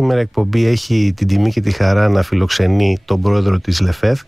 σήμερα η εκπομπή έχει την τιμή και τη χαρά να φιλοξενεί τον πρόεδρο της ΛΕΦΕΔ,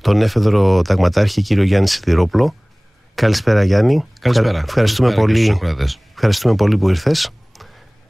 τον έφεδρο ταγματάρχη κύριο Γιάννη Σιδηρόπλο. Καλησπέρα Γιάννη. Καλησπέρα. Ευχαριστούμε, πολύ, ευχαριστούμε πολύ που ήρθες.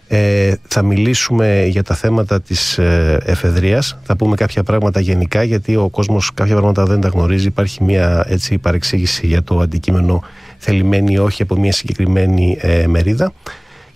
Ε, θα μιλήσουμε για τα θέματα της ε, εφεδρείας. Θα πούμε κάποια πράγματα γενικά γιατί ο κόσμος κάποια πράγματα δεν τα γνωρίζει. Υπάρχει μια έτσι, παρεξήγηση για το αντικείμενο θελημένη όχι από μια συγκεκριμένη ε, μερίδα.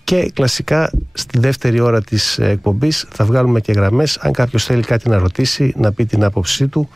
Και κλασικά στη δεύτερη ώρα της εκπομπής θα βγάλουμε και γραμμές αν κάποιος θέλει κάτι να ρωτήσει, να πει την άποψή του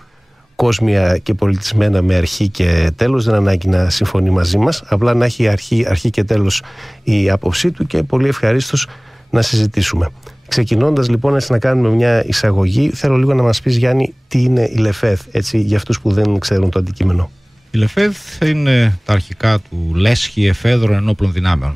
κόσμια και πολιτισμένα με αρχή και τέλος δεν ανάγκη να συμφωνεί μαζί μας απλά να έχει αρχή, αρχή και τέλος η άποψή του και πολύ ευχαρίστως να συζητήσουμε. Ξεκινώντας λοιπόν έτσι να κάνουμε μια εισαγωγή θέλω λίγο να μας πεις Γιάννη τι είναι η ΛΕΦΕΔ έτσι, για αυτούς που δεν ξέρουν το αντικείμενο. Η ΛΕΦΕΔ είναι τα αρχικά του Λέσχη Εφέδρων Ενόπλων Δυνάμεων.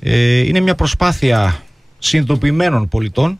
Ε, είναι μια προσπάθεια συνειδητοποιημένων πολιτών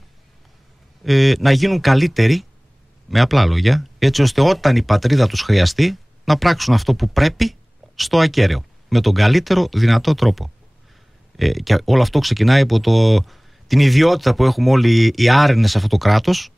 ε, να γίνουν καλύτεροι με απλά λόγια, έτσι ώστε όταν η πατρίδα τους χρειαστεί να πράξουν αυτό που πρέπει στο ακέραιο, με τον καλύτερο δυνατό τρόπο. Ε, και όλο αυτό ξεκινάει από το, την ιδιότητα που έχουμε όλοι οι άρενες σε αυτό το κράτος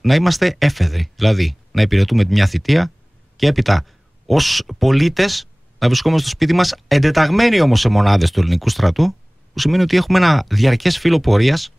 να είμαστε έφεδροι, δηλαδή να υπηρετούμε μια θητεία και έπειτα ως πολίτες να βρισκόμαστε στο σπίτι μας εντεταγμένοι όμως σε μονάδες του ελληνικού στρατού που σημαίνει ότι έχουμε ένα διαρκές φύλλο πορείας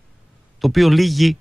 το οποίο λύγει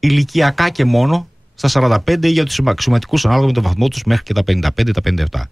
ηλικιακά και μόνο στα 45 ή για τους αξιωματικού ανάλογα με τον βαθμό τους μέχρι και τα 55, τα 57.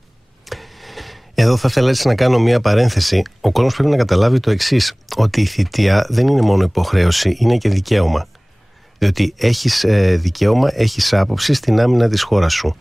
Εδώ θα ήθελα έτσι να κάνω μία παρένθεση. Ο κόσμος πρέπει να καταλάβει το εξής: Ότι η θητεία δεν είναι μόνο υποχρέωση, είναι και δικαίωμα. Διότι έχεις ε, δικαίωμα, έχεις άποψη στην άμυνα της χώρας σου.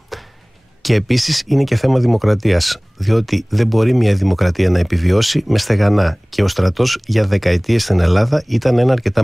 Και επίσης είναι και θέμα δημοκρατίας. Διότι δεν μπορεί μια δημοκρατία να επιβιώσει με στεγανά. Και ο στρατός για δεκαετίες στην Ελλάδα ήταν ένα αρκετά,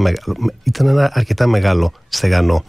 ήταν ένα αρκετά μεγάλο στεγανό.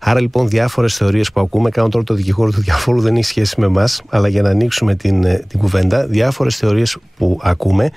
Άρα λοιπόν διάφορες θεωρίες που ακούμε, κάνω τώρα το δικηγόρο του διαφόρου, δεν έχει σχέση με εμάς, αλλά για να ανοίξουμε την, ε, την κουβέντα, διάφορες θεωρίες που ακούμε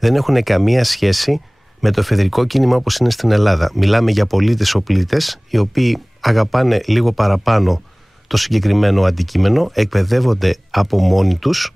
δεν έχουν καμία σχέση με το εφεδρικό κίνημα όπως είναι στην Ελλάδα. Μιλάμε για πολίτες οπλίτε, οι οποίοι αγαπάνε λίγο παραπάνω το συγκεκριμένο αντικείμενο, εκπαιδεύονται από μόνοι τους,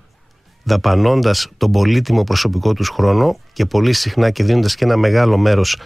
δαπανώντας τον πολύτιμο προσωπικό τους χρόνο και πολύ συχνά και δίνοντας και ένα μεγάλο μέρος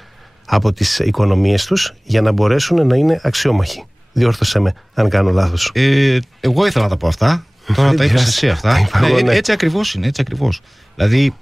από τις οικονομίες τους για να μπορέσουν να είναι αξιόμαχοι. Διόρθωσέ με αν κάνω λάθος. Ε, εγώ ήθελα να τα πω αυτά. Τώρα τα είπες εσύ αυτά. Ναι, ναι. Έτσι ακριβώς είναι, έτσι ακριβώς. Δηλαδή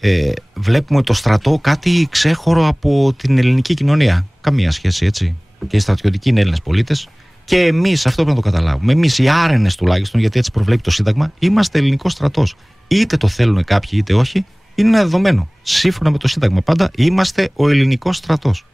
ε, βλέπουμε το στρατό κάτι ξέχωρο από την ελληνική κοινωνία. Καμία σχέση έτσι. Και οι στρατιωτικοί είναι Έλληνες πολίτες. Και εμείς, αυτό πρέπει να το καταλάβουμε. Εμείς οι άρενες τουλάχιστον, γιατί έτσι προβλέπει το Σύνταγμα, είμαστε ελληνικό στρατός. Είτε το θέλουν κάποιοι είτε όχι, είναι ένα δεδομένο. Σύμφωνα με το Σύνταγμα πάντα είμαστε ο ελληνικός στρατός.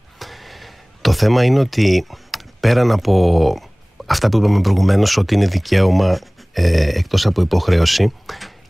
Το θέμα είναι ότι πέραν από αυτά που είπαμε προηγουμένως ότι είναι δικαίωμα ε, εκτός από υποχρέωση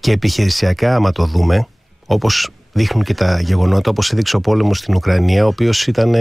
και επιχειρησιακά άμα το δούμε όπως δείχνουν και τα γεγονότα όπως έδειξε ο πόλεμος στην Ουκρανία ο οποίος ήταν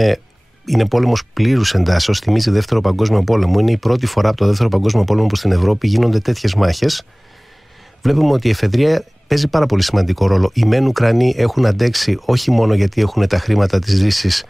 είναι πόλεμος πλήρους εντάσσεως. Θυμίζει Δεύτερο Παγκόσμιο Πόλεμο. Είναι η πρώτη φορά από το Δεύτερο Παγκόσμιο Πόλεμο που στην Ευρώπη γίνονται τέτοιες μάχες. Βλέπουμε ότι η εφεδρεία παίζει πάρα πολύ σημαντικό ρόλο. Οι μεν Ουκρανοί έχουν αντέξει όχι μόνο γιατί έχουν τα χρήματα της Δύσης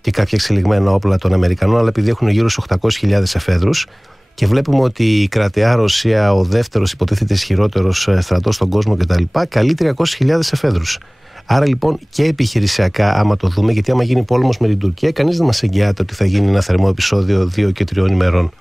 και κάποια εξελιγμένα όπλα των Αμερικανών, αλλά επειδή έχουν γύρω στους 800.000 εφέδρους. Και βλέπουμε ότι η κρατεά Ρωσία, ο δεύτερος υποτίθεται ισχυρότερος ε, στρατός στον κόσμο κτλ., καλεί 300.000 εφέδρους. Άρα λοιπόν και επιχειρησιακά, άμα το δούμε, γιατί άμα γίνει πόλεμος με την Τουρκία, κανείς δεν μας εγγυάται ότι θα γίνει ένα θερμό επεισόδιο δύο και τριών ημερών.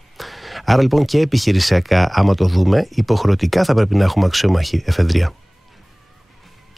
Άρα λοιπόν και επιχειρησιακά, άμα το δούμε, υποχρεωτικά θα πρέπει να έχουμε αξιομαχή εφεδρεία.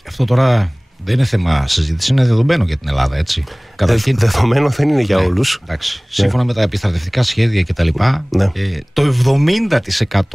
Αυτό τώρα δεν είναι θέμα συζήτηση, είναι δεδομένο για την Ελλάδα, έτσι. Καταρχήν, δεδομένο δεν είναι για ναι, όλους. Σύμφωνα ναι. με τα επιστρατευτικά σχέδια κτλ., ναι. ε, το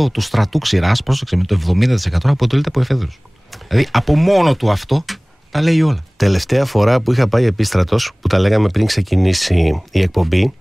70% του στρατού ξηράς, πρόσεξε με το 70% αποτελείται από εφέδρους. Δηλαδή από μόνο του αυτό τα λέει όλα. Τελευταία φορά που είχα πάει επίστρατος, που τα λέγαμε πριν ξεκινήσει η εκπομπή,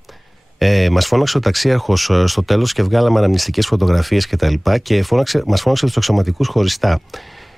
ε, μας φώναξε ο ταξίαρχος ε, στο τέλος και βγάλαμε αναμνηστικές φωτογραφίες κτλ. Και, και φώναξε, μας φώναξε τους αξιωματικού χωριστά.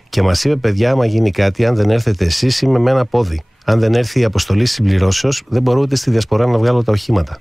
Και μας είπε, παιδιά, άμα γίνει κάτι, αν δεν έρθετε εσείς, είμαι με ένα πόδι. Αν δεν έρθει η αποστολή συμπληρώσεως, δεν μπορώ ούτε στη διασπορά να βγάλω τα οχήματα.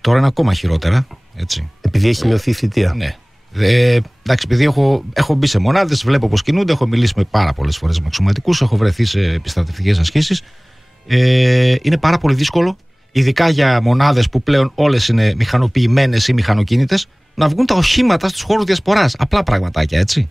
Τώρα είναι ακόμα χειρότερα. Έτσι. Επειδή έχει μειωθεί η θητεία. Ναι. Ε, εντάξει, επειδή έχω, έχω μπει σε μονάδες, βλέπω πώς κινούνται, έχω μιλήσει με πάρα πολλές φορές με αξιωματικούς, έχω βρεθεί σε επιστρατευτικές ασκήσει. Ε, είναι πάρα πολύ δύσκολο, ειδικά για μονάδες που πλέον όλες είναι μηχανοποιημένες ή μηχανοκίνητες, να βγουν τα οχήματα στους χώρους διασποράς. Απλά πραγματάκια, έτσι.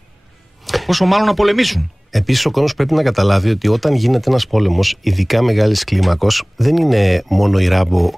Πόσο μάλλον να πολεμήσουν. Επίσης, ο κόσμος πρέπει να καταλάβει ότι όταν γίνεται ένας πόλεμος, ειδικά μεγάλης κλίμακος, δεν είναι μόνο η Ράμπο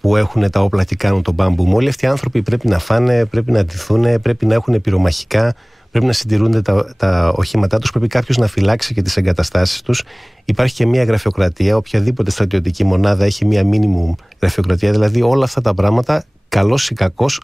που έχουν τα όπλα και κάνουν τον μπάμπου. Όλοι αυτοί οι άνθρωποι πρέπει να φάνε, πρέπει να ντυθούν, πρέπει να έχουν πυρομαχικά, πρέπει να συντηρούνται τα, τα οχήματά τους, πρέπει κάποιος να φυλάξει και τις εγκαταστάσεις τους. Υπάρχει και μια γραφειοκρατία. Οποιαδήποτε στρατιωτική μονάδα έχει μια μίνιμουμ γραφειοκρατία. Δηλαδή όλα αυτά τα πράγματα, καλός ή κακός,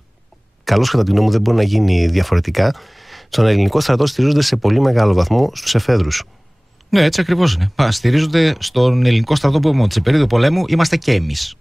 καλός κατά τη γνώμη μου δεν μπορεί να γίνει διαφορετικά. Στον ελληνικό στρατό στηρίζονται σε πολύ μεγάλο βαθμό στους εφέδρους. Ναι, έτσι ακριβώς είναι. Στηρίζονται στον ελληνικό στρατό που είπαμε σε περίοδο πολέμου είμαστε και εμείς.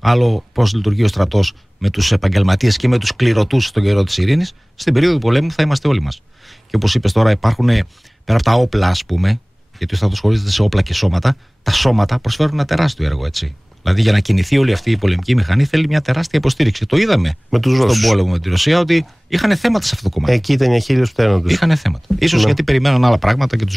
Άλλο πώς λειτουργεί ο στρατός με τους επαγγελματίες και με τους κληρωτούς στον καιρό της ειρήνης. Στην περίοδο πολέμου θα είμαστε όλοι μας. Και όπως είπες τώρα, υπάρχουν πέρα από τα όπλα, ας πούμε, γιατί ο στρατός χωρίζεται σε όπλα και σώματα, τα σώματα προσφέρουν ένα τεράστιο έργο, έτσι. Δηλαδή για να κινηθεί όλη αυτή η πολεμική μηχανή θέλει μια τεράστια υποστήριξη. Το είδαμε με τους στον πόλεμο με τη Ρωσία ότι είχαν θέματα σε αυτό το κομμάτι. Εκεί ήταν η αχίλιο πτέρνα τους. Είχαν θέματα. σω ναι. γιατί περιμέναν άλλα πράγματα και τους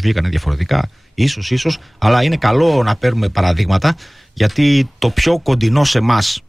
βγήκαν διαφορετικά. σω, ίσως. Αλλά είναι καλό να παίρνουμε παραδείγματα γιατί το πιο κοντινό σε εμάς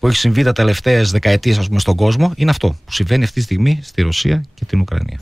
που έχει συμβεί τα τελευταίες δεκαετίες στον κόσμο είναι αυτό που συμβαίνει αυτή τη στιγμή στη Ρωσία και την Ουκρανία.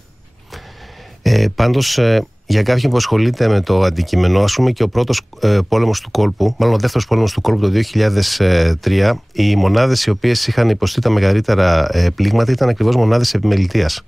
Ε, Πάντως, ε, για κάποιον που ασχολείται με το αντικείμενο, ας πούμε και ο πρώτος ε, πόλεμος του κόλπου, μάλλον ο δεύτερος πόλεμος του κόλπου το 2003, οι μονάδες οι οποίες είχαν υποστεί τα μεγαλύτερα ε, πλήγματα ήταν ακριβώς μονάδες επιμελητίας.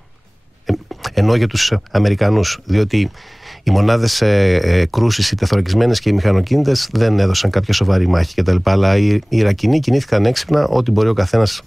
Ε, ενώ για τους Αμερικανούς, διότι οι μονάδες ε, ε, κρούσης, οι τεθωρακισμένε και οι μηχανοκίνητες δεν έδωσαν κάποια σοβαρή μάχη κτλ. Αλλά οι, οι Ιρακινοί κινήθηκαν έξυπνα, ό,τι μπορεί ο καθένας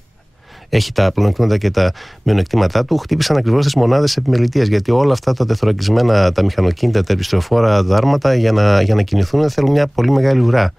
έχει τα πλονεκτήματα και τα μειονεκτήματά του, χτύπησαν ακριβώς τις μονάδες επιμελητίας. Γιατί όλα αυτά τα τεθωρακισμένα, τα μηχανοκίνητα, τα επιστροφόρα δάρματα για να, για να κινηθούν θέλουν μια πολύ μεγάλη ουρά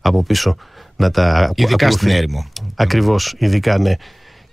από πίσω να τα Ειδικά στην έρημο. Ακριβώς, ειδικά ναι.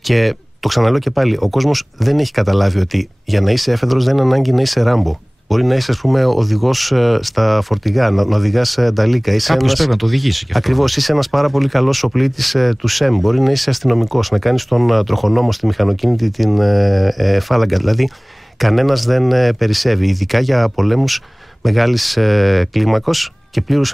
Και το ξαναλέω και πάλι, ο κόσμος δεν έχει καταλάβει ότι για να είσαι έφεδρος δεν είναι ανάγκη να είσαι ράμπο. Μπορεί να είσαι, ας πούμε, οδηγός ε, στα φορτηγά, να, να οδηγάς νταλίκα. Κάποιος πρέπει να το οδηγήσει. Ακριβώς. Είσαι ένας πάρα πολύ καλός οπλίτη ε, του ΣΕΜ. Μπορεί να είσαι αστυνομικός, να κάνεις τον ε, τροχονόμο στη μηχανοκίνητη την ε, ε, φάλαγγα. Δηλαδή, κανένας δεν ε, περισσεύει. Ειδικά για πολέμους μεγάλης ε, κλίμακος και πλήρους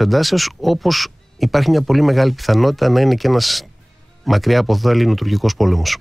εντάσεω, όπως υπάρχει μια πολύ μεγάλη πιθανότητα να είναι και ένας μακριά από εδώ ελληνοτουρκικός πόλεμος.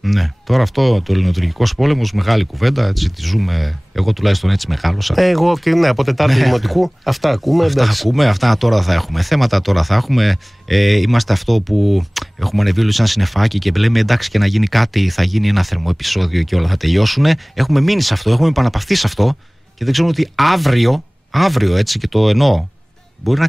Ναι. Τώρα αυτό το ελληνοτουρκικός πόλεμος, μεγάλη κουβέντα. Έτσι τη ζούμε. Εγώ τουλάχιστον έτσι μεγάλωσα. Εγώ και ναι, από Τετάρτη ναι. Δημοτικού. Αυτά ακούμε. Αυτά εντάξει. ακούμε. Αυτά τώρα θα έχουμε θέματα. Τώρα θα έχουμε. Ε, είμαστε αυτό που έχουμε ανεβεί όλοι σαν συνεφάκι και λέμε εντάξει και να γίνει κάτι, θα γίνει ένα θερμό επεισόδιο και όλα θα τελειώσουν. Έχουμε μείνει σε αυτό, έχουμε επαναπαυθεί σε αυτό και δεν ξέρουμε ότι αύριο, αύριο έτσι και το εννοώ, μπορεί να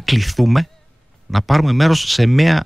κληθούμε να πάρουμε μέρος σε μια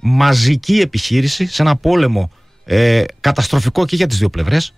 μαζική επιχείρηση, σε ένα πόλεμο ε, καταστροφικό και για τις δύο πλευρές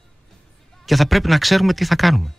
και θα πρέπει να ξέρουμε τι θα κάνουμε.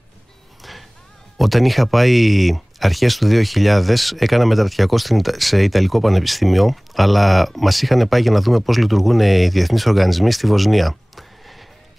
Όταν είχα πάει αρχές του 2000 έκανα μεταπτυχιακό σε Ιταλικό Πανεπιστήμιο αλλά μας είχαν πάει για να δούμε πώς λειτουργούν οι διεθνείς οργανισμοί στη Βοσνία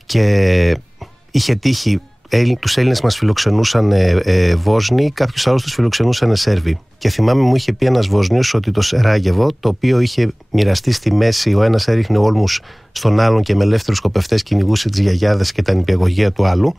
και είχε τύχει τους Έλληνες μας φιλοξενούσαν ε, ε, Βόσνοι, κάποιους άλλους τους φιλοξενούσαν Σέρβοι. Και θυμάμαι μου είχε πει ένας Βοσνίο ότι το Σεράγεβο, το οποίο είχε μοιραστεί στη μέση, ο ένας έριχνε όλμους στον άλλον και με ελεύθερους σκοπευτές κυνηγούσε τις γιαγιάδες και τα νηπιαγωγεία του άλλου.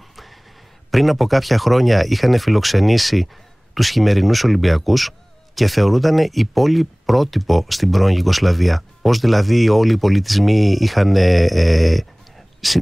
Πριν από κάποια χρόνια είχαν φιλοξενήσει τους χειμερινούς Ολυμπιακούς και θεωρούνταν η πόλη πρότυπο στην πρώην Ιγκοσλαβία. Πώς δηλαδή όλοι οι πολιτισμοί είχαν ε,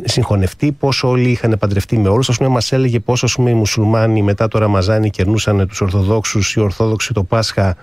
συγχωνευτεί, πόσο όλοι είχαν παντρευτεί με όλους. Α πούμε, μας έλεγε πόσο ας πούμε, οι μουσουλμάνοι μετά το Ραμαζάνι κερνούσαν τους Ορθοδόξους, οι Ορθόδοξοι το Πάσχα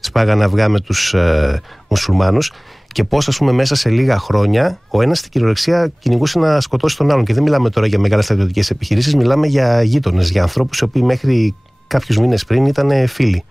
σπάγανε αυγά με τους ε, μουσουλμάνους. Και πώς, ας πούμε, μέσα σε λίγα χρόνια ο ένας στην κυριολεξία κυνηγούσε να σκοτώσει τον άλλον. Και δεν μιλάμε τώρα για μεγάλες στρατιωτικές επιχειρήσεις, μιλάμε για γείτονες, για ανθρώπους οι οποίοι μέχρι κάποιους μήνες πριν ήταν φίλοι.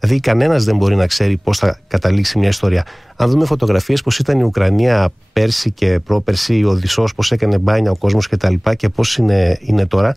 Δηλαδή, κανένας δεν μπορεί να ξέρει πώς θα καταλήξει μια ιστορία. Αν δούμε φωτογραφίες πώς ήταν η Ουκρανία πέρσι και πρόπερσι, ο Οδυσσός, πώς έκανε μπάνια ο κόσμος κτλ. Και, και πώς είναι, είναι τώρα,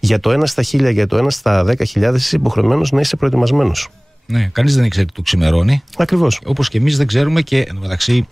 για το ένα στα χίλια, για το ένα στα δέκα χιλιάδες, είσαι υποχρεωμένος να είσαι προετοιμασμένος. Ναι, κανείς δεν ξέρει τι του ξημερώνει. Ακριβώς. Όπως και εμείς δεν ξέρουμε και εντωμεταξύ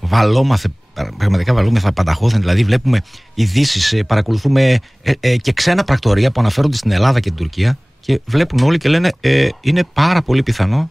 βαλόμαθε πραγματικά βαλόμεθα πανταχώθεν. Δηλαδή, βλέπουμε ειδήσεις, ε, παρακολουθούμε ε, ε, και ξένα πρακτορία που αναφέρονται στην Ελλάδα και την Τουρκία και βλέπουν όλοι και λένε ε, είναι πάρα πολύ πιθανό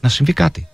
να συμβεί κάτι.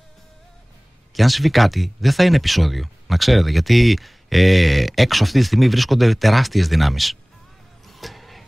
Και αν συμβεί κάτι, δεν θα είναι επεισόδιο. Να ξέρετε, γιατί ε, έξω αυτή τη στιγμή βρίσκονται τεράστιες δυνάμεις.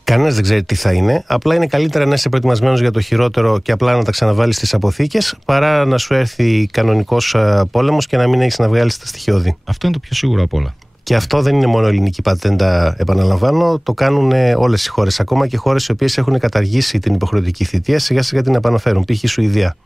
Κανένας δεν ξέρει τι θα είναι. Απλά είναι καλύτερα να είσαι προετοιμασμένος για το χειρότερο και απλά να τα ξαναβάλεις στις αποθήκες, παρά να σου έρθει κανονικός ε, πόλεμος και να μην έχεις να βγάλεις τα στοιχειώδη. Αυτό είναι το πιο σίγουρο από όλα. Και αυτό δεν είναι μόνο ελληνική πατέντα, επαναλαμβάνω. Το κάνουν όλες οι χώρες. Ακόμα και χώρες οι οποίες έχουν καταργήσει την υποχρεωτική θητεία, σιγά σιγά την επαναφέρουν. Π.χ. η Σουηδία.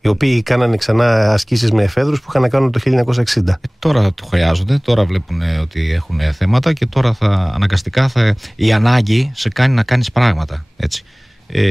οι οποίοι κάνανε ξανά ασκήσεις με εφέδρους που είχαν να κάνουν το 1960. Ε, τώρα το χρειάζονται, τώρα βλέπουν ότι έχουν θέματα και τώρα θα αναγκαστικά θα, η ανάγκη σε κάνει να κάνεις πράγματα. Έτσι. Ε,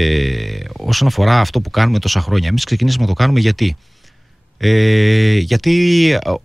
όσον αφορά αυτό που κάνουμε τόσα χρόνια, εμείς ξεκινήσαμε να το κάνουμε γιατί; Ε, γιατί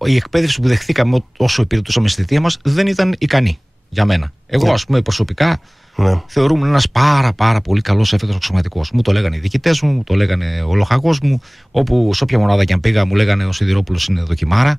η εκπαίδευση που δεχθήκαμε όσο υπηρετούσαμε στη θητεία μας δεν ήταν ικανή για μένα. Εγώ, ναι. ας πούμε, προσωπικά ναι. θεωρούμαι ένας πάρα πάρα πολύ καλός έφεδρο αξιωματικός. Μου το λέγανε οι διοικητές μου, μου το λέγανε ο λοχαγό μου. Όπου σε όποια μονάδα και αν πήγα, μου λέγανε ο Σιδηρόπουλος είναι δοκιμάρα.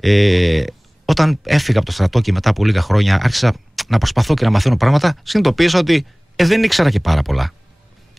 ε, όταν έφυγα από το στρατό και μετά από λίγα χρόνια άρχισα να προσπαθώ και να μαθαίνω πράγματα, συνειδητοποίησα ότι ε, δεν ήξερα και πάρα πολλά.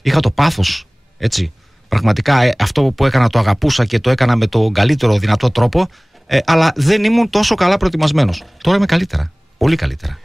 Είχα το πάθος, έτσι. Πραγματικά ε, αυτό που έκανα το αγαπούσα και το έκανα με τον καλύτερο δυνατό τρόπο, ε, αλλά δεν ήμουν τόσο καλά προετοιμασμένος. Τώρα είμαι καλύτερα. Πολύ καλύτερα.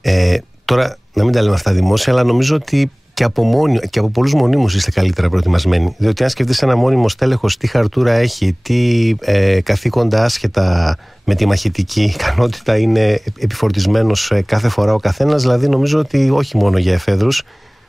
Ε, τώρα, να μην τα λέμε αυτά δημόσια, αλλά νομίζω ότι και από, μόνοι, και από πολλούς μονίμους είστε καλύτερα προετοιμασμένοι. Διότι αν σκεφτείς ένα μόνιμο στέλεχος τι χαρτούρα έχει, τι ε, καθήκοντα άσχετα με τη μαχητική ικανότητα είναι επιφορτισμένος ε, κάθε φορά ο καθένας, δηλαδή νομίζω ότι όχι μόνο για εφέδρους,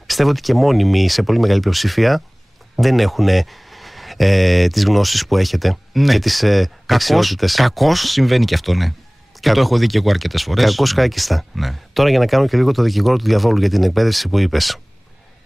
πιστεύω ότι και μόνιμοι σε πολύ μεγάλη πλειοψηφία δεν έχουν ε, τις γνώσεις που έχετε ναι. και τις ε, Κακώς συμβαίνει και αυτό, ναι. Και το έχω δει και εγώ αρκετές φορές. Κακός κάκιστα. Ναι. Τώρα για να κάνω και λίγο το δικηγόρο του διαβόλου για την εκπαίδευση που είπες.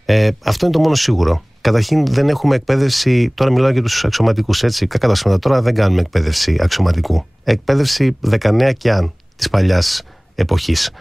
Ε, αυτό είναι το μόνο σίγουρο. Καταρχήν δεν έχουμε εκπαίδευση. Τώρα μιλάω για τους αξιωματικούς έτσι. Κακά τα σχήματα. Τώρα δεν κάνουμε εκπαίδευση αξιωματικού. Εκπαίδευση 19 και αν της παλιάς εποχής.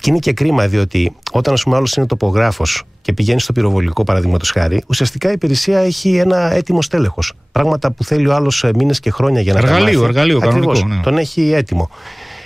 Και είναι και κρίμα διότι όταν, ας πούμε, άλλος είναι τοπογράφος και πηγαίνει στο πυροβολικό, παραδείγματος χάρη, ουσιαστικά η υπηρεσία έχει ένα έτοιμο στέλεχος. Πράγματα που θέλει ο άλλος ε, μήνες και χρόνια για να εργαλείο, τα μάθει. Εργαλείο, Ακριβώς, ναι. Τον έχει έτοιμο.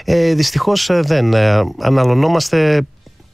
Ε, Δυστυχώς ε, δεν. Ε, αναλωνόμαστε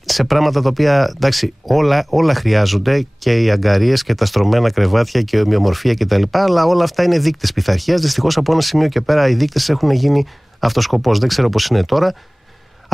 σε πράγματα τα οποία εντάξει, όλα, όλα χρειάζονται και οι αγκαρίες και τα στρωμένα κρεβάτια και η ομοιομορφία κτλ. Αλλά όλα αυτά είναι δείκτες πειθαρχίας. Δυστυχώς από ένα σημείο και πέρα οι δείκτες έχουν γίνει αυτοσκοπός. Δεν ξέρω πώς είναι τώρα.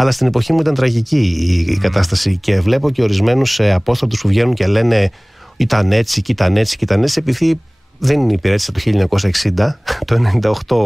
Αλλά στην εποχή μου ήταν τραγική η, η κατάσταση και βλέπω και ορισμένους ε, απόστατους που βγαίνουν και λένε ήταν έτσι και ήταν έτσι και ήταν έτσι, επειδή δεν υπηρέτησα το 1960, το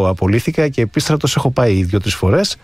1998 απολύθηκα και επίστρατος έχω πάει δύο-τρεις φορές.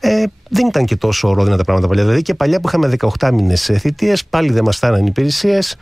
Ε, δεν ήταν και τόσο ορόδινα τα πράγματα παλιά. Δηλαδή και παλιά που είχαμε 18 μήνες θητείες, πάλι δεν μας φτάναν υπηρεσίες.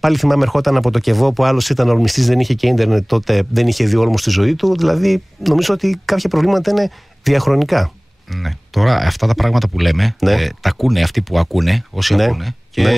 Πάλι θυμάμαι ερχόταν από το Κεβό που άλλος ήταν ορμιστή, δεν είχε και ίντερνετ τότε, δεν είχε δει όρμο στη ζωή του. Δηλαδή νομίζω ότι κάποια προβλήματα είναι διαχρονικά. Ναι. Τώρα αυτά τα πράγματα που λέμε ναι. ε, τα ακούνε αυτοί που ακούνε, όσοι ναι. ακούνε. Και ναι.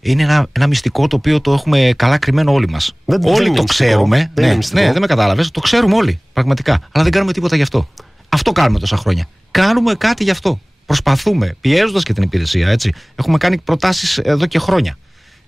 είναι ένα, ένα μυστικό το οποίο το έχουμε καλά κρυμμένο όλοι μας. Όλοι το ξέρουμε. Δεν ναι, ναι, δεν με κατάλαβες. Το ξέρουμε όλοι. Πραγματικά. Αλλά δεν κάνουμε τίποτα γι' αυτό. Αυτό κάνουμε τόσα χρόνια. Κάνουμε κάτι γι' αυτό. Προσπαθούμε, πιέζοντας και την υπηρεσία. Έτσι. Έχουμε κάνει προτάσεις εδώ και χρόνια.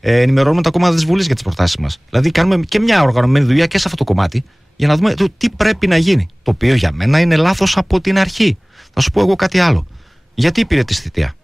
Ε, ενημερώνουμε τα κόμματα της Βουλής για τις προτάσεις μας. Δηλαδή, κάνουμε και μια οργανωμένη δουλειά και σε αυτό το κομμάτι για να δούμε το τι πρέπει να γίνει. Το οποίο για μένα είναι λάθος από την αρχή. Θα σου πω εγώ κάτι άλλο. Γιατί πήρε τη θητεία;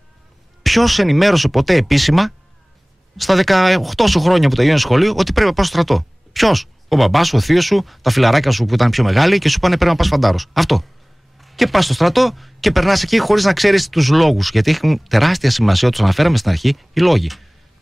Ποιος ενημέρωσε ποτέ επίσημα στα 18 σου χρόνια που τελειώνει σχολείο ότι πρέπει να πας στο στρατό; Ποιος; Ο μπαμπάς σου, ο θείος σου, τα φιλαράκια σου που ήταν πιο μεγάλοι και σου πάνε πρέπει να πας φαντάρος. Αυτό. Και πας στο στρατό και περνάς εκεί χωρίς να ξέρεις τους λόγους. Γιατί έχουν τεράστια σημασία, όπω αναφέραμε στην αρχή, οι λόγοι.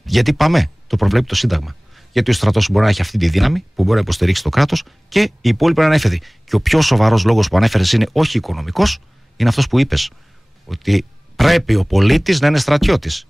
Γιατί πάμε, το προβλέπει το Σύνταγμα. Γιατί ο στρατός μπορεί να έχει αυτή τη δύναμη που μπορεί να υποστηρίξει το κράτος και οι υπόλοιποι να είναι έφεδοι. Και ο πιο σοβαρός λόγος που ανέφερες είναι όχι οικονομικός, είναι αυτός που είπες. Ότι πρέπει ο πολίτης να είναι στρατιώτης.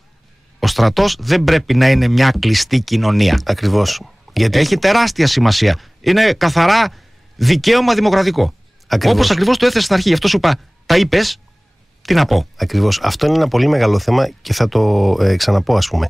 Ο στρατός δεν πρέπει να είναι μια κλειστή κοινωνία. Ακριβώς. Γιατί... Έχει τεράστια σημασία. Είναι καθαρά δικαίωμα δημοκρατικό. Όπως ακριβώς το έθεσε στην αρχή. Γι' αυτό σου είπα, τα είπες, τι να πω. Ακριβώς. Αυτό είναι ένα πολύ μεγάλο θέμα και θα το ε, ξαναπώ, ας πούμε.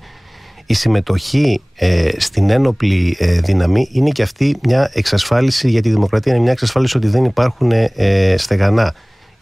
Η συμμετοχή ε, στην ένοπλη ε, δύναμη είναι και αυτή μια εξασφάλιση για τη δημοκρατία. Είναι μια εξασφάλιση ότι δεν υπάρχουν ε, στεγανά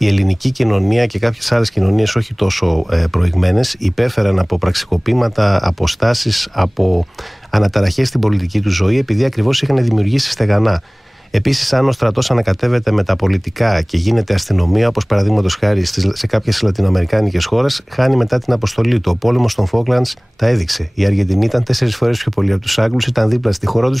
η ελληνική κοινωνία και κάποιες άλλες κοινωνίες, όχι τόσο ε, προηγμένες, υπέφεραν από πραξικοπήματα, αποστάσεις, από αναταραχές στην πολιτική τους ζωή, επειδή ακριβώς είχαν δημιουργήσει στεγανά. Επίσης, αν ο στρατός ανακατεύεται με τα πολιτικά και γίνεται αστυνομία, όπως παραδείγματος χάρη σε κάποιες λατινοαμερικάνικες χώρες, χάνει μετά την αποστολή του. Ο πόλεμος των Φόκλαντ τα έδειξε. Η Αργεντινή ήταν τέσσερις φορές πιο πολύ από τους Άγγλους, ήταν δίπλα στη χώρα τους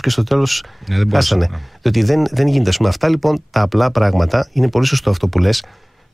και στο τέλος ναι, χάσανε. Ναι. Διότι δεν, δεν γίνεται. Με αυτά λοιπόν τα απλά πράγματα, είναι πολύ σωστό αυτό που λες,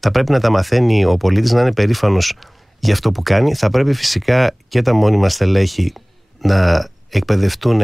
θα πρέπει να τα μαθαίνει ο πολίτης, να είναι περήφανος για αυτό που κάνει. Θα πρέπει φυσικά και τα μόνιμα στελέχη να εκπαιδευτούν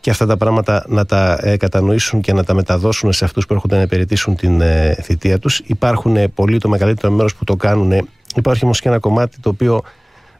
και αυτά τα πράγματα να τα ε, κατανοήσουν και να τα μεταδώσουν σε αυτούς που έρχονται να υπηρετήσουν την ε, θητεία τους. Υπάρχουν ε, πολλοί, το μεγαλύτερο μέρος που το κάνουν. Υπάρχει όμως και ένα κομμάτι το οποίο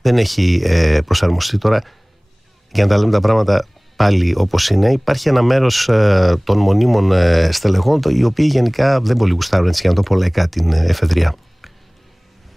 δεν έχει ε, προσαρμοστεί τώρα. Για να τα λέμε τα πράγματα πάλι όπως είναι. Υπάρχει ένα μέρος ε, των μονίμων ε, στελεχών, οι οποίοι γενικά δεν πολύ γουστάρουν έτσι για να το πω λαϊκά την ε, εφεδρεία.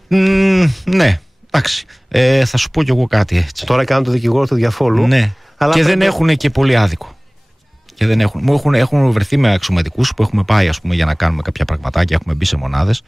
Mm, ναι, εντάξει. Ε, θα σου πω κι εγώ κάτι έτσι. Τώρα κάνω το δικηγόρο του διαφόλου. Ναι. Αλλά και δεν έχουν και πολύ άδικο. Και δεν έχουν. Μου έχουν, έχουν βρεθεί με αξιωματικούς που έχουμε πάει ας πούμε, για να κάνουμε κάποια πραγματάκια, έχουμε μπει σε μονάδες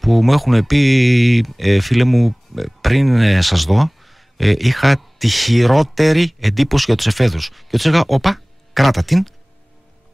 που μου έχουν πει, ε, φίλε μου, πριν ε, σας δω, ε, είχα τη χειρότερη εντύπωση για τους εφέδρους. Και τους έλεγα, Όπα, κράτα την.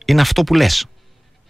Είναι αυτό που λες.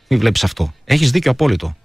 Μην βλέπεις αυτό. Έχεις δίκιο απόλυτο.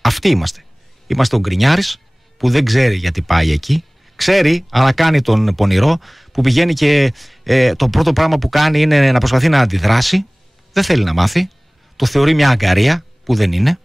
Αυτοί είμαστε. Είμαστε ο Γκρινιάρης που δεν ξέρει γιατί πάει εκεί. Ξέρει, αλλά κάνει τον πονηρό που πηγαίνει και ε, το πρώτο πράγμα που κάνει είναι να προσπαθεί να αντιδράσει. Δεν θέλει να μάθει. Το θεωρεί μια αγκαρία που δεν είναι.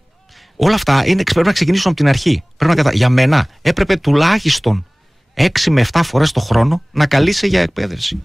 Όλα αυτά είναι, πρέπει να ξεκινήσουν από την αρχή. Πρέπει να κατα... Για μένα έπρεπε τουλάχιστον 6 με 7 φορές το χρόνο να καλείσαι για εκπαίδευση.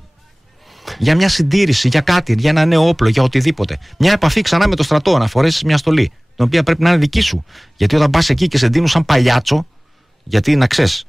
Για μια συντήρηση, για κάτι, για ένα νέο όπλο, για οτιδήποτε. Μια επαφή ξανά με το στρατό, να φορέσεις μια στολή, την οποία πρέπει να είναι δική σου. Γιατί όταν πας εκεί και σε δίνουν σαν παλιάτσο, γιατί να ξέρεις,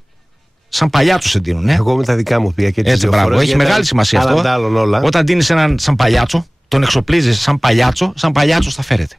σαν παλιάτσο σε δίνουν. Ε; Εγώ με τα δικά μου πια και Έτσι, μπράβο. Έχει μεγάλη σημασία αυτό. Όλα. Όταν δίνει έναν σαν παλιάτσο, τον εξοπλίζεις σαν παλιάτσο, σαν παλιάτσο θα φέρεται.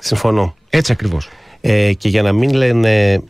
Συμφωνώ. Έτσι ακριβώς. Ε, και για να μην λένε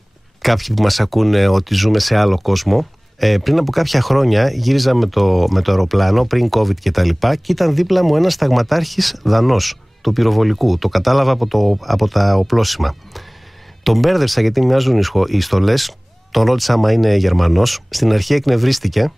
κάποιοι που μας ακούνε ότι ζούμε σε άλλο κόσμο, ε, πριν από κάποια χρόνια γύριζα με το, με το αεροπλάνο, πριν COVID και τα λοιπά, και ήταν δίπλα μου ένας σταγματάρχης δανός, του πυροβολικού. Το κατάλαβα από, το, από τα οπλώσιμα. Τον μπέρδευσα γιατί μοιάζουν οι στολές, τον ρώτησα άμα είναι Γερμανός. Στην αρχή εκνευρίστηκε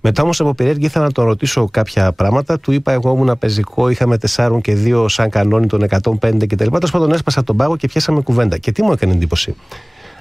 μετά όμως από περιέργεια ήθελα να τον ρωτήσω κάποια πράγματα. Του είπα: Εγώ ήμουν πεζικό, είχαμε 4 και 2 σαν κανόνι των 105 κτλ. Τέλος πάντων, έσπασα τον πάγο και πιάσαμε κουβέντα. Και τι μου έκανε εντύπωση;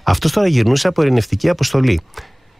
Αυτός τώρα γυρνούσε από ειρηνευτική αποστολή.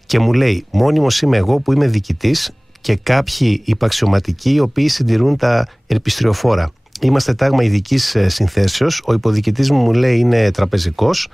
Και μου λέει: Μόνιμος είμαι εγώ που είμαι διοικητής και κάποιοι υπαξιωματικοί οι οποίοι συντηρούν τα ερπιστριοφόρα. Είμαστε τάγμα ειδικής ε, συνθέσεως. Ο υποδιοικητής μου μου λέει είναι τραπεζικός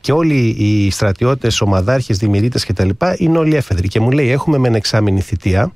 και όλοι οι στρατιώτες, ομαδάρχες, δημιουργήτες κτλ. είναι όλοι έφεδροι. Και μου λέει: Έχουμε με εξάμεινη θητεία,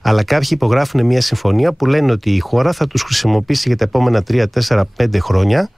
αλλά κάποιοι υπογράφουν μια συμφωνία που λένε ότι η χώρα θα τους χρησιμοποιήσει για τα επόμενα 3, 4, 5 χρόνια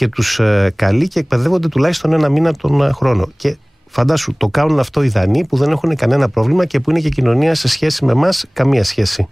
και τους ε, καλεί και εκπαιδεύονται τουλάχιστον ένα μήνα τον ε, χρόνο. Και φαντάσου, το κάνουν αυτό οι Δανείοι που δεν έχουν κανένα πρόβλημα και που είναι και κοινωνία σε σχέση με εμάς καμία σχέση.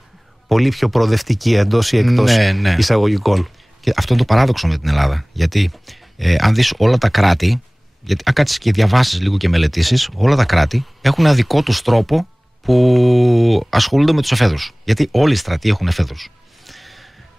Πολύ πιο προοδευτική εντός ή εκτός ναι, ναι. εισαγωγικών. Και αυτό είναι το παράδοξο με την Ελλάδα. Γιατί ε, αν δεις όλα τα κράτη, γιατί αν κάτσεις και διαβάσεις λίγο και μελετήσεις, όλα τα κράτη έχουν ένα δικό τους τρόπο που ασχολούνται με τους εφέδρους. Γιατί όλοι οι στρατοί έχουν εφέδρους.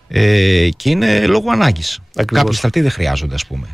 Ε, και είναι λόγω ανάγκης. Κάποιοι στρατοί δεν χρειάζονται, ας πούμε.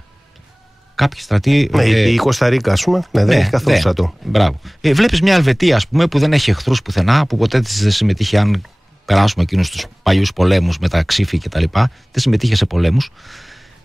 Κάποιοι στρατοί. Ναι, ε, η Κωνσταντίνα, ας πούμε, ναι, δεν ναι, έχει καθόλου ναι, στρατό. Μπράβο. Ε, Βλέπεις μια Ελβετία, ας πούμε, που δεν έχει εχθρούς πουθενά, που ποτέ δεν συμμετείχε, αν περάσουμε εκείνους τους παλιούς πολέμους με τα ξύφη κτλ. Δεν συμμετείχε σε πολέμους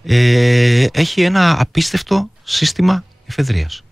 ε, έχει ένα απίστευτο σύστημα εφεδρείας.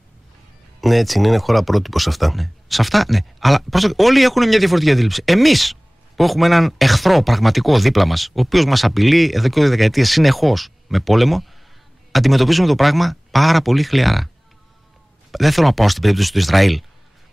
Ναι, έτσι είναι, είναι χώρα πρότυπος σε αυτά. Ναι. Σε αυτά, ναι. Αλλά πρόσεχε, όλοι έχουν μια διαφορετική αντίληψη. Εμείς που έχουμε έναν εχθρό πραγματικό δίπλα μας, ο οποίος μας απειλεί εδώ και δεκαετίες συνεχώς με πόλεμο, αντιμετωπίζουμε το πράγμα πάρα πολύ χλιαρά. Δεν θέλω να πάω στην περίπτωση του Ισραήλ,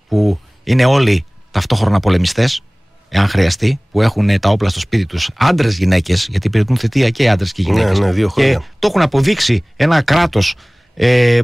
που είναι όλοι ταυτόχρονα πολεμιστές, εάν χρειαστεί, που έχουν τα όπλα στο σπίτι τους, άντρες γυναίκες, γιατί υπηρετούν θητεία και άντρες και γυναίκες. Ναι, ναι, δύο και το έχουν αποδείξει ένα κράτος ε,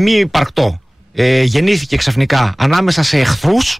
μη υπαρκτό. Ε, γεννήθηκε ξαφνικά ανάμεσα σε εχθρούς,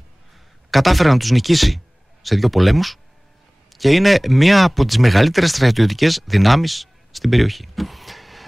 κατάφερε να τους νικήσει σε δύο πολέμους και είναι μία από τις μεγαλύτερες στρατιωτικές δυνάμεις στην περιοχή.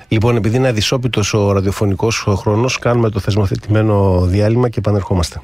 Λοιπόν, επειδή είναι αδυσόπιτος ο ραδιοφωνικός χρόνος, κάνουμε το θεσμοθετημένο διάλειμμα και επανερχόμαστε.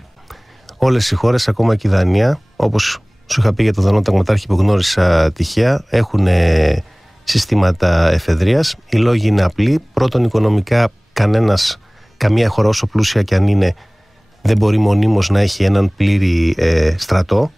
Όλες οι χώρες, ακόμα και η Δανία, όπως σου είχα πει για το Δανό Ταγματάρχη που γνώρισα τυχαία, έχουν ε, συστήματα εφεδρείας. Οι λόγοι είναι απλοί. Πρώτον, οικονομικά, κανένας, καμία χώρα όσο πλούσια και αν είναι, δεν μπορεί μονίμως να έχει έναν πλήρη ε, στρατό,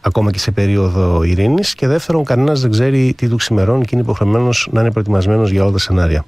ακόμα και σε περίοδο ειρήνης. Και δεύτερον, κανένας δεν ξέρει τι του ξημερώνει και είναι υποχρεωμένος να είναι προετοιμασμένος για όλα τα σενάρια.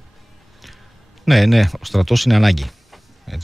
Ναι, ναι, ο στρατός είναι ανάγκη.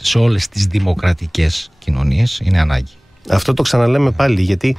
Σε όλες τις δημοκρατικές κοινωνίες είναι ανάγκη. Αυτό το ξαναλέμε πάλι γιατί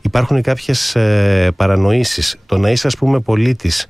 υπάρχουν κάποιες ε, παρανοήσεις. Το να είσαι ας πούμε πολίτης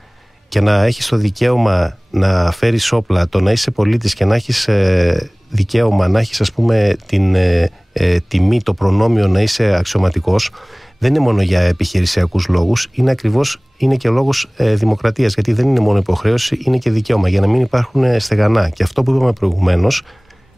και να έχεις το δικαίωμα να φέρεις όπλα, το να είσαι πολίτης και να έχεις ε, δικαίωμα να έχεις ας πούμε την ε, ε, τιμή, το προνόμιο να είσαι αξιωματικός δεν είναι μόνο για επιχειρησιακούς λόγους, είναι ακριβώς είναι και λόγος ε, δημοκρατίας γιατί δεν είναι μόνο υποχρέωση, είναι και δικαίωμα για να μην υπάρχουν στεγανά. Και αυτό που είπαμε προηγουμένως,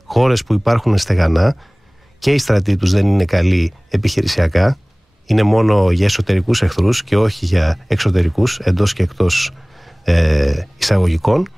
χώρες που υπάρχουν στεγανά και οι στρατοί τους δεν είναι καλοί επιχειρησιακά. είναι μόνο για εσωτερικούς εχθρούς και όχι για εξωτερικούς, εντός και εκτός ε, εισαγωγικών.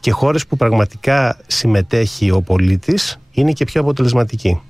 Και χώρες που πραγματικά συμμετέχει ο πολίτης είναι και πιο αποτελεσματικοί.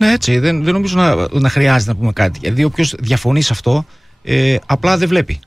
Ναι, έτσι. Δεν, δεν νομίζω να, να χρειάζεται να πούμε κάτι. Γιατί όποιος διαφωνεί σε αυτό, ε, απλά δεν βλέπει.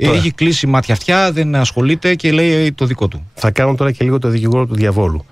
Τώρα. Έχει κλείσει μάτια αυτιά, δεν ασχολείται και λέει το δικό του. Θα κάνω τώρα και λίγο το δικηγόρο του διαβόλου.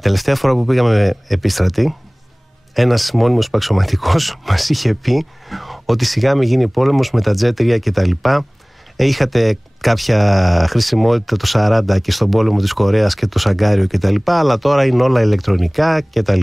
Τελευταία φορά που πήγαμε επίστρατη, ένας μόνιμος παξιωματικό μας είχε πει ότι σιγά μην γίνει πόλεμος με τα τζέτρια κτλ. Ε, είχατε κάποια χρησιμότητα το 40 και στον πόλεμο της Κορέας και το Σαγκάριο κτλ. Αλλά τώρα είναι όλα ηλεκτρονικά κτλ.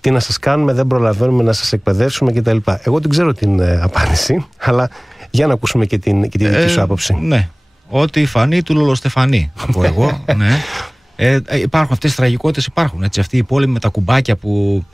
Τι να σας κάνουμε, δεν προλαβαίνουμε να σας εκπαιδεύσουμε κτλ. Εγώ δεν ξέρω την ε, απάντηση, αλλά για να ακούσουμε και την, και τη δική σου ε, άποψη. Ναι. Ό,τι φανεί του Λολοστεφανή, θα πω εγώ. ναι. Ε, υπάρχουν αυτές τις τραγικότητες, υπάρχουν. Έτσι, αυτοί οι πόλεμοι με τα κουμπάκια που.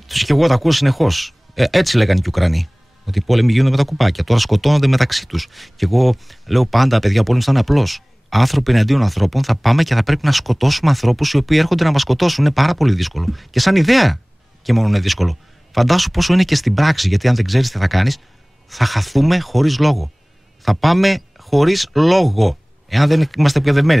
Τους και εγώ τα ακούω συνεχώς. Ε, έτσι λέγανε και οι Ουκρανοί. Ότι οι πόλεμοι γίνονται με τα κουμπάκια. Τώρα σκοτώνονται μεταξύ τους. Και εγώ λέω πάντα, παιδιά, ο πόλεμος θα είναι απλός. Άνθρωποι εναντίον ανθρώπων θα πάμε και θα πρέπει να σκοτώσουμε ανθρώπους οι οποίοι έρχονται να μας σκοτώσουν. Είναι πάρα πολύ δύσκολο. Και σαν ιδέα και μόνο είναι δύσκολο. Φαντάσου πόσο είναι και στην πράξη, γιατί αν δεν ξέρεις τι θα κάνεις, θα χαθούμε χωρίς λόγο. Θα πάμε χωρίς λόγο. Εάν δεν είμαστε εκπαιδευμένοι,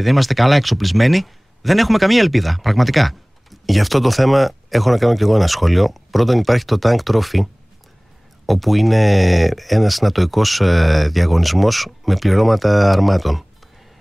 δεν είμαστε καλά εξοπλισμένοι, δεν έχουμε καμία ελπίδα, πραγματικά. Γι' αυτό το θέμα έχω να κάνω και εγώ ένα σχόλιο. Πρώτον, υπάρχει το Tank Trophy, όπου είναι ένας νατοικός ε, διαγωνισμός με πληρώματα αρμάτων.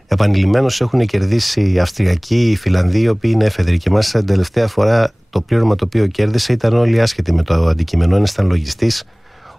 Επανειλημμένως έχουν κερδίσει οι Αυστριακοί, οι Φιλανδοί, οι οποίοι είναι έφεδροι. Και μάλιστα την τελευταία φορά το πλήρωμα το οποίο κέρδισε ήταν όλοι άσχετοι με το αντικείμενο. Ένας ήταν λογιστής,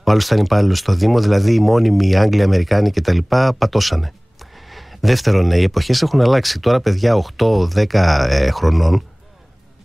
ο άλλος ήταν υπάλληλος στο Δήμο, δηλαδή οι μόνιμοι οι Άγγλοι, Αμερικάνοι κτλ. πατώσανε. Δεύτερον, οι εποχές έχουν αλλάξει. Τώρα, παιδιά 8-10 ε, χρονών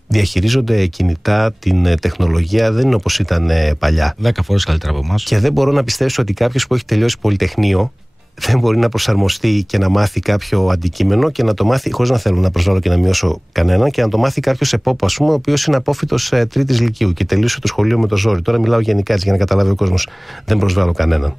διαχειρίζονται κινητά την ε, τεχνολογία, δεν είναι όπως ήταν ε, παλιά. 10 φορές καλύτερα από εμάς. Και δεν μπορώ να πιστέψω ότι κάποιος που έχει τελειώσει Πολυτεχνείο δεν μπορεί να προσαρμοστεί και να μάθει κάποιο αντικείμενο και να το μάθει, χωρίς να θέλω να προσβάλλω και να μειώσω κανέναν, και να το μάθει κάποιος επόπο, ας πούμε, ο οποίος είναι απόφυτος ε, τρίτης Λυκείου και τελείωσε το σχολείο με το ζόρι. Τώρα μιλάω γενικά έτσι για να καταλάβει ο κόσμος. Δεν προσβάλλω κανέναν.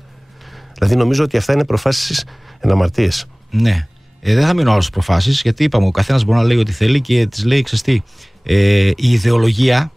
Δηλαδή νομίζω ότι αυτά είναι προφάσεις εναμαρτίες. Ναι. Ε, δεν θα μείνω άλλος στις προφάσεις, γιατί είπαμε, ο καθένας μπορεί να λέει ό,τι θέλει και τη λέει ξεστή. Ε, η ιδεολογία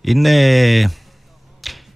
είναι,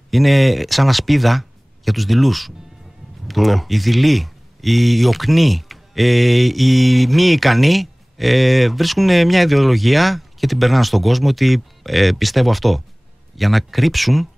είναι σαν ασπίδα για τους δειλούς. Ναι. Οι δειλοί, οι, οι οκνοί, ε, οι μη ικανοί ε, βρίσκουν μια ιδεολογία και την περνάνε στον κόσμο ότι ε, πιστεύω αυτό. Για να κρύψουν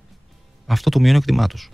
αυτό το μειονέκτημά τους.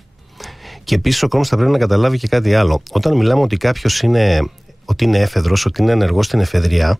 Και επίσης ο κόσμο θα πρέπει να καταλάβει και κάτι άλλο. Όταν μιλάμε ότι κάποιος είναι, ότι είναι έφεδρος, ότι είναι ενεργός στην εφεδρεία,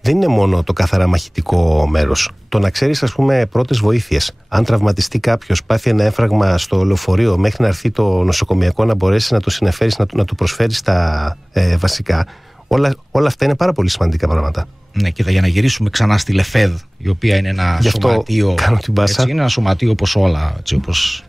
δεν είναι μόνο το καθαρά μαχητικό μέρος. Το να ξέρεις, ας πούμε, πρώτες βοήθειες. Αν τραυματιστεί κάποιος, πάθει ένα έφραγμα στο λεωφορείο μέχρι να έρθει το νοσοκομιακό να μπορέσει να το συνεφέρεις, να, να του προσφέρεις τα ε, βασικά. Όλα, όλα αυτά είναι πάρα πολύ σημαντικά πράγματα. Ναι, κοίτα, για να γυρίσουμε ξανά στη Λεφέδ, η οποία είναι ένα Γι σωματείο. Κάνω την πάσα. Έτσι, είναι ένα σωματείο όπως όλα. Έτσι, όπως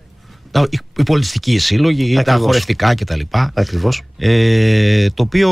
οι πολιτιστικοί σύλλογοι, τα χορευτικά κτλ. Ακριβώς. Ε, το οποίο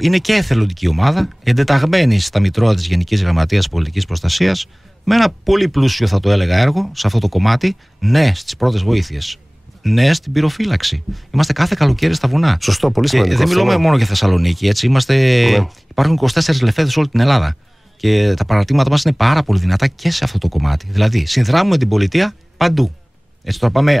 είναι και εθελοντική ομάδα, εντεταγμένη στα μητρώα της Γενικής Γραμματείας Πολιτικής Προστασίας, με ένα πολύ πλούσιο, θα το έλεγα, έργο σε αυτό το κομμάτι. Ναι, στις πρώτες βοήθειες. Ναι, στην πυροφύλαξη. Είμαστε κάθε καλοκαίρι στα βουνά. Σωστό, πολύ σημαντικό. Και δεν μιλούμε μόνο για Θεσσαλονίκη. Έτσι. Είμαστε... Ναι. Υπάρχουν 24 λεφέδες όλη την Ελλάδα. Και τα παρατήματα μας είναι πάρα πολύ δυνατά και σε αυτό το κομμάτι. Δηλαδή, συνδράμουμε την πολιτεία παντού. Έτσι τώρα πάμε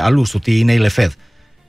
αλλού στο τι είναι η Λεφέδ.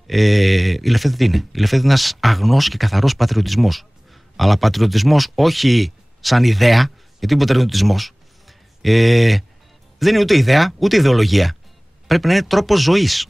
Ε, η Λεφέδ τι είναι. Η Λεφέδ είναι ένας αγνός και καθαρός πατριωτισμός. Αλλά πατριωτισμός όχι σαν ιδέα, γιατί ο πατριωτισμός ε, δεν είναι ούτε ιδέα ούτε ιδεολογία. Πρέπει να είναι τρόπος ζωής.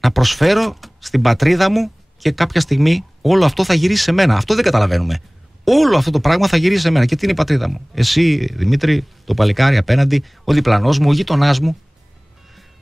Να προσφέρω στην πατρίδα μου και κάποια στιγμή όλο αυτό θα γυρίσει σε μένα. Αυτό δεν καταλαβαίνουμε. Όλο αυτό το πράγμα θα γυρίσει σε μένα. Και τι είναι η πατρίδα μου. Εσύ, Δημήτρη, το παλικάρι απέναντι, ο διπλανός μου, ο γείτονά μου,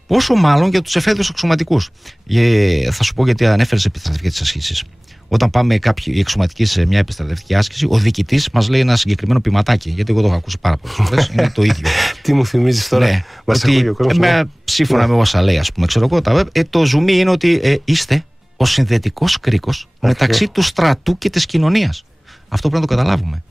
Πόσο μάλλον για τους εφέδρους αξιωματικούς. Ε, θα σου πω γιατί ανέφερες επιστρατευτικές ασκήσει. Όταν πάμε κάποιοι εξωματικοί σε μια επιστρατευτική άσκηση, ο διοικητής μας λέει ένα συγκεκριμένο ποιηματάκι. Γιατί εγώ το έχω ακούσει πάρα πολλές φορές. είναι το ίδιο. Τι μου θυμίζεις τώρα, ναι, ότι, με, ναι. Σύμφωνα ναι. με όσα λέει, ας πούμε, ξέρω εγώ, τα, ε, το ζουμί είναι ότι ε, είστε ο συνδετικός κρίκος μεταξύ του στρατού και της κοινωνίας. Αυτό πρέπει να το καταλάβουμε.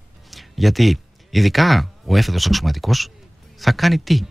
Γιατί ειδικά ο έφεδρος αξιωματικός θα κάνει τι;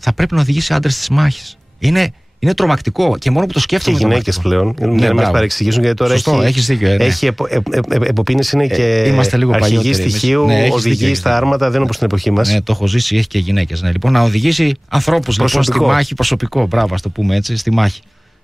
Θα πρέπει να οδηγήσει άντρες στις μάχες. Είναι, είναι τρομακτικό και μόνο που το σκέφτομαι. Και γυναίκες πλέον. Ναι, να μας παρεξηγήσουν γιατί τώρα Σωστό, έχει, δίκιο, ε, ναι. έχει επο, ε, ε, ε, εποπίνηση είναι και ε, είμαστε λίγο αρχηγή στοιχείου, ναι, οδηγεί δίκιο, στα άρματα, δεν είναι όπως στην εποχή μας. Ναι, το έχω ζήσει, έχει και γυναίκες. Ναι. Λοιπόν, να οδηγήσει ανθρώπους λοιπόν, στη μάχη προσωπικό, μπράβο, ας το πούμε έτσι, στη μάχη.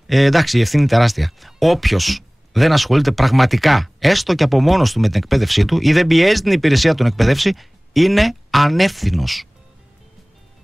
Ε, εντάξει, η ευθύνη είναι τεράστια. Όποιος δεν ασχολείται πραγματικά, έστω και από μόνος του με την εκπαίδευσή του ή δεν πιέζει την υπηρεσία του να εκπαιδεύσει, είναι ανεύθυνος.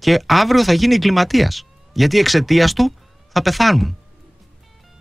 Και αύριο θα γίνει εγκληματίας. Γιατί εξαιτίας του θα πεθάνουν.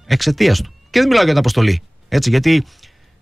Εξαιτίας του. Και δεν μιλάω για την αποστολή. Έτσι, γιατί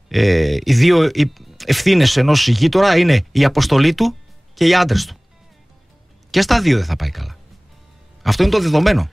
ε, οι δύο ευθύνες ενός γείτονα είναι η αποστολή του και οι άντρες του. Και στα δύο δεν θα πάει καλά. Αυτό είναι το δεδομένο.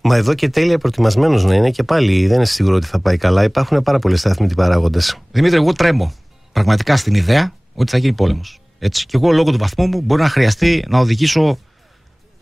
Μα εδώ και τέλεια προετοιμασμένος να είναι και πάλι δεν είναι σίγουρο ότι θα πάει καλά. Υπάρχουν πάρα πολλοί σταθμοί παράγοντες. Δημήτρη, εγώ τρέμω πραγματικά στην ιδέα ότι θα γίνει πόλεμος. Έτσι. Και εγώ λόγω του βαθμού μου μπορεί να χρειαστεί να οδηγήσω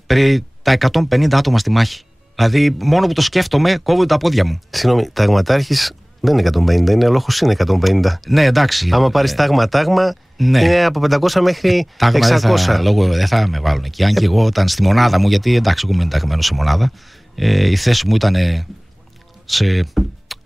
περί τα 150 άτομα στη μάχη. Δηλαδή, μόνο που το σκέφτομαι, κόβω τα πόδια μου. Συγγνώμη, ταγματάρχης δεν είναι 150, είναι λόγο είναι 150. Ναι, εντάξει. Άμα πάρεις ε, τάγμα-τάγμα, ναι. είναι από 500 μέχρι τάγμα 600. Δεν θα, λόγω, δεν θα με βάλουν εκεί. Αν και εγώ ήταν στη μονάδα μου, γιατί εντάξει, εγώ είμαι ενταγμένο σε μονάδα. Ε, η θέση μου ήταν σε,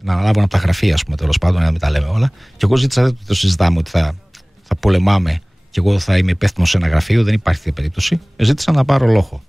να αναλάβω από τα γραφεία, ας πούμε, τέλος πάντων, να μην τα λέμε όλα. Και εγώ ζήτησα, δεν το συζητάμε ότι θα, θα πολεμάμε και εγώ θα είμαι υπεύθυνος σε ένα γραφείο, δεν υπάρχει τέτοια περίπτωση. Ε, ζήτησα να πάρω λόγο.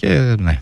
Και ναι.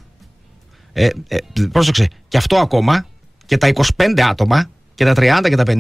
Ε, ε, πρόσεξε, και αυτό ακόμα και τα 25 άτομα και τα 30 και τα 50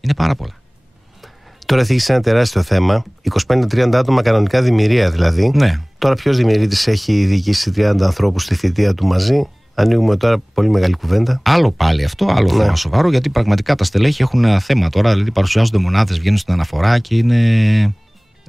είναι πάρα πολλά. Τώρα θίγεις ένα τεράστιο θέμα. 25-30 άτομα κανονικά δημιουργία δηλαδή. Ναι. Τώρα ποιος δημιουργήτης έχει διοικήσει 30 ανθρώπους στη θητεία του μαζί; Ανοίγουμε τώρα πολύ μεγάλη κουβέντα. Άλλο πάλι αυτό, άλλο ναι. θέμα σοβαρό, γιατί πραγματικά τα στελέχη έχουν ένα θέμα τώρα. Δηλαδή παρουσιάζονται μονάδες, βγαίνουν στην αναφορά και είναι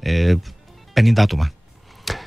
ε, 50 άτομα.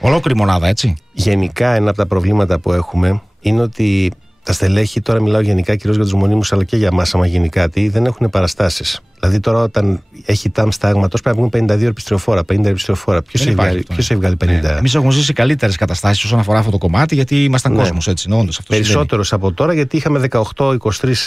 Ολόκληρη μονάδα, έτσι. Γενικά, ένα από τα προβλήματα που έχουμε είναι ότι τα στελέχη, τώρα μιλάω γενικά κυρίως για τους μονίμους, αλλά και για εμά, άμα γίνει κάτι, δεν έχουν παραστάσεις. Δηλαδή, τώρα όταν έχει τάμ στάγματο, πρέπει να βγουν 52 επιστρεοφόρα, 50 επιστρεοφόρα. Ποιος έχει, βγάλει, ποιος έχει βγάλει 50. Ναι. Εμείς έχουμε ζήσει καλύτερες καταστάσεις όσον αφορά αυτό το κομμάτι, γιατί ήμασταν ναι. κόσμος έτσι. Ναι, Περισσότερος από τώρα, γιατί είχαμε 18-23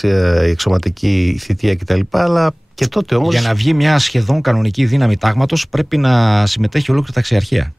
ε, εξωματική θητεία κτλ. Αλλά και τότε όμω. Για να βγει μια σχεδόν κανονική δύναμη τάγματος, πρέπει να συμμετέχει ολόκληρη ταξιαρχία.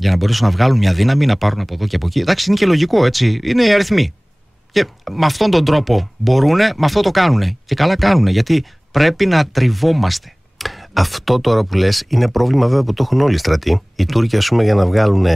Για να μπορέσουν να βγάλουν μια δύναμη, να πάρουν από εδώ και από εκεί. Εντάξει, είναι και λογικό έτσι. Είναι οι αριθμοί. Και με αυτόν τον τρόπο μπορούν, με αυτό το κάνουν. Και καλά κάνουν, γιατί πρέπει να τριβόμαστε. Αυτό τώρα που λες είναι πρόβλημα βέβαια που το έχουν όλοι οι στρατοί. Οι Τούρκοι, ας πούμε, για να βγάλουν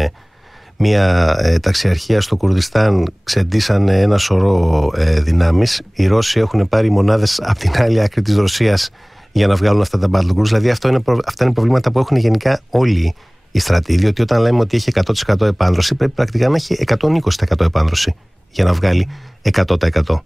μια ε, ταξιαρχία στο Κουρδιστάν ξεντήσαν ένα σωρό ε, δυνάμεις. Οι Ρώσοι έχουν πάρει μονάδες από την άλλη άκρη της Ρωσίας για να βγάλουν αυτά τα battle groups. Δηλαδή αυτό είναι, αυτά είναι προβλήματα που έχουν γενικά όλοι οι στρατοί. Διότι όταν λέμε ότι έχει 100% επάνδρωση, πρέπει πρακτικά να έχει 120% επάνδρωση για να βγάλει 100%.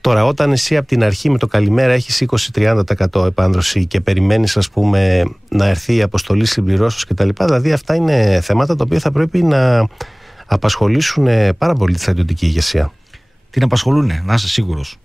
Τώρα, όταν εσύ από την αρχή με το καλημέρα έχεις 20-30% επάνδρωση και περιμένεις, ας πούμε, να έρθει η αποστολή συμπληρώσεως κτλ., δηλαδή αυτά είναι θέματα τα οποία θα πρέπει να απασχολήσουν πάρα πολύ τη στρατιωτική ηγεσία. Την απασχολούν, να είσαι σίγουρος.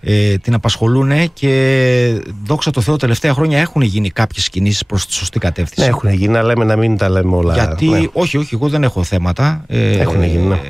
Ε, την απασχολούν και δόξα τω Θεώ τελευταία χρόνια έχουν γίνει κάποιες κινήσεις προς τη σωστή κατεύθυνση. Ναι, έχουν γίνει, αλλά λέμε να μην τα λέμε όλα. Γιατί, ναι. όχι, όχι, εγώ δεν έχω θέματα. Ε, έχουν γίνει, ναι.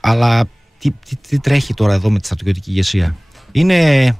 Αλλά τι, τι, τι τρέχει τώρα εδώ με τη στρατιωτική ηγεσία; Είναι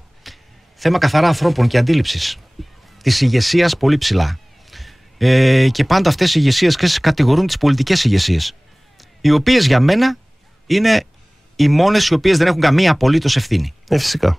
θέμα καθαρά ανθρώπων και αντίληψης. Της ηγεσίας πολύ ψηλά. Ε, και πάντα αυτές οι ηγεσίες κατηγορούν τις πολιτικές ηγεσίες. Οι οποίες για μένα είναι οι μόνες οι οποίες δεν έχουν καμία απολύτως ευθύνη. Ε, φυσικά.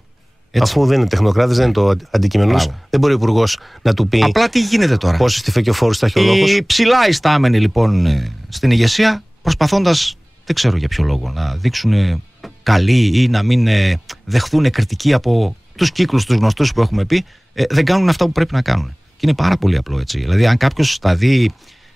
Έτσι. Αφού δεν είναι τεχνοκράτες, δεν είναι το αντικείμενο. Δεν μπορεί ο Υπουργός να του πει. Απλά τι γίνεται τώρα; Πόσο στη φεκιοφόρου θα έχει ο λόγος. Οι ψηλά ιστάμενοι λοιπόν ε, στην ηγεσία προσπαθώντας δεν ξέρω για ποιο λόγο, να δείξουν καλοί ή να μην ε, δεχθούν κριτική από τους κύκλους τους γνωστούς που έχουμε πει, ε, δεν κάνουν αυτά που πρέπει να κάνουν. Και είναι πάρα πολύ απλό έτσι. Δηλαδή, αν κάποιος τα δει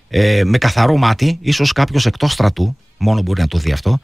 ε, με καθαρό μάτι, ίσως κάποιος εκτός στρατού, μόνο μπορεί να το δει αυτό,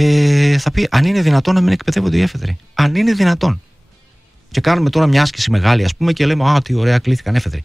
ε, θα πει αν είναι δυνατόν να μην εκπαιδεύονται οι έφεδροι. Αν είναι δυνατόν. Και κάνουμε τώρα μια άσκηση μεγάλη, ας πούμε, και λέμε Α, τι ωραία κλήθηκαν έφεδροι.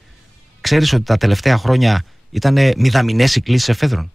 Ξέρεις ότι τα τελευταία χρόνια ήταν μηδαμινές οι κλήσεις εφέδρων;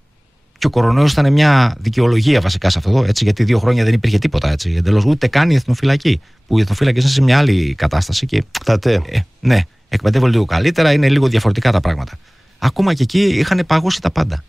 Και ο κορονοϊός ήταν μια δικαιολογία βασικά σε αυτό, έτσι, γιατί δύο χρόνια δεν υπήρχε τίποτα. Έτσι, εντελώς, ούτε καν η εθνοφυλακή. Που οι εθνοφύλακες είναι σε μια άλλη κατάσταση. Και, τε. Ε, ναι, εκπαιδεύονται λίγο καλύτερα, είναι λίγο διαφορετικά τα πράγματα. Ακόμα και εκεί είχαν παγώσει τα πάντα.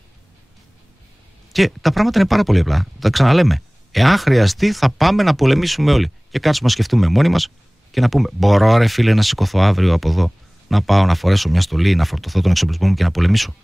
Και τα πράγματα είναι πάρα πολύ απλά. Τα ξαναλέμε. Εάν χρειαστεί, θα πάμε να πολεμήσουμε όλοι. Και κάτσουμε να σκεφτούμε μόνοι μας και να πούμε: Μπορώ, ρε φίλε, να σηκωθώ αύριο από εδώ, να πάω να φορέσω μια στολή, να φορτωθώ τον εξοπλισμό μου και να πολεμήσω.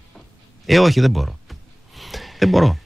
Ε, όχι, δεν μπορώ. Δεν μπορώ.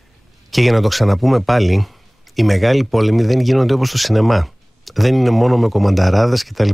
Και για να το ξαναπούμε πάλι, οι μεγάλοι πόλεμοι δεν γίνονται όπως στο σινεμά. Δεν είναι μόνο με κομμανταράδες κτλ.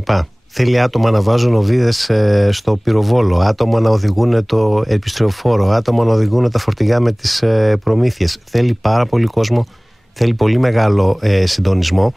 Θέλει άτομα να βάζουν οβίδε ε, στο πυροβόλο, άτομα να οδηγούν το επιστρεοφόρο, άτομα να οδηγούν τα φορτηγά με τις ε, προμήθειες. Θέλει πάρα πολύ κόσμο, θέλει πολύ μεγάλο ε, συντονισμό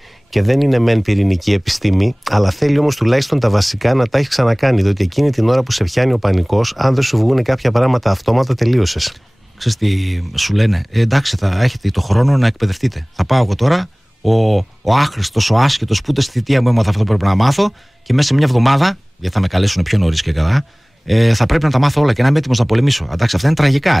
και δεν είναι μεν πυρηνική επιστήμη, αλλά θέλει όμως τουλάχιστον τα βασικά να τα έχει ξανακάνει. Διότι εκείνη την ώρα που σε πιάνει ο πανικός, αν δεν σου βγουν κάποια πράγματα αυτόματα, τελείωσες. Ξέρεις τι σου λένε, ε, εντάξει θα έχετε το χρόνο να εκπαιδευτείτε. Θα πάω εγώ τώρα, ο, ο άχρηστος, ο άσχετος που ούτε στη θητεία μου έμαθα αυτό που πρέπει να μάθω και μέσα σε μια εβδομάδα, γιατί θα με καλέσουν πιο νωρίς και καλά, ε, θα πρέπει να τα μάθω όλα και να είμαι έτοιμος να πολεμήσω. Εντάξει, αυτά είναι τραγικά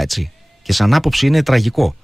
έτσι. Και σαν άποψη είναι τραγικό.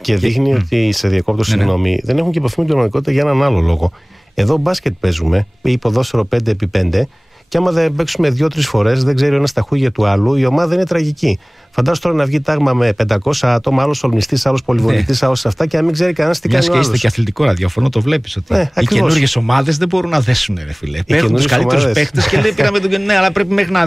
Και δείχνει ότι σε διακόπτω, Ναι, ναι. συγγνώμη, δεν έχουν και επαφή με την πραγματικότητα για έναν άλλο λόγο. Εδώ μπάσκετ παίζουμε ή ποδόσφαιρο 5x5 και άμα δεν παίξουμε δύο-τρεις φορές, δεν ξέρει ο ένας τα χούγια του άλλου, η ομάδα είναι τραγική. Φαντάζομαι τώρα να βγει τάγμα με 500 άτομα, άλλος ολμιστή, άλλος πολυβολητής, άλλος αυτά και να μην ξέρει κανένας τι Μιας κάνει. και ο είστε άλλος. και αθλητικό ραδιόφωνο, το βλέπεις ότι Ναι, οι ακριβώς. καινούργιες ομάδες δεν μπορούν να δέσουν, ρε φίλε. Παίρνουν τους καινούργιες καλύτερους ομάδες. παίχτε και λέει πήραμε τον. Ναι, αλλά πρέπει μέχρι να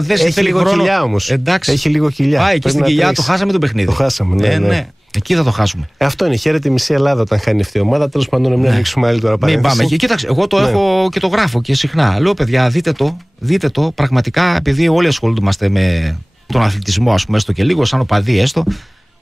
δέσει. Έχει θέλει λίγο χρόνο. κοιλιά όμως. Εντάξει. Έχει λίγο κοιλιά. Πάει εκεί Πρέπει στην να κοιλιά, το τρέξει. χάσαμε το παιχνίδι. Το χάσαμε, ναι, Ε, ναι. Εκεί θα το χάσουμε. Ε, Αυτό είναι. Χαίρεται η μισή Ελλάδα όταν χάνει αυτή η ομάδα. Τέλος πάντων, να μην ανοίξουμε άλλη τώρα Μην παρένθεση. πάμε εκεί. Κοίταξε, εγώ το Ναι. έχω και το γράφω και συχνά. Λέω, παιδιά, δείτε το, δείτε το. Πραγματικά, επειδή όλοι ασχολούμαστε με τον αθλητισμό, ας πούμε, έστω και λίγο, σαν οπαδί έστω,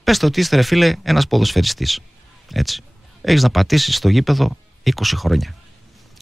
πες ότι είστε, ρε φίλε, ένας ποδοσφαιριστής. Έτσι. Έχεις να πατήσεις στο γήπεδο 20 χρόνια.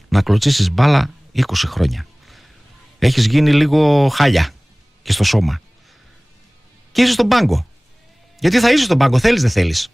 Να κλωτσίσεις μπάλα 20 χρόνια. Έχεις γίνει λίγο χάλια και στο σώμα. Και είσαι στον πάγκο. Γιατί θα είσαι στον πάγκο, θέλεις δεν θέλεις.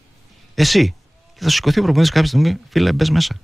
Εσύ. Και θα σου σηκωθεί ο προπονητής κάποια στιγμή, φίλε, μπες μέσα.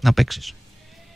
Να παίξεις.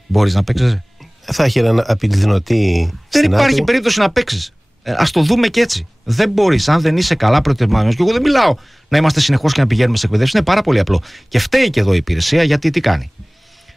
Μπορείς να παίξεις. Θα έχει έναν απειλητινωτή Δεν στην υπάρχει άκρη. περίπτωση να παίξεις. Ε, Α το δούμε και έτσι. Δεν μπορείς, αν δεν είσαι καλά προετοιμασμένος. Και εγώ δεν μιλάω να είμαστε συνεχώς και να πηγαίνουμε σε εκπαιδεύσεις. Είναι πάρα πολύ απλό. Και φταίει και εδώ η υπηρεσία γιατί τι κάνει.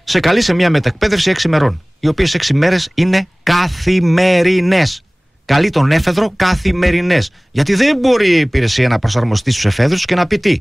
Σε καλεί σε μια μετακπαίδευση 6 ημερών. Οι οποίες 6 μέρες είναι καθημερινές. Καλεί τον έφεδρο καθημερινές. Γιατί δεν μπορεί η υπηρεσία να προσαρμοστεί στους εφέδρους και να πει τι.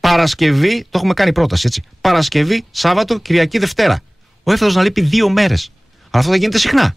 Παρασκευή, το έχουμε κάνει πρόταση έτσι. Παρασκευή, Σάββατο, Κυριακή, Δευτέρα. Ο έφεδρος να λείπει δύο μέρες. Αλλά αυτό θα γίνεται συχνά.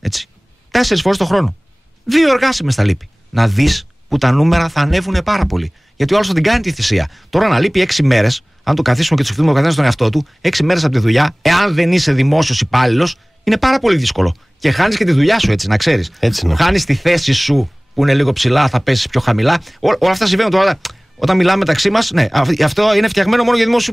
Έτσι. Τέσσερις φορές το χρόνο. Δύο εργάσιμες θα λείπει. Να δεις που τα νούμερα θα ανέβουν πάρα πολύ. Γιατί ο άλλος θα την κάνει τη θυσία. Τώρα να λείπει έξι μέρες, αν το καθίσουμε και του σκεφτούμε ο καθένας τον εαυτό του, έξι μέρες από τη δουλειά, εάν δεν είσαι δημόσιος υπάλληλος, είναι πάρα πολύ δύσκολο. Και χάνεις και τη δουλειά σου, έτσι, να ξέρεις. Έτσι είναι. Χάνεις τη θέση σου που είναι λίγο ψηλά, θα πέσεις πιο χαμηλά. Ό, όλα αυτά συμβαίνουν τώρα. Όταν μιλάμε μεταξύ μας, ναι, αυ- αυτό είναι φτιαγμένο μόνο για δημόσιους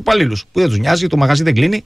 υπαλλήλους. Που δεν τους νοιάζει, το μαγαζί δεν κλείνει.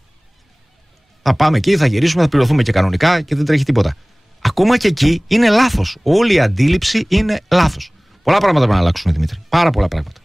Θα πάμε εκεί, θα γυρίσουμε, θα πληρωθούμε και κανονικά και δεν τρέχει τίποτα. Ακόμα και εκεί είναι λάθος. Όλη η αντίληψη είναι λάθος. Πολλά πράγματα πρέπει να αλλάξουν, Δημήτρη. Πάρα πολλά πράγματα.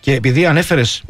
Και επειδή ανέφερες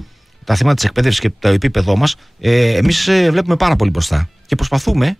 τα θέματα της εκπαίδευσης και το επίπεδό μας, ε, εμείς βλέπουμε πάρα πολύ μπροστά. Και προσπαθούμε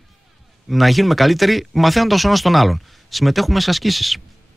να γίνουμε καλύτεροι μαθαίνοντας ο ένας τον άλλον. Συμμετέχουμε σε ασκήσεις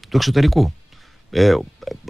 του εξωτερικού. Ε,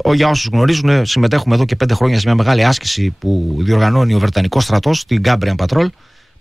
ο- για όσους γνωρίζουν, ε, συμμετέχουμε εδώ και πέντε χρόνια σε μια μεγάλη άσκηση που διοργανώνει ο Βρετανικός στρατός, την Gabriel Patrol,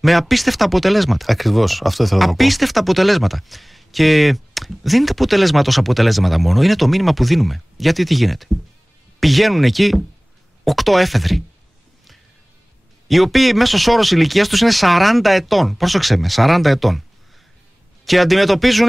με απίστευτα αποτελέσματα. Ακριβώς. Αυτό ήθελα να πω. Απίστευτα αποτελέσματα. Και δεν είναι τα αποτελέσματα ω αποτελέσματα μόνο, είναι το μήνυμα που δίνουμε. Γιατί τι γίνεται; Πηγαίνουν εκεί οκτώ έφεδροι. Οι οποίοι μέσω όρο ηλικίας τους είναι 40 ετών. Πρόσεξε με, 40 ετών. Και αντιμετωπίζουν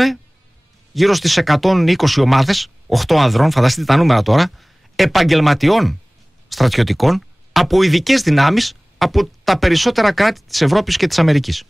γύρω στις 120 ομάδες, 8 ανδρών, φανταστείτε τα νούμερα τώρα, επαγγελματιών στρατιωτικών από ειδικές δυνάμεις από τα περισσότερα κράτη της Ευρώπης και της Αμερικής.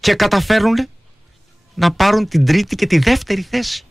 Και καταφέρνουν να πάρουν την τρίτη και τη δεύτερη θέση.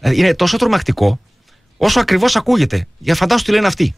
Δηλαδή είναι τόσο τρομακτικό, όσο ακριβώς ακούγεται. Για φαντάσου τι λένε αυτοί.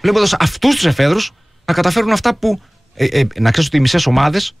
Βλέποντας αυτούς τους εφέδρους να καταφέρουν αυτά που. Ε, ε, να ξέρεις ότι οι μισές ομάδες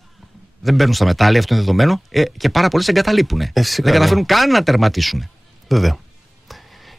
δεν παίρνουν στα μετάλλια, αυτό είναι δεδομένο, ε, και πάρα πολλές εγκαταλείπουν. Ε, φυσικά, δεν ναι. καταφέρουν καν να τερματίσουν. Βέβαια.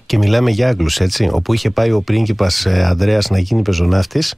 Και μιλάμε για Άγγλους, έτσι. Όπου είχε πάει ο πρίγκιπας Ανδρέας να γίνει πεζοναύτης,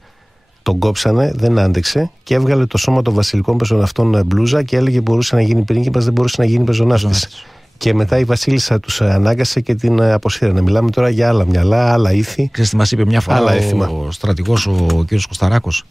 τον κόψανε, δεν άντεξε και έβγαλε το σώμα των βασιλικών πεζοναυτών ε, μπλούζα και έλεγε μπορούσε να γίνει πρίγκιπας, δεν μπορούσε να γίνει πεζοναύτης. Πεζοναύτης. Και μετά η Βασίλισσα τους ανάγκασε και την ε, αποσύρανε. Μιλάμε τώρα για άλλα μυαλά, άλλα ήθη. Ξέρεις τι μας είπε μια φορά Άλλα ο, έθιμα. ο στρατηγός ο κύριος Κωνσταράκος. Ε,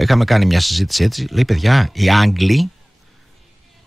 Είχαμε κάνει μια συζήτηση έτσι. Λέει παιδιά, οι Άγγλοι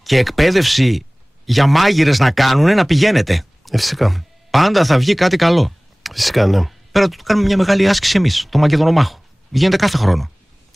και εκπαίδευση για μάγειρες να κάνουν να πηγαίνετε. Ε, φυσικά. Πάντα θα βγει κάτι καλό. Φυσικά, ναι. Πέρα του κάνουμε μια μεγάλη άσκηση εμείς, το Μακεδονομάχο. Γίνεται κάθε χρόνο.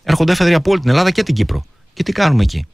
Έρχονται έφεδροι από όλη την Ελλάδα και την Κύπρο. Και τι κάνουμε εκεί.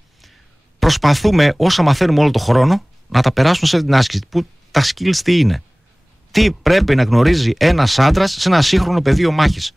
Προσπαθούμε όσα μαθαίνουμε όλο το χρόνο να τα περάσουμε σε αυτή την άσκηση. Που τα skills τι είναι. Τι πρέπει να γνωρίζει ένας άντρας σε ένα σύγχρονο πεδίο μάχης.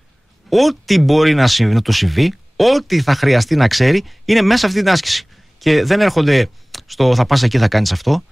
Ό,τι μπορεί να, συμβεί, να του συμβεί, ό,τι θα χρειαστεί να ξέρει, είναι μέσα σε αυτή την άσκηση. Και δεν έρχονται στο θα πας εκεί, θα κάνεις αυτό.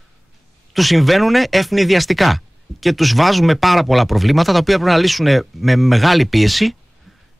Τους συμβαίνουν ευνηδιαστικά. Και τους βάζουμε πάρα πολλά προβλήματα τα οποία πρέπει να λύσουν με μεγάλη πίεση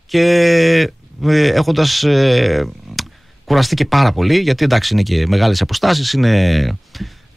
και ε, έχοντας ε, κουραστεί πάρα πολύ, γιατί εντάξει είναι και μεγάλες αποστάσεις, είναι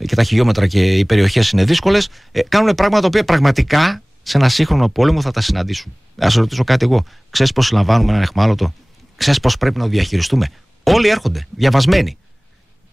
και τα χιλιόμετρα και οι περιοχές είναι δύσκολες. Ε, κάνουν πράγματα τα οποία πραγματικά σε ένα σύγχρονο πόλεμο θα τα συναντήσουν. Α ρωτήσω κάτι εγώ. Ξέρεις πώς λαμβάνουμε έναν εχμάλωτο, ξέρεις πώς πρέπει να το διαχειριστούμε; Όλοι έρχονται, διαβασμένοι.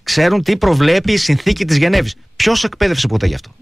Ξέρουν τι προβλέπει η συνθήκη της Γενέβης. Ποιος εκπαίδευσε ποτέ γι' αυτό;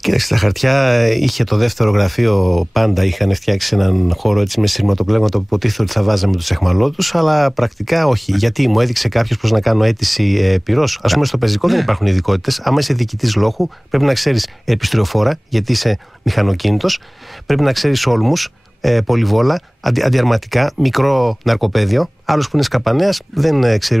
Κοίταξε, στα χαρτιά είχε το δεύτερο γραφείο πάντα είχαν φτιάξει έναν χώρο έτσι με σειρματοπλέγματα που υποτίθεται ότι θα βάζαμε τους εχμαλώτους, αλλά πρακτικά όχι. Ναι. Γιατί μου έδειξε κάποιος πώς να κάνω αίτηση ε, πυρός. Α πούμε, στο πεζικό ναι. δεν υπάρχουν ειδικότητες. Άμα είσαι διοικητής λόγου, πρέπει να ξέρεις επιστριοφόρα, γιατί είσαι μηχανοκίνητος. Πρέπει να ξέρεις όλμους, ε, πολυβόλα, αντι, αντιαρματικά, μικρό ναρκοπαίδιο. Άλλος που είναι σκαπανέας δεν ε, ξέρει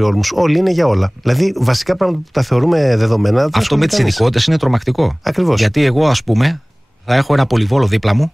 όρμου. Όλοι είναι για όλα. Δηλαδή, βασικά πράγματα που τα θεωρούμε δεδομένα. Αυτό με τις ειδικότητε είναι τρομακτικό. Ακριβώς. Γιατί εγώ, ας πούμε, θα έχω ένα πολυβόλο δίπλα μου,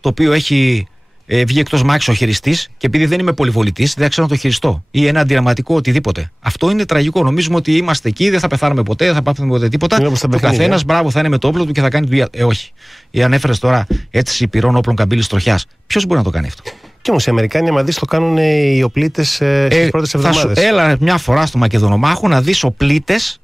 το οποίο έχει ε, βγει εκτός μάχης ο χειριστής και επειδή δεν είμαι πολυβολητής, δεν ξέρω να το χειριστώ. Ή ένα αντιραματικό οτιδήποτε. Αυτό είναι τραγικό. Νομίζουμε ότι είμαστε εκεί, δεν θα πεθάνουμε ποτέ, δεν θα πάθουμε ποτέ τίποτα. Ο καθένας, μπράβο, θα είναι με το όπλο του και θα κάνει δουλειά. Ε, όχι. Ή ανέφερε τώρα έτσι πυρών όπλων καμπύλης τροχιάς. Ποιος μπορεί να το κάνει αυτό; Και όμως οι Αμερικάνοι, άμα δεις, το κάνουν οι οπλίτες ε, στις ε, πρώτες εβδομάδες. Έλα μια φορά στο Μακεδονομάχο να δεις οπλίτες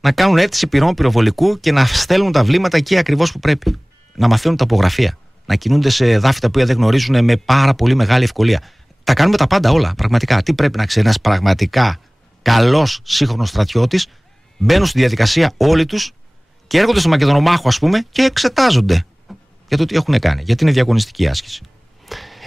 να κάνουν αίτηση πυρών πυροβολικού και να στέλνουν τα βλήματα εκεί ακριβώς που πρέπει. Να μαθαίνουν τα απογραφία να κινούνται σε δάφητα που δεν γνωρίζουν με πάρα πολύ μεγάλη ευκολία. Τα κάνουμε τα πάντα όλα. Πραγματικά. Τι πρέπει να ξέρει ένας πραγματικά καλός σύγχρονος στρατιώτης. Μπαίνουν στη διαδικασία όλοι τους και έρχονται στο Μακεδονομάχο, ας πούμε, και εξετάζονται για το τι έχουν κάνει. Γιατί είναι διαγωνιστική άσκηση.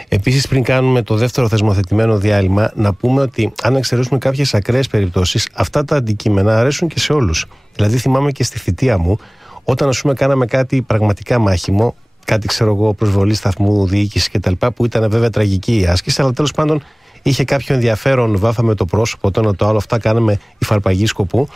Επίσης, πριν κάνουμε το δεύτερο θεσμοθετημένο διάλειμμα, να πούμε ότι αν εξαιρέσουμε κάποιες ακραίες περιπτώσεις, αυτά τα αντικείμενα αρέσουν και σε όλους. Δηλαδή, θυμάμαι και στη θητεία μου, όταν ας πούμε κάναμε κάτι πραγματικά μάχημο, κάτι ξέρω εγώ, προσβολή σταθμού, διοίκηση κτλ. που ήταν βέβαια τραγική η άσκηση, αλλά τέλος πάντων είχε κάποιο ενδιαφέρον, βάφαμε το πρόσωπο, το ένα το άλλο, αυτά κάναμε υφαρπαγή σκοπού.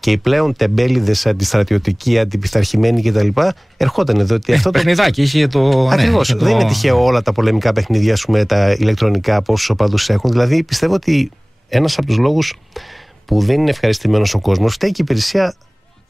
Και οι πλέον τεμπέληδες αντιστρατιωτικοί, αντιπιθαρχημένοι κτλ. ερχόταν εδώ. Ότι ε, αυτό παιχνιδάκι, είχε το. Ακριβώς. Ναι, Δεν είναι τυχαίο όλα τα πολεμικά παιχνίδια, πούμε, τα ηλεκτρονικά, πόσους οπαδούς έχουν. Δηλαδή πιστεύω ότι ένας από τους λόγους που δεν είναι ευχαριστημένος ο κόσμος φταίει και η υπηρεσία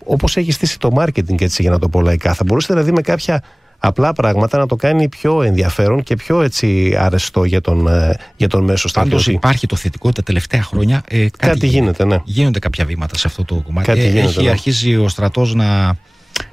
όπως έχει στήσει το marketing, έτσι για να το πω λαϊκά. Θα μπορούσε δηλαδή με κάποια απλά πράγματα να το κάνει πιο ενδιαφέρον και πιο έτσι αρεστό για τον, ε, για τον μέσο στρατιώτη. Πάντως υπάρχει το θετικό τα τελευταία χρόνια. Ε, κάτι, κάτι γίνεται, ναι. Γίνονται κάποια βήματα σε αυτό το κομμάτι. Κάτι ε, γίνεται, έχει ναι. αρχίσει ο στρατός να,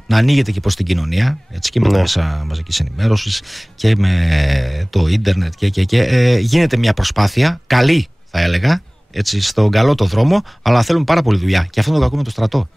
να ανοίγεται και προς την κοινωνία έτσι, και με ναι. τα μέσα μαζικής ενημέρωσης και με το ίντερνετ και, και, και ε, γίνεται μια προσπάθεια καλή θα έλεγα έτσι, στον καλό το δρόμο αλλά θέλουν πάρα πολύ δουλειά και αυτό είναι το κακό με το στρατό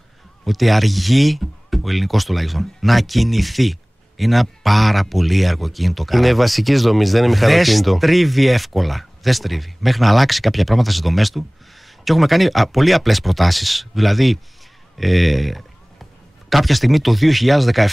ότι αργεί ο ελληνικός τουλάχιστον να κινηθεί είναι πάρα πολύ αργοκίνητο καράβι. Είναι βασικής δομής, δεν είναι μηχανοκίνητο. Δεν στρίβει εύκολα. Δεν στρίβει. Μέχρι να αλλάξει κάποια πράγματα στις δομές του. Και έχουμε κάνει α, πολύ απλές προτάσεις. Δηλαδή, ε, κάποια στιγμή το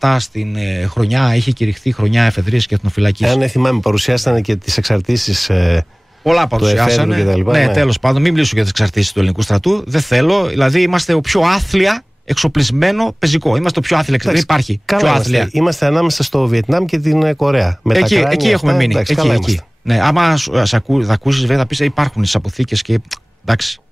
2017 στην ε, χρονιά είχε κηρυχθεί χρονιά εφεδρείας και εθνοφυλακής. Αν θυμάμαι, παρουσιάσανε και τις εξαρτήσεις. Ε, Πολλά παρουσιάσανε. ναι, ναι. τέλος πάντων, μην μιλήσω για τις εξαρτήσεις του ελληνικού στρατού. Δεν θέλω. Δηλαδή, είμαστε ο πιο άθλια εξοπλισμένο πεζικό. Είμαστε το πιο άθλια. Δεν υπάρχει καλά πιο άθλια. Είμαστε. είμαστε ανάμεσα στο Βιετνάμ και την ε, Κορέα. Με εκεί, τα εκεί έχουμε μείνει. Εντάξει, εκεί, εκεί. Ναι, άμα θα ακούσεις, βέβαια θα πεις «Ε, υπάρχουν τις αποθήκες και. Εντάξει.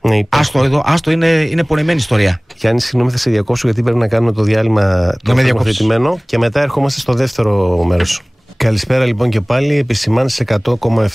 Ναι, άστο εδώ, άστο είναι, είναι πονεμένη ιστορία. Γιάννη, συγγνώμη, θα σε διακόσω γιατί πρέπει να κάνουμε το διάλειμμα το νομοθετημένο και μετά ερχόμαστε στο δεύτερο μέρος. Καλησπέρα λοιπόν και πάλι. Επισημάνσεις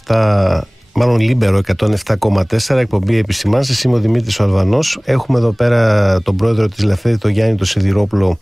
100,7 μάλλον Λίμπερο 107,4, εκπομπή επισημάνσεις. Είμαι ο Δημήτρης ο Αλβανός. Έχουμε εδώ πέρα τον πρόεδρο της Λαφέδη, τον Γιάννη το Σιδηρόπουλο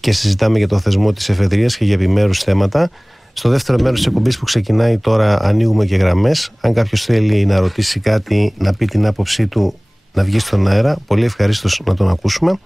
και συζητάμε για το θεσμό της εφεδρείας και για επιμέρους θέματα. Στο δεύτερο μέρος της εκπομπής που ξεκινάει τώρα ανοίγουμε και γραμμές. Αν κάποιος θέλει να ρωτήσει κάτι, να πει την άποψή του, να βγει στον αέρα, πολύ ευχαρίστως να τον ακούσουμε.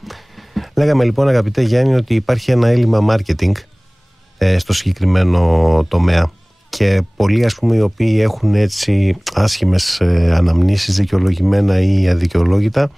Λέγαμε λοιπόν αγαπητέ Γιάννη ότι υπάρχει ένα έλλειμμα marketing ε, στο συγκεκριμένο τομέα και πολλοί ας πούμε οι οποίοι έχουν έτσι άσχημες ε, αναμνήσεις δικαιολογημένα ή αδικαιολόγητα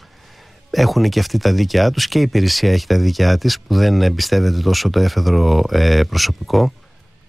έχουν και αυτοί τα δίκαιά τους και η υπηρεσία έχει τα δίκαιά της που δεν εμπιστεύεται τόσο το έφεδρο ε, προσωπικό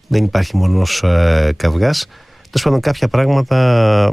δεν υπάρχει μονός ε, καυγάς Τέλος πάντων, κάποια πράγματα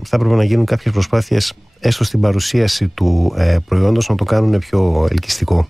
θα έπρεπε να γίνουν κάποιες προσπάθειες έστω στην παρουσίαση του ε, προϊόντος να το κάνουν πιο ελκυστικό.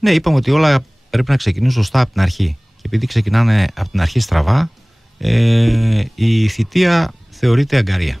Ναι, είπαμε ότι όλα πρέπει να ξεκινούν σωστά από την αρχή. Και επειδή ξεκινάνε από την αρχή στραβά, ε, η θητεία θεωρείται αγκαρία.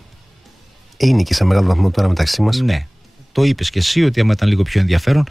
Είναι και σε μεγάλο βαθμό τώρα μεταξύ μας. Ναι. Το είπες και εσύ ότι άμα ήταν λίγο πιο ενδιαφέρον.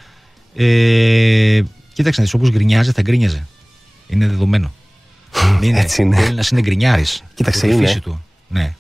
Ε, κοίταξε να δεις, όπως γκρινιάζει, θα γκρίνιαζε. Είναι δεδομένο. είναι, Έτσι είναι. Ο Έλληνα είναι γκρινιάρη. Κοίταξε, είναι. Φύση του. Ναι.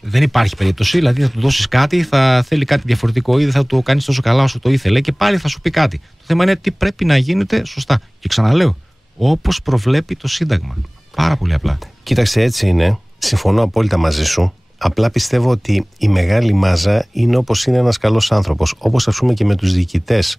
δεν υπάρχει περίπτωση. Δηλαδή θα του δώσεις κάτι, θα θέλει κάτι διαφορετικό ή δεν θα το κάνεις τόσο καλά όσο το ήθελε και πάλι θα σου πει κάτι. Το θέμα είναι τι πρέπει να γίνεται σωστά. Και ξαναλέω, όπως προβλέπει το Σύνταγμα. Πάρα πολύ απλά. Κοίταξε, έτσι είναι. Συμφωνώ απόλυτα μαζί σου. Απλά πιστεύω ότι η μεγάλη μάζα είναι όπως είναι ένας καλός άνθρωπος. Όπως ας πούμε και με τους διοικητές.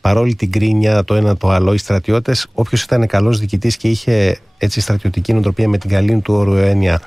Παρόλη την κρίνια, το ένα το άλλο, οι στρατιώτες, όποιος ήταν καλός διοικητής και είχε έτσι στρατιωτική νοοτροπία με την καλή του όρου έννοια,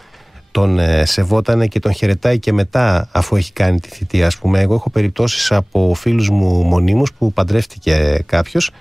τον ε, σεβότανε και τον χαιρετάει και μετά αφού έχει κάνει τη θητεία. Ας πούμε, εγώ έχω περιπτώσεις από φίλους μου μονίμους που παντρεύτηκε κάποιος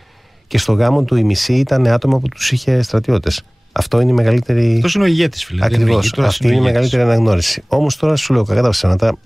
και στο γάμο του η μισή ήταν άτομα που τους είχε στρατιώτες. Αυτό είναι η μεγαλύτερη. Αυτός είναι ο ηγέτης, φίλε. Ακριβώς. Αυτή είναι, η μεγαλύτερη αναγνώριση. Όμως τώρα σου λέω κατά τα ψέματα,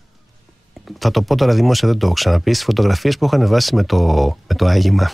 θα το πω τώρα δημόσια, δεν το έχω ξαναπεί. Στις φωτογραφίες που έχω ανεβάσει με το, με το άγημα,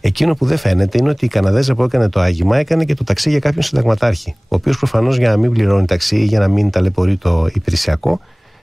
εκείνο που δεν φαίνεται είναι ότι η Καναδέζα που έκανε το άγημα έκανε και το ταξί για κάποιον συνταγματάρχη. Ο οποίος προφανώς για να μην πληρώνει ταξί ή για να μην ταλαιπωρεί το υπηρεσιακό,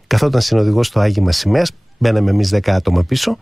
καθόταν συνοδηγός στο άγημα σημαίας, μπαίναμε εμείς 10 άτομα πίσω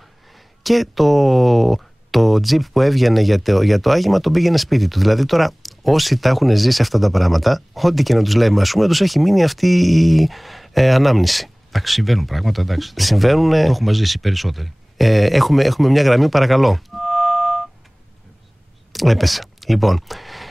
και το, το τζιπ που έβγαινε για το, για το άγημα τον πήγαινε σπίτι του. Δηλαδή τώρα όσοι τα έχουν ζήσει αυτά τα πράγματα, ό,τι και να τους λέμε, ας πούμε, τους έχει μείνει αυτή η ε, ανάμνηση. Εντάξει, συμβαίνουν πράγματα, εντάξει. Συμβαίνουν. Το έχουμε ζήσει περισσότεροι. Ε, έχουμε, έχουμε μια γραμμή, παρακαλώ. Έπεσε. Λοιπόν,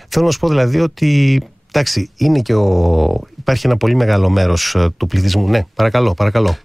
θέλω να σου πω δηλαδή ότι εντάξει, είναι και ο... υπάρχει ένα πολύ μεγάλο μέρος ε, του πληθυσμού. Ναι, παρακαλώ, παρακαλώ.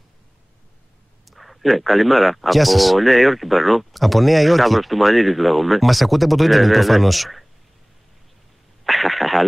Ναι, καλημέρα. Γεια από σας. Νέα Υόρκη παίρνω. Από Νέα Υόρκη. Σταύρος Τουμανίδης λέγομαι. Μας ακούτε από το Ναι, ίντερνετ ναι, ναι. προφανώς.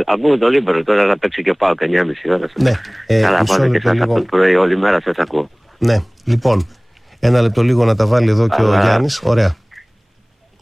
Ακούμε το Λίμπερο τώρα να παίξει και πάω 9.30 ώρα. Ναι, ε, Καλά μισό πάτε και λεπτό σας λίγο. ακούω το πρωί, όλη μέρα σας ακούω. Ναι, λοιπόν, ένα λεπτό λίγο να τα βάλει εδώ και ο Αλλά- Γιάννης. Ωραία.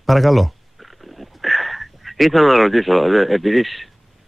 Παρακαλώ. Ήθελα να ρωτήσω, ε, επειδή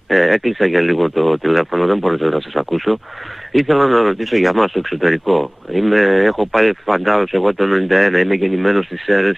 ε, έκλεισα για λίγο το τηλέφωνο, δεν μπορούσα να σας ακούσω. Ήθελα να ρωτήσω για μας το εξωτερικό. Είμαι, έχω πάει φαντάρος εγώ το 91, είμαι γεννημένος στις Σέρες,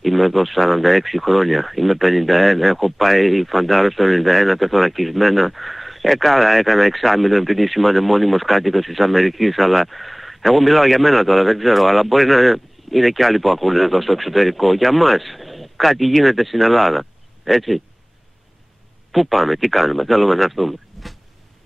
είμαι εδώ 46 χρόνια, είμαι 51, έχω πάει φαντάρος το 91 τεθωρακισμένα. Ε, καλά, έκανα εξάμεινο επειδή σήμανε μόνιμος κάτοικος της Αμερικής, αλλά εγώ μιλάω για μένα τώρα, δεν ξέρω, αλλά μπορεί να είναι και άλλοι που ακούνε εδώ στο εξωτερικό. Για μας, κάτι γίνεται στην Ελλάδα, έτσι. Πού πάμε, τι κάνουμε, θέλουμε να έρθουμε.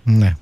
Ναι.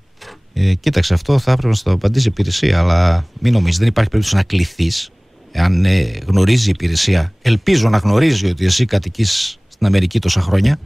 Ε, κοίταξε, αυτό θα έπρεπε να στο απαντήσει η υπηρεσία, αλλά μην νομίζεις, δεν υπάρχει περίπτωση να κληθείς. Αν ε, γνωρίζει η υπηρεσία, ελπίζω να γνωρίζει ότι εσύ κατοικείς στην Αμερική τόσα χρόνια,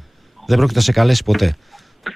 δεν πρόκειται να σε καλέσει ποτέ.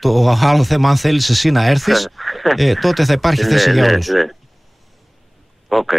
Το άλλο θέμα, αν θέλεις εσύ να έρθεις, ε, τότε θα υπάρχει θέση για όλους. ναι. Οκ.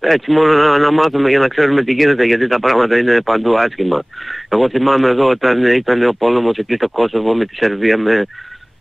Έτσι μόνο να, να μάθουμε για να ξέρουμε τι γίνεται γιατί τα πράγματα είναι παντού άσχημα. Εγώ θυμάμαι εδώ όταν ήταν ο πόλεμος εκεί στο Κόσοβο με τη Σερβία με,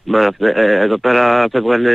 με αυτε- ε, εδώ πέρα φεύγανε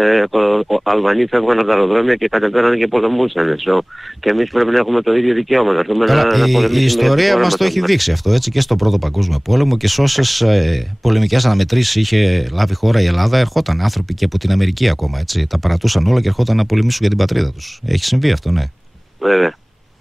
ε, ο- ο- Αλβανοί φεύγαν από τα αεροδρόμια και κατεβαίνανε και πολεμούσαν. So, και εμείς πρέπει να έχουμε το ίδιο δικαίωμα. Να, έρθουμε να, Καλά, να η, πολεμήσουμε η για τη ιστορία χώρα μας μας, το ας έχει πούμε. δείξει αυτό έτσι και στο Πρώτο Παγκόσμιο Πόλεμο και σε όσες ε, πολεμικές αναμετρήσεις είχε λάβει η χώρα η Ελλάδα, ερχόταν άνθρωποι και από την Αμερική ακόμα. Έτσι. Τα παρατούσαν όλα και ερχόταν να πολεμήσουν για την πατρίδα τους. Έχει συμβεί αυτό, ναι. Βέβαια.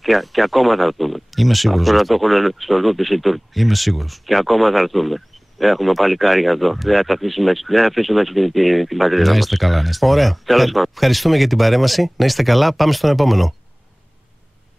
Και, και ακόμα θα έρθουμε. Είμαι Αυτό σίγουρο. να το έχουν στο νου τους οι Τούρκοι. Είμαι σίγουρος. Και ακόμα θα έρθουμε. Έχουμε παλικάρια εδώ. Δεν θα αφήσουμε, δεν θα αφήσουμε έτσι την, την, την πατρίδα Να μας. είστε καλά, να είστε καλά. Ωραία. Τέλος Ευχα- πάντων. Ευχαριστούμε για την παρέμβαση. Να είστε καλά. Πάμε στον επόμενο.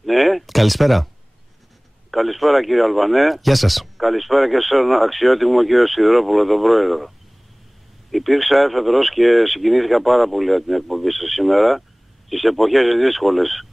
Ναι, Καλησπέρα. καλησπέρα κύριε Αλβανέ. Γεια σας. Καλησπέρα και στον αξιότιμο κύριο Σιδηρόπουλο, τον πρόεδρο. Υπήρξα έφεδρος και συγκινήθηκα πάρα πολύ από την εκπομπή σας σήμερα. Τις εποχές τις δύσκολες.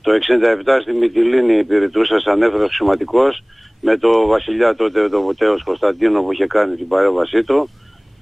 Το 67 στη Μυτιλίνη υπηρετούσα σαν έφεδρος αξιωματικός με το βασιλιά τότε το Βουτέος Κωνσταντίνο που είχε κάνει την παρέμβασή του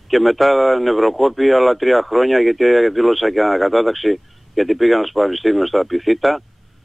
και μετά νευροκόπη άλλα τρία χρόνια γιατί δήλωσα και ανακατάταξη γιατί πήγα στο πανεπιστήμιο στα Πυθίτα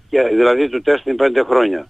και δηλαδή του τεστ είναι πέντε χρόνια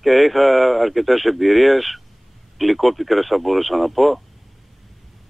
και είχα αρκετές εμπειρίες, γλυκόπικρες θα μπορούσα να πω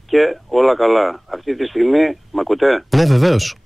και όλα καλά. Αυτή τη στιγμή, μ' ακούτε, Ναι, βεβαίως.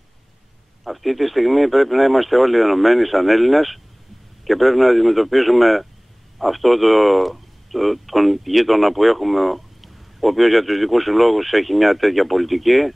αυτή τη στιγμή πρέπει να είμαστε όλοι ενωμένοι σαν Έλληνες και πρέπει να αντιμετωπίζουμε αυτό το, το, τον γείτονα που έχουμε ο οποίος για τους δικούς του λόγους έχει μια τέτοια πολιτική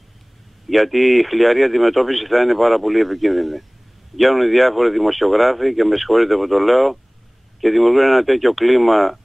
γιατί η χλιαρή αντιμετώπιση θα είναι πάρα πολύ επικίνδυνη. Βγαίνουν διάφοροι δημοσιογράφοι και με συγχωρείτε που το λέω και δημιουργούν ένα τέτοιο κλίμα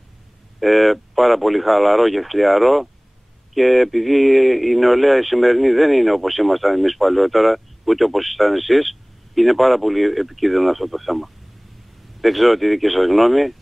ε, πάρα πολύ χαλαρό και χλιαρό και επειδή η νεολαία η σημερινή δεν είναι όπως ήμασταν εμείς παλαιότερα ούτε όπως ήσταν εσείς είναι πάρα πολύ επικίνδυνο αυτό το θέμα. Δεν ξέρω τη δική σας γνώμη.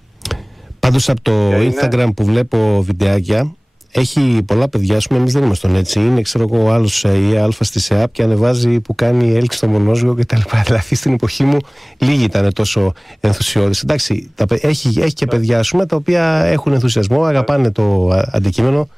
Πάντως από το Ποια είναι; Instagram που βλέπω βιντεάκια έχει πολλά παιδιά, ας πούμε, εμείς δεν είμαστε στον έτσι. Είναι, ξέρω εγώ, άλλος η Α στη ΣΕΑΠ και ανεβάζει που κάνει έλξη στο μονόζυγο κτλ. Δηλαδή στην εποχή μου λίγοι ήταν τόσο ενθουσιώδεις. Εντάξει, τα, έχει, έχει και παιδιά, ας πούμε, τα οποία έχουν ενθουσιασμό, αγαπάνε το αντικείμενο.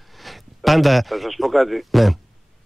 Πάντα... Θα σας πω κάτι. Ναι.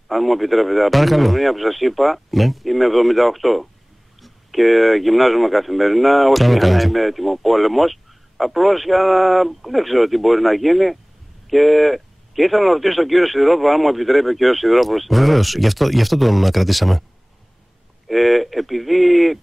Αν μου επιτρέπετε, από Παρακαλώ. την ημερομηνία που σας είπα, Ναι. είμαι 78 και γυμνάζομαι καθημερινά, όχι Καλά για να κάνετε. είμαι έτοιμο πόλεμος, απλώς για να δεν ξέρω τι μπορεί να γίνει και, και ήθελα να ρωτήσω τον κύριο Σιδηρόπουλο, αν μου επιτρέπει ο κύριος Σιδηρόπουλος στην Βεβαίως, ερώτηση. γι' αυτό, γι' αυτό τον κρατήσαμε. Ε, επειδή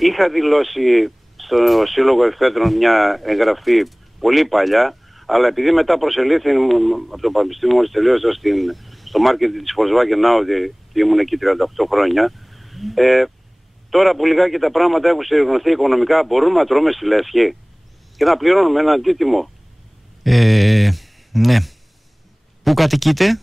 είχα δηλώσει στο Σύλλογο Ευθέτρων μια εγγραφή πολύ παλιά, αλλά επειδή μετά προσελήφθη από το Πανεπιστήμιο μόλις τελείωσα στην, στο μάρκετ της Volkswagen Audi και ήμουν εκεί 38 χρόνια, ε, τώρα που λιγάκι τα πράγματα έχουν συρριγνωθεί οικονομικά, μπορούμε να τρώμε στη λέσχη; Και να πληρώνουμε ένα αντίτιμο. Ε, ναι. Πού κατοικείτε;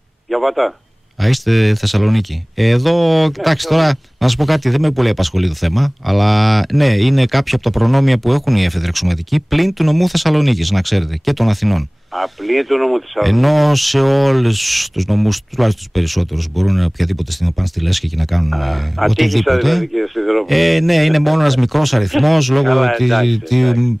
Για βατά. Α, είστε Θεσσαλονίκη. Εδώ, κοιτάξτε τώρα, να σας πω κάτι, δεν με πολύ απασχολεί το θέμα, αλλά ναι, είναι κάποια από τα προνόμια που έχουν οι έφεδροι εξωματικοί πλην του νομού Θεσσαλονίκης, να ξέρετε, και των Αθηνών. Απλή του νόμου της Αυγής. Ενώ σε όλους τους νομούς, τουλάχιστον τους περισσότερους, μπορούν οποιαδήποτε στιγμή να πάνε στη Λέσχη και να κάνουν ε, Ατύχησα δηλαδή οτιδήποτε. κύριε Σιδηρόπουλο. Ε, ναι, είναι μόνο ένας μικρός αριθμός λόγω Καλά, ότι. εντάξει, τη- εντάξει.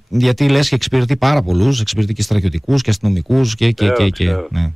γιατί η Λέσχη εξυπηρετεί πάρα πολλούς, εξυπηρετεί και στρατιωτικούς και αστυνομικούς και. και, Ξέρω, και, και ξέρω. ναι.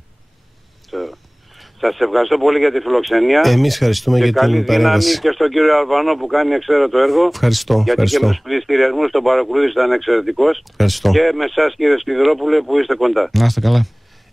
Σας ευχαριστώ πολύ για τη φιλοξενία. Εμείς ευχαριστούμε και για καλή την δύναμη παρέμβαση. και στον κύριο Αλβανό που κάνει εξαίρετο έργο. Ευχαριστώ. Γιατί και ευχαριστώ. με τους πληστηριασμούς τον παρακολούθησε ήταν εξαιρετικός. ευχαριστώ. Και με εσάς κύριε Σπιδρόπουλε που είστε κοντά. Να είστε καλά.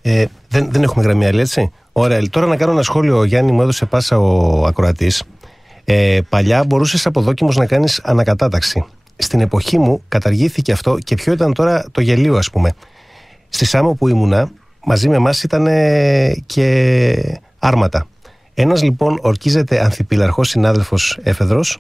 Ε, δεν, δεν έχουμε γραμμή άλλη, έτσι; Ωραία. Τώρα να κάνω ένα σχόλιο. Ο Γιάννη μου έδωσε πάσα ο ακροατής. Ε, παλιά μπορούσες από δόκιμος να κάνεις ανακατάταξη. Στην εποχή μου καταργήθηκε αυτό και ποιο ήταν τώρα το γελίο, ας πούμε. Στη Σάμο που ήμουνα, μαζί με εμάς ήταν και άρματα. Ένας λοιπόν ορκίζεται ανθιπυλαρχό συνάδελφος έφεδρος,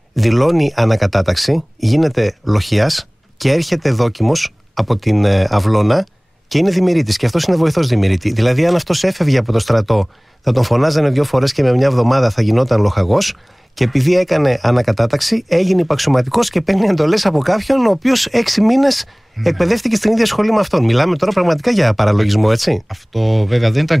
δηλώνει ανακατάταξη, γίνεται λοχεία και έρχεται δόκιμος από την ε, αυλώνα και είναι δημηρίτη. Και αυτός είναι βοηθός δημηρίτη. Δηλαδή, αν αυτός έφευγε από το στρατό, θα τον φωνάζανε δύο φορές και με μια εβδομάδα θα γινόταν λοχαγός. Και επειδή έκανε ανακατάταξη, έγινε υπαξιωματικός και παίρνει εντολές από κάποιον ο οποίος έξι μήνες εκπαιδεύτηκε στην ίδια σχολή με αυτόν. Μιλάμε τώρα πραγματικά για παραλογισμό, έτσι. Αυτό βέβαια δεν ήταν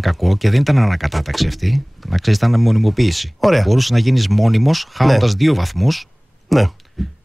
κακό και δεν ήταν ανακατάταξη αυτή. Να ξέρεις, ήταν μονιμοποίηση. Ωραία. Μπορούσε να γίνεις μόνιμος, χάνοντας δύο βαθμούς, Ναι.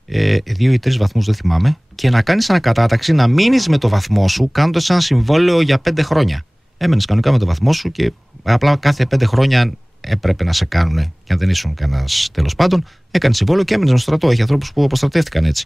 ε, δύο ή τρεις βαθμούς, δεν θυμάμαι, και να κάνεις ανακατάταξη, να μείνεις με το βαθμό σου, κάνοντας ένα συμβόλαιο για πέντε χρόνια. Έμενες κανονικά με το βαθμό σου και απλά κάθε πέντε χρόνια έπρεπε να σε κάνουν, και αν δεν ήσουν κανένας τέλος πάντων, έκανε συμβόλαιο και έμενε στο στρατό. Έχει ανθρώπους που αποστρατεύτηκαν έτσι.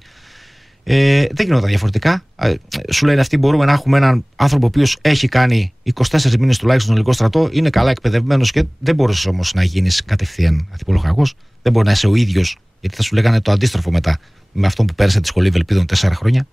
Ε, δεν γινόταν διαφορετικά. Ε, σου λένε αυτοί μπορούμε να έχουμε έναν άνθρωπο ο οποίος έχει κάνει 24 μήνες τουλάχιστον στον ελληνικό στρατό, είναι καλά εκπαιδευμένος και δεν μπορούσες όμως να γίνεις κατευθείαν αθυπολογαγό. Δεν μπορεί να είσαι ο ίδιος, γιατί θα σου λέγανε το αντίστροφο μετά. Με αυτόν που πέρασε τη σχολή Βελπίδων 4 χρόνια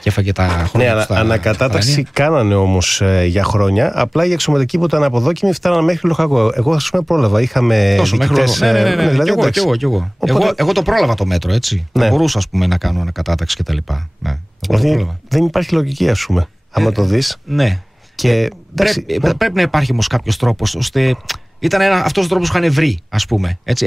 και έφαγε τα χρόνια Ναι, τους ανα, στα ανακατάταξη Βαλκάνια. κάνανε όμως για χρόνια. Απλά οι εξωματικοί που ήταν αποδόκιμοι φτάνανε μέχρι λοχαγό. Εγώ, ας πούμε, πρόλαβα. Είχαμε. Τόσο μέχρι διοικητές, λόγο. Ναι, ναι, ναι. ε, ναι, δηλαδή, κι εγώ, εντάξει. κι εγώ, κι εγώ. Οπότε- εγώ. Εγώ το πρόλαβα το μέτρο, έτσι. Ναι. Θα μπορούσα, ας πούμε, να κάνω ανακατάταξη κτλ. Ναι, εγώ το Δηλαδή, πρόλαβα. δεν υπάρχει λογική, ας πούμε. Άμα Ε, το δεις. Ναι. Και. εντάξει, Πρέπει, ναι. πρέπει να υπάρχει όμως κάποιος τρόπος ώστε. Ήταν αυτός ο τρόπος που είχαν βρει, ας πούμε. Έτσι,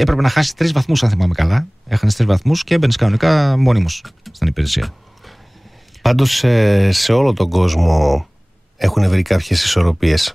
έπρεπε να χάσει τρεις βαθμούς, αν θυμάμαι καλά. Έχανε τρεις βαθμούς και έμπαινες κανονικά μόνιμος στην υπηρεσία. Πάντως σε, σε όλο τον κόσμο έχουν βρει κάποιες ισορροπίες.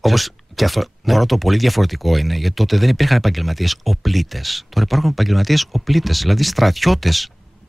Όπως Ξέρεις, και αυτό. Ναι. Τώρα το πολύ διαφορετικό είναι γιατί τότε δεν υπήρχαν επαγγελματίες οπλίτες. Τώρα υπάρχουν επαγγελματίες οπλίτες, δηλαδή στρατιώτες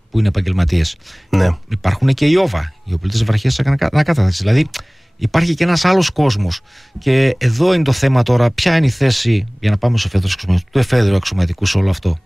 που είναι επαγγελματίες. ναι. Υπάρχουν και οι όβα, οι οπλίτες βραχίε ανακατάταξη. Δηλαδή υπάρχει και ένας άλλος κόσμος. Και εδώ είναι το θέμα τώρα, ποια είναι η θέση, για να πάμε στο εφέδρο αξιωματικού, του εφέδρου αξιωματικού σε όλο αυτό.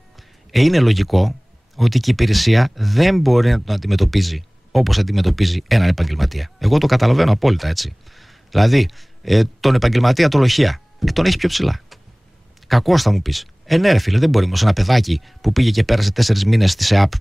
Ε, είναι λογικό ότι και η υπηρεσία δεν μπορεί να τον αντιμετωπίζει όπως αντιμετωπίζει έναν επαγγελματία. Εγώ το καταλαβαίνω απόλυτα έτσι. Δηλαδή, ε, τον επαγγελματία το λοχεία, ε, τον έχει πιο ψηλά. Κακό θα μου πεις. Ε, ναι, ρε φίλε, δεν μπορεί όμως ένα παιδάκι που πήγε και πέρασε τέσσερις μήνες στη ΣΕΑΠ.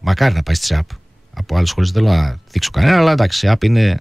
Μακάρι να πάει στη ΣΕΑΠ. Από άλλες χώρες δεν θέλω να δείξω κανένα, αλλά εντάξει, ΣΕΑΠ είναι.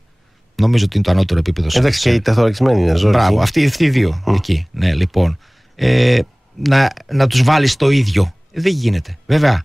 Νομίζω ότι είναι το ανώτερο επίπεδο. σε- Εντάξει, και σε- οι τεθωρακισμένοι είναι ζώρικοι. Μπράβο, αυτοί, αυτοί οι δύο εκεί. Ναι, λοιπόν. Ε, να να τους βάλεις το ίδιο. Ε, δεν γίνεται. Βέβαια,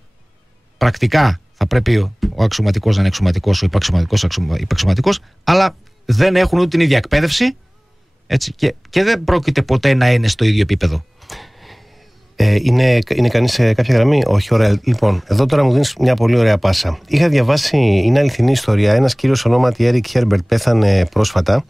πρακτικά θα πρέπει ο, ο αξιωματικός να είναι αξιωματικός, ο υπαξιωματικός υπαξιωματικός, αλλά δεν έχουν ούτε την ίδια εκπαίδευση έτσι, και, και δεν πρόκειται ποτέ να είναι στο ίδιο επίπεδο. Ε, είναι είναι κανείς σε κάποια γραμμή, Όχι, ωραία. Λοιπόν, εδώ τώρα μου δίνεις μια πολύ ωραία πάσα. Είχα διαβάσει, είναι αληθινή ιστορία. Ένας κύριος ονόματι Eric Herbert πέθανε πρόσφατα.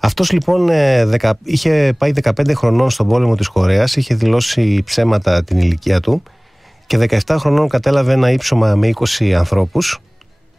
Αυτός λοιπόν ε, δεκα, είχε πάει 15 χρονών στον πόλεμο της Κορέας, είχε δηλώσει ψέματα την ηλικία του και 17 χρονών κατέλαβε ένα ύψωμα με 20 ανθρώπους,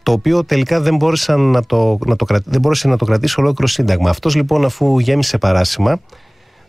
το οποίο τελικά δεν, μπόρεσαν να το, να το, δεν μπόρεσε να το κρατήσει ολόκληρο σύνταγμα. Αυτός λοιπόν, αφού γέμισε παράσημα,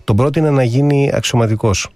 τον πρότεινε να γίνει αξιωματικός.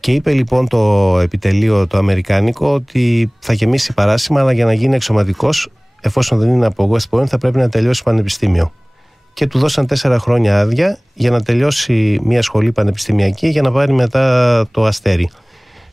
Και είπε λοιπόν το επιτελείο το Αμερικάνικο ότι θα γεμίσει παράσημα, αλλά για να γίνει αξιωματικός, εφόσον δεν είναι από West Point, θα πρέπει να τελειώσει πανεπιστήμιο. Και του δώσαν τέσσερα χρόνια άδεια για να τελειώσει μια σχολή πανεπιστημιακή για να πάρει μετά το αστέρι.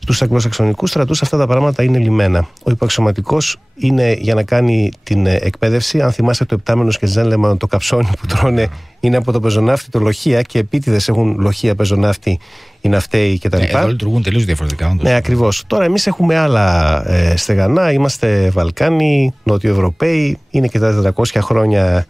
Στου αγγλοσαξονικούς στρατούς αυτά τα πράγματα είναι λιμένα. Ο υπαξιωματικός είναι για να κάνει την ε, εκπαίδευση. Αν θυμάστε το επτάμενος και ζέλεμα, το καψόνι που τρώνε είναι από το πεζοναύτη το λοχεία και επίτηδες έχουν λοχεία πεζοναύτη οι ναυτέοι κτλ. Ναι, εδώ λειτουργούν τελείως διαφορετικά. Όντως. Ναι, ακριβώς. Τώρα εμείς έχουμε άλλα ε, στεγανά. Είμαστε Βαλκάνοι, Νότιο Ευρωπαίοι. Είναι και τα 400 χρόνια.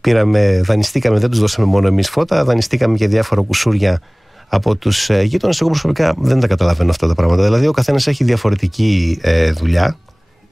Πήραμε, δανειστήκαμε, δεν τους δώσαμε μόνο εμείς φώτα, δανειστήκαμε και διάφορα κουσούρια από τους ε, γείτονες. Εγώ προσωπικά δεν τα καταλαβαίνω αυτά τα πράγματα. Δηλαδή, ο καθένας έχει διαφορετική ε, δουλειά.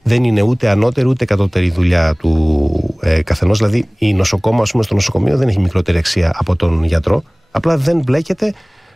Δεν είναι ούτε ανώτερη ούτε κατώτερη δουλειά του ε, καθενός. Δηλαδή, η νοσοκόμα, ας πούμε, στο νοσοκομείο δεν έχει μικρότερη αξία από τον γιατρό. Απλά δεν μπλέκεται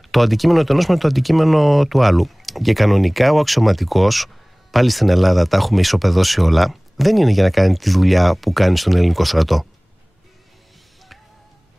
το αντικείμενο του ενός με το αντικείμενο του άλλου. Και κανονικά ο αξιωματικός, πάλι στην Ελλάδα τα έχουμε ισοπεδώσει όλα, δεν είναι για να κάνει τη δουλειά που κάνει στον ελληνικό στρατό.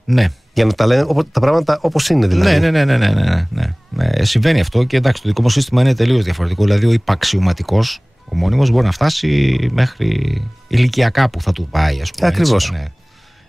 Ναι. Για να τα λένε τα πράγματα όπως είναι δηλαδή. Ναι, ναι, ναι, ναι, ναι, ναι, ναι. ναι. Συμβαίνει αυτό και εντάξει, το δικό μου σύστημα είναι τελείως διαφορετικό. Δηλαδή, ο υπαξιωματικός, ο μόνιμος, μπορεί να φτάσει μέχρι ηλικιακά που θα του πάει, ας πούμε. Ακριβώς. Ναι.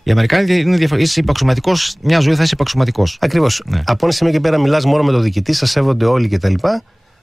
Οι Αμερικάνοι είναι διαφορετικοί. Είσαι υπαξιωματικός, μια ζωή θα είσαι υπαξιωματικός. Ακριβώς. Ναι. Από ένα σημείο και πέρα μιλάς μόνο με τον διοικητή, σα σέβονται όλοι κτλ.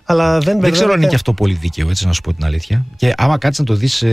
Αλλά δεν, δεν ξέρω αν είναι και αυτό πολύ δίκαιο, έτσι να σου πω την αλήθεια. Και άμα κάτσεις να το δεις.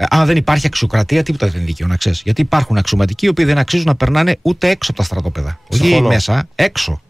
Ε, αν δεν υπάρχει αξιοκρατία, τίποτα δεν είναι δίκαιο να ξέρεις. Γιατί υπάρχουν αξιωματικοί οι οποίοι δεν αξίζουν να περνάνε ούτε έξω από τα στρατόπεδα. Όχι μέσα, έξω.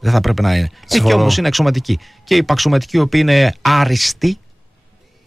Δεν θα πρέπει να είναι. Εκεί όμως είναι αξιωματικοί. Και οι υπαξιωματικοί οι οποίοι είναι άριστοι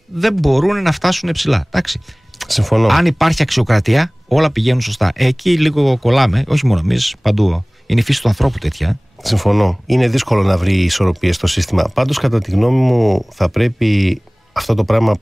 δεν μπορούν να φτάσουν ψηλά. Εντάξει. Συμφωνώ. Αν υπάρχει αξιοκρατία, όλα πηγαίνουν σωστά. Εκεί λίγο κολλάμε, όχι μόνο εμείς, παντού. Είναι η φύση του ανθρώπου τέτοια. Συμφωνώ. Είναι δύσκολο να βρει ισορροπίες στο σύστημα. Πάντως, κατά τη γνώμη μου, θα πρέπει αυτό το πράγμα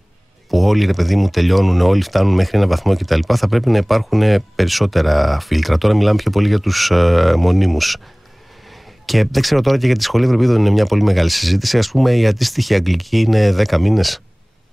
που όλοι ρε παιδί μου τελειώνουν, όλοι φτάνουν μέχρι ένα βαθμό κτλ. Θα πρέπει να υπάρχουν περισσότερα φίλτρα. Τώρα μιλάμε πιο πολύ για τους ε, μονίμους. Και δεν ξέρω τώρα και για τη σχολή Ευρωπίδων είναι μια πολύ μεγάλη συζήτηση. Α πούμε, η αντίστοιχη αγγλική είναι 10 μήνες,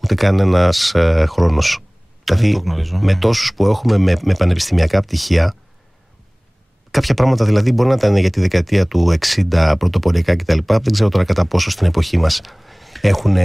ούτε καν ένας ε, χρόνος. Δηλαδή, με ναι. τόσους που έχουμε με, με πανεπιστημιακά πτυχία, κάποια πράγματα δηλαδή μπορεί να ήταν για τη δεκαετία του 60 πρωτοποριακά κτλ. Δεν ξέρω τώρα κατά πόσο στην εποχή μας έχουν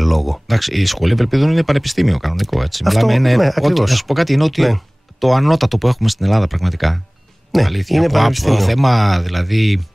λόγο. Εντάξει, η σχολή Ευελπίδων είναι πανεπιστήμιο κανονικό. Έτσι. Αυτό, Μιλάμε, είναι, ναι, ότι, να σου πω κάτι, είναι ότι ναι. το ανώτατο που έχουμε στην Ελλάδα πραγματικά. Ναι, αλήθεια, είναι από, από το θέμα δηλαδή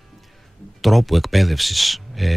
τρόπου εκπαίδευσης, ε,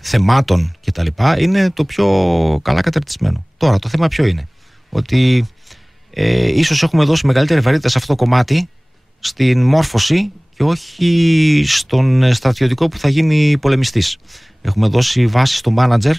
θεμάτων κτλ. είναι το πιο καλά κατερτισμένο. Τώρα το θέμα ποιο είναι; Ότι ε, ίσως έχουμε δώσει μεγαλύτερη βαρύτητα σε αυτό το κομμάτι στην μόρφωση και όχι στον στρατιωτικό που θα γίνει πολεμιστής. Έχουμε δώσει βάση στο μάνατζερ,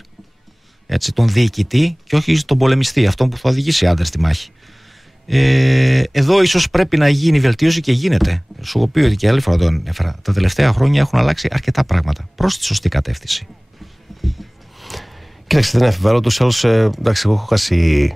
έτσι, τον διοικητή και όχι στον πολεμιστή, αυτόν που θα οδηγήσει άντρα στη μάχη. Ε, εδώ ίσως πρέπει να γίνει βελτίωση και γίνεται. Σου οποίο ότι και άλλη φορά το έφερα. Τα τελευταία χρόνια έχουν αλλάξει αρκετά πράγματα προς τη σωστή κατεύθυνση. Κοίταξε, δεν αφιβάλλω τους άλλους, ε, εντάξει, εγώ έχω χάσει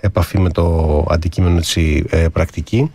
επαφή με το αντικείμενο της ε, πρακτική.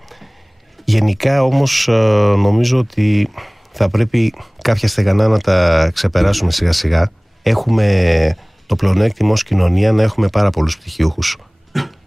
Γενικά όμως ε, νομίζω ότι θα πρέπει κάποια στεγανά να τα ξεπεράσουμε σιγά σιγά. Έχουμε το πλεονέκτημα ως κοινωνία να έχουμε πάρα πολλούς πτυχιούχους.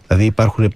δηλαδή υπάρχουν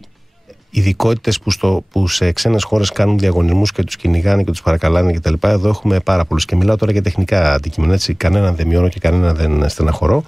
ειδικότητες που, που σε ξένες χώρες κάνουν διαγωνισμούς και τους κυνηγάνε και τους παρακαλάνε κτλ. Εδώ έχουμε πάρα πολλούς. Και μιλάω τώρα για τεχνικά αντικείμενα. Έτσι, κανέναν δεν μειώνω και κανέναν δεν στεναχωρώ.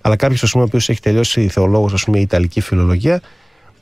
Αλλά κάποιος, ο οποίος έχει τελειώσει θεολόγος, ας πούμε, η Ιταλική φιλολογία,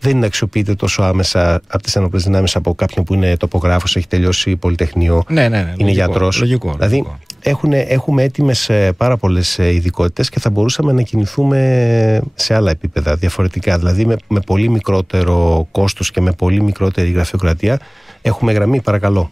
δεν αξιοποιείται τόσο άμεσα από τις ενόπλες δυνάμεις από κάποιον που είναι τοπογράφος, έχει τελειώσει πολυτεχνείο, ναι, ναι, ναι, είναι γιατρός. Λογικό, δηλαδή, Έχουν, έχουμε έτοιμες πάρα πολλές ε, ειδικότητες και θα μπορούσαμε να κινηθούμε σε άλλα επίπεδα διαφορετικά. Δηλαδή, με, με πολύ μικρότερο κόστος και με πολύ μικρότερη γραφειοκρατία. Έχουμε γραμμή, παρακαλώ.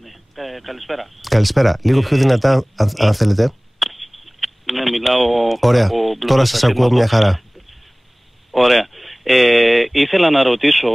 Ναι, ε, καλησπέρα. Καλησπέρα. Λίγο πιο δυνατά, αν, αν θέλετε. Ναι, μιλάω Ωραία. Τώρα σας ακούω μια χαρά. Ωραία. Ε, ήθελα να ρωτήσω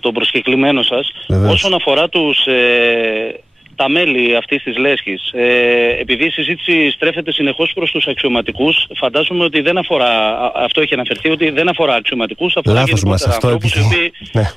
τον προσκεκλημένο σας όσον αφορά τους, ε, τα μέλη αυτής της λέσχης. Ε, επειδή η συζήτηση στρέφεται συνεχώς προς τους αξιωματικούς, φαντάζομαι ότι δεν αφορά, α- αυτό έχει αναφερθεί, ότι δεν αφορά αξιωματικούς, αφορά Λάθος μας γενικότερα αυτό ανθρώπους οι επειδή... οποίοι Ναι.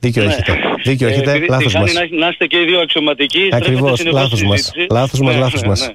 Δίκιο Ναι. έχετε. Δίκιο Ε, έχετε. επειδή Λάθος τυχάνει μας. Να, να είστε και οι δύο αξιωματικοί. στρέφεται Ακριβώς, συνεχώς λάθος η μας. συζήτηση. Λάθος μας, λάθος μας.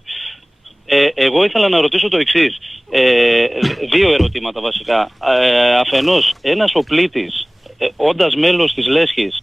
Ε, εγώ ήθελα να ρωτήσω το εξής. Ε, δύο ερωτήματα βασικά. Ε, αφενός, ένας ο πλήτης, ε, όντας μέλος της Λέσχης,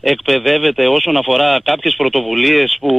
εκπαιδεύεται όσον αφορά κάποιες πρωτοβουλίες που,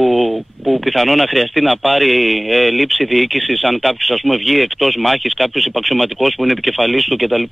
που πιθανόν να χρειαστεί να πάρει ε, λήψη διοίκησης αν κάποιος ας πούμε βγει εκτός μάχης, κάποιος υπαξιωματικός που είναι επικεφαλής του κτλ.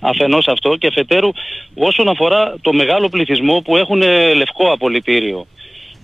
Αφενός αυτό και αφετέρου όσον αφορά το μεγάλο πληθυσμό που έχουν ε, λευκό απολυτήριο.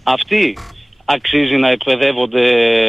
Αυτοί αξίζει να εκπαιδεύονται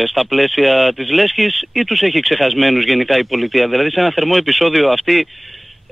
στα πλαίσια της λέσχης ή τους έχει ξεχασμένους γενικά η πολιτεία. Δηλαδή σε ένα θερμό επεισόδιο αυτοί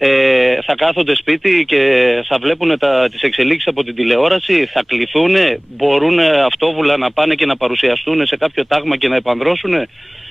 ε, θα κάθονται σπίτι και θα βλέπουν τα, τις εξελίξεις από την τηλεόραση, θα κληθούν, μπορούν αυτόβουλα να πάνε και να παρουσιαστούν σε κάποιο τάγμα και να επανδρώσουν.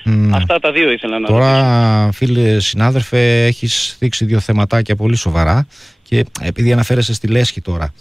Μμ. Αυτά τα δύο ήθελα να ρωτήσω. Τώρα, φίλε συνάδελφε, έχεις δείξει δύο θεματάκια πολύ σοβαρά και επειδή αναφέρεσαι στη Λέσχη τώρα,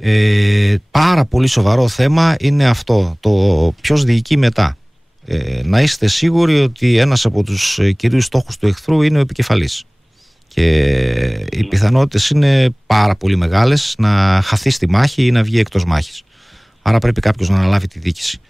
ε, πάρα πολύ σοβαρό θέμα είναι αυτό, το ποιος διοικεί μετά. Ε, να είστε σίγουροι ότι ένας από τους ε, κυρίους στόχους του εχθρού είναι ο επικεφαλής. Και οι πιθανότητες είναι πάρα πολύ μεγάλες να χαθεί στη μάχη ή να βγει εκτός μάχης. Άρα πρέπει κάποιος να αναλάβει τη δίκηση.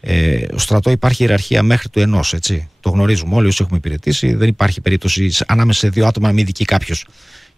Ε, στο στρατό υπάρχει ιεραρχία μέχρι του ενός, έτσι. Το γνωρίζουμε όλοι όσοι έχουμε υπηρετήσει. Δεν υπάρχει περίπτωση ανάμεσα σε δύο άτομα να μην δικεί κάποιος.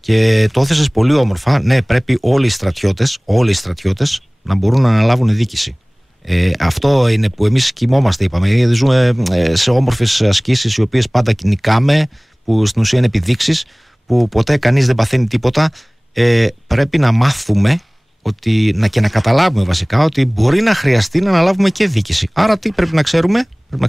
Και το έθεσες πολύ όμορφα. Ναι, πρέπει όλοι οι στρατιώτες, όλοι οι στρατιώτες να μπορούν να αναλάβουν δίκηση. Ε, αυτό είναι που εμείς κοιμόμαστε, είπαμε. Γιατί ζούμε ε, σε όμορφες ασκήσεις, οι οποίες πάντα νικάμε, που στην ουσία είναι επιδείξεις, που ποτέ κανείς δεν παθαίνει τίποτα. Ε, πρέπει να μάθουμε ότι, να, και να καταλάβουμε βασικά ότι μπορεί να χρειαστεί να αναλάβουμε και δίκηση. Άρα τι πρέπει να ξέρουμε, πρέπει να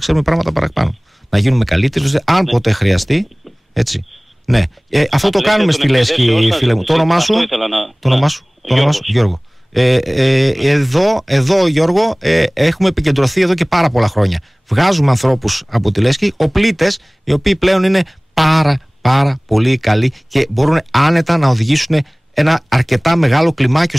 ξέρουμε πράγματα παραπάνω. Να γίνουμε καλύτεροι, ώστε αν ποτέ χρειαστεί. Έτσι. Ναι. Ε, αυτό το πλαίσια κάνουμε των στη Λέσχη, εκπαιδεύσεων φίλε μου. Το όνομά σου; Αυτό ήθελα να- Το όνομά να- σου; Το όνομά σου; Γιώργος. Γιώργο. Ε, ε, εδώ, εδώ, Γιώργο, ε, έχουμε επικεντρωθεί εδώ και πάρα πολλά χρόνια. Βγάζουμε ανθρώπους από τη Λέσχη, οπλίτες, οι οποίοι πλέον είναι πάρα, πάρα πολύ καλοί και μπορούν άνετα να οδηγήσουν ένα αρκετά μεγάλο κλιμάκιο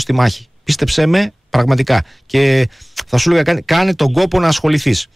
στη μάχη. Πίστεψέ με, πραγματικά. Και θα σου έλεγα, κάνε, κάνε τον κόπο να ασχοληθείς.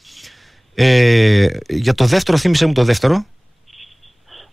Ε, για το δεύτερο, θύμισε μου το δεύτερο.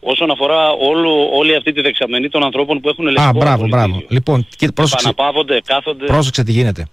Όσον αφορά όλο, όλη αυτή τη δεξαμενή των ανθρώπων που έχουν λευκό Α, μπράβο, απολυτήριο. μπράβο. Λοιπόν, και πρόσεξε. Παναπαύονται, κάθονται. Πρόσεξε τι γίνεται.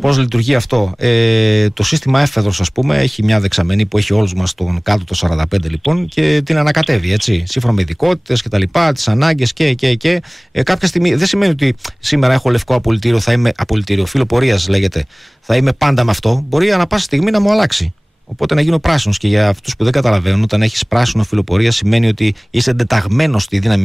Πώς λειτουργεί αυτό. Ε, το σύστημα έφεδρος, ας πούμε, έχει μια δεξαμενή που έχει όλους μας τον κάτω το 45 λοιπόν και την ανακατεύει έτσι. Σύμφωνα με ειδικότητες και τα λοιπά, τις ανάγκες και, και, και. Ε, κάποια στιγμή δεν σημαίνει ότι σήμερα έχω λευκό απολυτήριο, θα είμαι απολυτήριο, φιλοπορίας λέγεται. Θα είμαι πάντα με αυτό. Μπορεί ανά πάσα στιγμή να μου αλλάξει. Οπότε να γίνω πράσινος. Και για αυτούς που δεν καταλαβαίνουν, όταν έχεις πράσινο φιλοπορία σημαίνει ότι είσαι εντεταγμένος στη δύναμη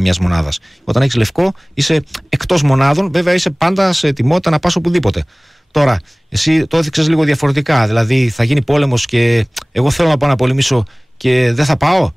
μιας μονάδας. Όταν έχεις λευκό, είσαι εκτός μονάδων, βέβαια είσαι πάντα σε ετοιμότητα να πας οπουδήποτε. Τώρα, εσύ το έδειξες λίγο διαφορετικά. Δηλαδή, θα γίνει πόλεμος και εγώ θέλω να πάω να πολεμήσω και δεν θα πάω.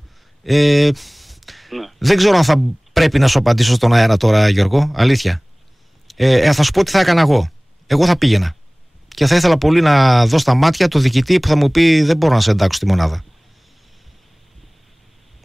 Ε, Ναι. Δεν ξέρω αν θα πρέπει να σου απαντήσω στον αέρα τώρα, Γιώργο. Αλήθεια. Ε, ε, θα σου πω τι θα έκανα εγώ. Εγώ θα πήγαινα. Και θα ήθελα πολύ να δω στα μάτια το διοικητή που θα μου πει δεν μπορώ να σε εντάξω στη μονάδα.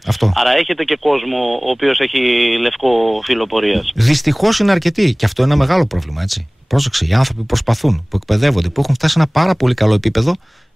Αυτό. Άρα έχετε και κόσμο ο οποίος έχει λευκό φύλλο πορείας. Δυστυχώς είναι αρκετοί. Και αυτό είναι ένα μεγάλο πρόβλημα, έτσι. Πρόσεξε, οι άνθρωποι που προσπαθούν, που εκπαιδεύονται, που έχουν φτάσει σε ένα πάρα πολύ καλό επίπεδο,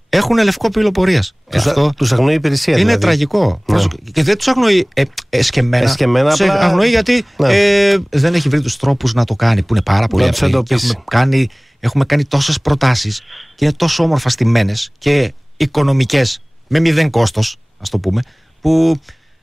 έχουν λευκό πύλο πορείας. Τους, Αυτό τους αγνοεί η υπηρεσία. είναι δηλαδή. τραγικό. Ναι. Πρόσεξε. Και δεν τους αγνοεί ε, εσκεμμένα. Εσκεμμένα, Τους απλά- αγνοεί γιατί Ναι. ε, δεν έχει βρει τους τρόπους να το κάνει, που είναι πάρα πολύ Να τους απλοί. Και εντοπίσει. Έχουμε κάνει, έχουμε κάνει τόσες προτάσεις και είναι τόσο όμορφα στημένες και οικονομικές, με μηδέν κόστος, ας το πούμε, που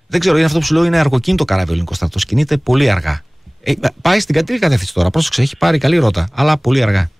δεν ξέρω, είναι αυτό που σου λέω, είναι αργοκίνητο καράβι ο ελληνικός στρατός. Κινείται πολύ αργά. Ε, πάει στην κατήλη κατεύθυνση τώρα. Πρόσεξε, έχει πάρει καλή ρότα, αλλά πολύ αργά.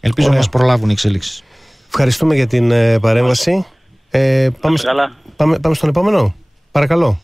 Ελπίζω Ωραία. να μας προλάβουν οι εξελίξεις. Ευχαριστούμε για την ε, παρέμβαση. Ε, πάμε, Καλά. πάμε, πάμε στον επόμενο. Παρακαλώ.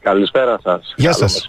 Καλησπέρα σας. Γεια Καλό σας.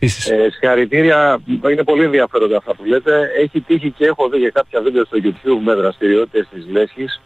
Μεσημέρι. Επίσης. Και στους δύο. Επίσης. Ε, συγχαρητήρια. Είναι πολύ ενδιαφέροντα αυτά που λέτε. Έχει τύχει και έχω δει και κάποια βίντεο στο YouTube με δραστηριότητες της Λέσχης.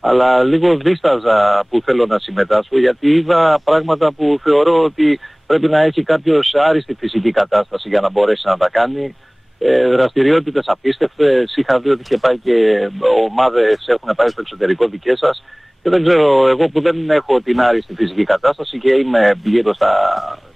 Αλλά λίγο δίσταζα που θέλω να συμμετάσχω γιατί είδα πράγματα που θεωρώ ότι πρέπει να έχει κάποιος άριστη φυσική κατάσταση για να μπορέσει να τα κάνει. Ε, δραστηριότητες απίστευτες. Είχα δει ότι είχε πάει και ομάδες έχουν πάει στο εξωτερικό δικές σας. Και δεν ξέρω, εγώ που δεν έχω την άριστη φυσική κατάσταση και είμαι γύρω στα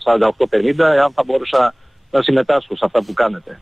48-50, αν θα μπορούσα να συμμετάσχω σε αυτά που κάνετε.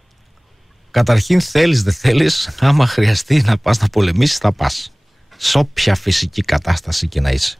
Καταρχήν θέλεις δεν θέλεις, άμα χρειαστεί να πας να πολεμήσεις θα πας. Σε όποια φυσική κατάσταση και να είσαι.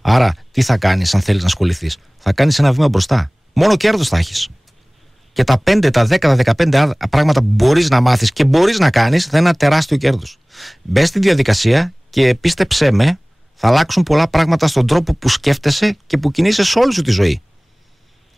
Άρα τι θα κάνεις αν θέλεις να ασχοληθείς; Θα κάνεις ένα βήμα μπροστά. Μόνο κέρδος θα έχεις. Και τα 5, τα 10, τα 15 πράγματα που μπορείς να μάθεις και μπορείς να κάνεις θα είναι ένα τεράστιο κέρδος. Μπες στη διαδικασία και πίστεψέ με, θα αλλάξουν πολλά πράγματα στον τρόπο που σκέφτεσαι και που κινείσαι σε όλη σου τη ζωή.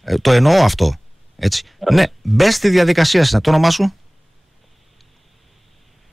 Ε, το εννοώ αυτό. Έτσι. Ναι, μπες στη διαδικασία. Είναι το όνομά σου;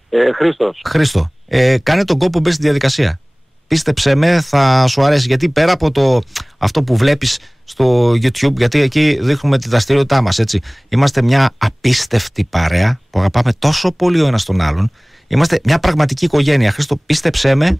Ε, Χρήστος. Χρήστο. Ε, κάνε τον κόπο μπες στη διαδικασία. Πίστεψέ με, θα σου αρέσει. Γιατί πέρα από το, αυτό που βλέπεις στο YouTube, γιατί εκεί δείχνουμε τη δραστηριότητά μας, έτσι. Είμαστε μια απίστευτη παρέα που αγαπάμε τόσο πολύ ο ένας τον άλλον. Είμαστε μια πραγματική οικογένεια. Χρήστο, πίστεψέ με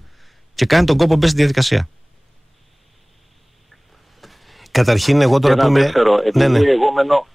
και κάνε τον κόπο μπες στη διαδικασία. Καταρχήν, εγώ τώρα Ένα που είμαι. δεύτερο, επειδή Ναι, ναι. εγώ μένω,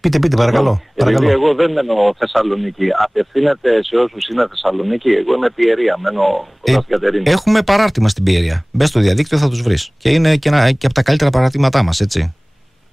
Πείτε, πείτε, παρακαλώ. επειδή παρακαλώ. εγώ δεν μένω Θεσσαλονίκη, απευθύνεται σε όσους είναι Θεσσαλονίκη, εγώ είμαι Πιερία, μένω κοντά Ε, στην Κατερίνη. Έχουμε παράρτημα στην Πιερία. Μπες στο διαδίκτυο, θα τους βρεις. Και είναι και, ένα, και από τα καλύτερα παραρτήματά μας, έτσι.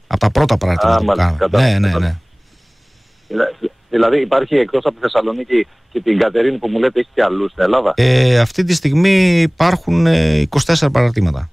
Από τα πρώτα παραρτήματα Α, που μάλιστα, κάναμε. κατάλαβα, Ναι, ναι, ναι. κατάλαβα. Δηλα- Δηλαδή υπάρχει εκτός από τη Θεσσαλονίκη και την Κατερίνη που μου λέτε έχει και αλλούς στην Ελλάδα; Ε, αυτή τη στιγμή υπάρχουν ε, 24 παραρτήματα.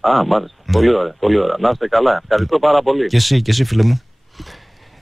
Α, μάλιστα. Ναι. Πολύ ωραία, πολύ ωραία. Να είστε καλά. Ευχαριστώ πάρα πολύ. Και εσύ, και εσύ φίλε μου.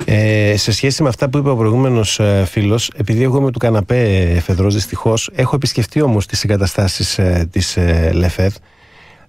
Ε, σε σχέση με αυτά που είπε ο προηγούμενος ε, φίλος, επειδή εγώ είμαι του καναπέ εφεδρό, δυστυχώς, έχω επισκεφτεί όμως τις εγκαταστάσεις ε, της ε, ΛΕΦΕΔ.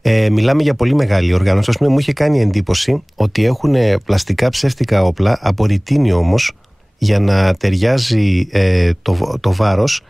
Ε, μιλάμε για πολύ μεγάλη οργάνωση. Α πούμε, μου είχε κάνει εντύπωση ότι έχουν πλαστικά ψεύτικα όπλα, από ρητίνη όμως, για να ταιριάζει ε, το, το βάρος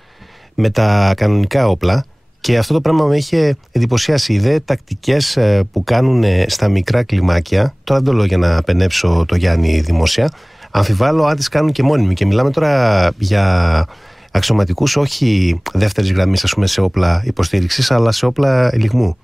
με τα κανονικά όπλα. Και αυτό το πράγμα με είχε εντυπωσιάσει. Οι δε τακτικές που κάνουν ε, στα μικρά κλιμάκια, τώρα δεν το λέω για να πενέψω το Γιάννη δημόσια, αμφιβάλλω αν τις κάνουν και μόνιμοι. Και μιλάμε τώρα για αξιωματικούς, όχι δεύτερης γραμμής, ας πούμε, σε όπλα υποστήριξης, αλλά σε όπλα ελιγμού.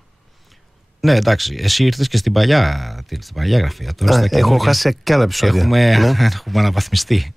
Ναι, εντάξει. Εσύ ήρθες και στην παλιά, την- στην παλιά γραφεία. Τώρα Α, στα έχω καινούργια χάσει και άλλα επεισόδια. Έχουμε, Ναι. έχουμε αναβαθμιστεί.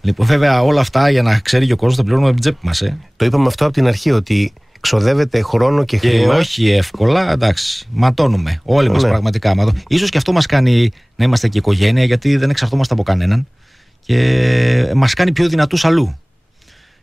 λοιπόν, βέβαια, όλα αυτά για να ξέρει και ο κόσμος τα πληρώνουμε από την τσέπη μας. Ε. Το είπαμε αυτό από την αρχή, ότι ξοδεύεται χρόνο και Και χρήμα. όχι εύκολα, εντάξει. Ματώνουμε. Όλοι μας Ναι. πραγματικά ματώνουμε. Ίσως και αυτό μας κάνει να είμαστε και οικογένεια, γιατί δεν εξαρτώμαστε από κανέναν. Και μας κάνει πιο δυνατούς αλλού.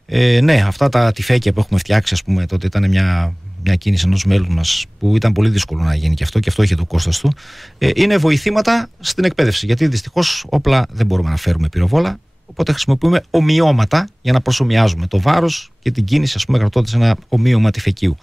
Ε, ναι, αυτά τα τυφέκια που έχουμε φτιάξει, ας πούμε, τότε ήταν μια, μια κίνηση ενός μέλους μας που ήταν πολύ δύσκολο να γίνει και αυτό, και αυτό είχε το κόστος του. Ε, είναι βοηθήματα στην εκπαίδευση. Γιατί δυστυχώς όπλα δεν μπορούμε να φέρουμε πυροβόλα. Οπότε χρησιμοποιούμε ομοιώματα για να προσωμιάζουμε το βάρος και την κίνηση, ας πούμε, κρατώντας ένα ομοίωμα τυφεκίου.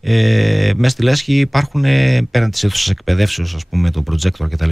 Ε, μέσα στη λέσχη υπάρχουν ε, πέραν της αίθουσας εκπαιδεύσεως, ας πούμε, το projector κτλ.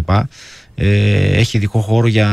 Ε, έχει ειδικό χώρο για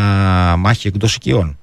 μάχη εκτός οικειών.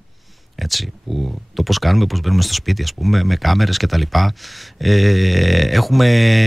Έτσι, που το πώς κάνουμε, πώς μπαίνουμε στο σπίτι ας πούμε με κάμερες και τα λοιπά ε, έχουμε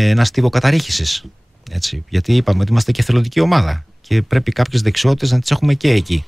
ένα στίβο καταρρίχησης έτσι, γιατί είπαμε ότι είμαστε και θελοντική ομάδα και πρέπει κάποιες δεξιότητες να τις έχουμε και εκεί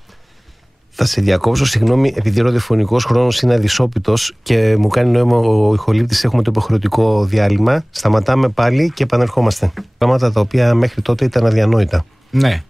Θα σε διακόψω, συγγνώμη, επειδή ο ραδιοφωνικός χρόνος είναι αδυσόπιτος και μου κάνει νόημα ο ηχολήπτης. Έχουμε το υποχρεωτικό διάλειμμα. Σταματάμε πάλι και επανερχόμαστε. Πράγματα τα οποία μέχρι τότε ήταν αδιανόητα. Ναι.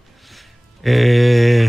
Ε,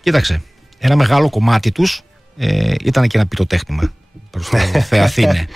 κοίταξε. Ένα μεγάλο κομμάτι τους ε, ήταν και ένα πυροτέχνημα προς το Θεαθήνε.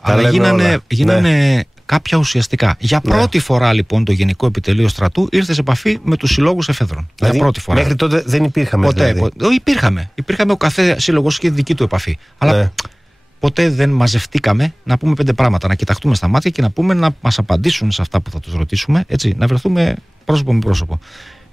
Αλλά λέμε γίνανε, όλα. Γίνανε κάποια ουσιαστικά. Για πρώτη φορά λοιπόν το Γενικό Επιτελείο Στρατού ήρθε σε επαφή με τους συλλόγους εφέδρων. Για πρώτη φορά. Μέχρι τότε δεν υπήρχαμε. Ποτέ. δηλαδή. ποτέ. Όχι, υπήρχαμε. Υπήρχαμε ο κάθε σύλλογος και δική του επαφή. Αλλά Ναι. ποτέ δεν μαζευτήκαμε να πούμε πέντε πράγματα. Να κοιταχτούμε στα μάτια και να πούμε να μας απαντήσουν σε αυτά που θα τους ρωτήσουμε. Έτσι, να βρεθούμε πρόσωπο με πρόσωπο.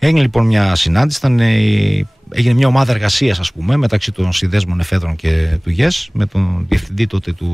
Έγινε λοιπόν μια συνάντηση, ήταν, ε, έγινε μια ομάδα εργασίας, ας πούμε, μεταξύ των συνδέσμων εφέδρων και του ΓΕΣ, με τον διευθυντή τότε του,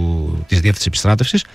της Διεύθυνσης Επιστράτευσης,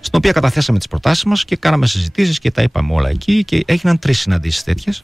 στην οποία καταθέσαμε τις προτάσεις μας και κάναμε συζητήσεις και τα είπαμε όλα εκεί και έγιναν τρεις συναντήσεις τέτοιες.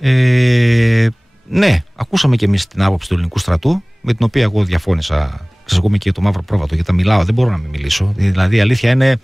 Ε, ναι, ακούσαμε και εμείς την άποψη του ελληνικού στρατού, με την οποία εγώ διαφώνησα. Ξεσηκούμε και το μαύρο πρόβατο, γιατί τα μιλάω, δεν μπορώ να μην μιλήσω. Δηλαδή η αλήθεια είναι,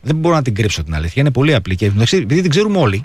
δεν μπορώ να την κρύψω την αλήθεια, είναι πολύ απλή. Και εντάξει, επειδή την ξέρουμε όλοι,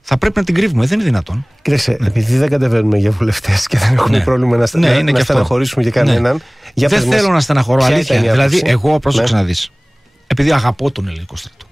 θα πρέπει να την κρύβουμε, δεν είναι δυνατόν. Κοίταξε, επειδή δεν κατεβαίνουμε για βουλευτές και δεν έχουμε Ναι. πρόβλημα να, Ναι, να, είναι να και αυτό. στεναχωρήσουμε και Ναι. κανέναν. Για δεν πες μας, θέλω να στεναχωρώ, ποια αλήθεια. ήταν η Δηλαδή, άποψη; εγώ πρόσεξε Ναι. να δεις. Επειδή αγαπώ τον ελληνικό στρατό.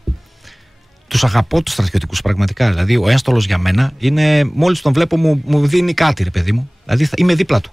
Τους αγαπώ τους στρατιωτικούς πραγματικά. Δηλαδή, ο έστολο για μένα είναι, μόλις τον βλέπω, μου, μου δίνει κάτι, ρε παιδί μου. Δηλαδή, θα, είμαι δίπλα του.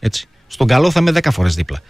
Έτσι. Στον καλό θα είμαι 10 φορές δίπλα.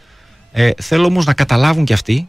Ε, θέλω όμως να καταλάβουν κι αυτοί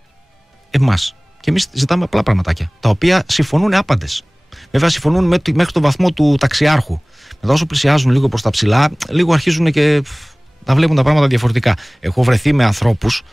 εμάς. Και εμείς ζητάμε απλά πραγματάκια. Τα οποία συμφωνούν άπαντες. Βέβαια, συμφωνούν με, μέχρι τον βαθμό του ταξιάρχου. Μετά, όσο πλησιάζουν λίγο προς τα ψηλά, λίγο αρχίζουν και να βλέπουν τα πράγματα διαφορετικά. Έχω βρεθεί με ανθρώπους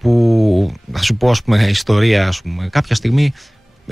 που, θα σου πω, ας πούμε, ιστορία, ας πούμε, κάποια στιγμή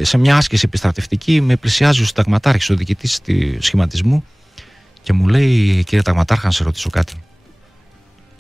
σε μια άσκηση επιστρατευτική με πλησιάζει ο συνταγματάρχης, ο διοικητής του σχηματισμού και μου λέει, κύριε Ταγματάρχα, να σε ρωτήσω κάτι.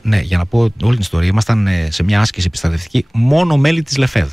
Ναι, για να πω όλη την ιστορία, ήμασταν ε, σε μια άσκηση επιστρατευτική μόνο μέλη της ΛΕΦΕΔ.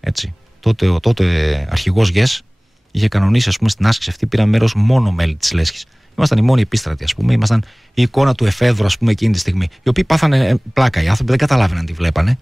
Έτσι. Τότε ο τότε αρχηγός ΓΕΣ είχε κανονίσει, ας πούμε, στην άσκηση αυτή πήραν μέρος μόνο μέλη της Λέσχης. Ήμασταν οι μόνοι επίστρατοι, ας πούμε. Ήμασταν η εικόνα του εφέδρου, ας πούμε, εκείνη τη στιγμή. Οι οποίοι πάθανε ε, πλάκα. Οι άνθρωποι δεν καταλάβαιναν τι βλέπανε.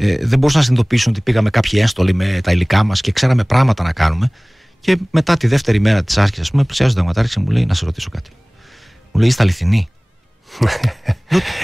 Ε, δεν μπορούσαν να συνειδητοποιήσουν ότι πήγαμε κάποιοι έστολοι με τα υλικά μας και ξέραμε πράγματα να κάνουμε. Και μετά τη δεύτερη μέρα της άσκηση, ας πούμε, πλησιάζει ο Δαγματάρχη και μου λέει να σε ρωτήσω κάτι. Μου λέει, είστε αληθινοί.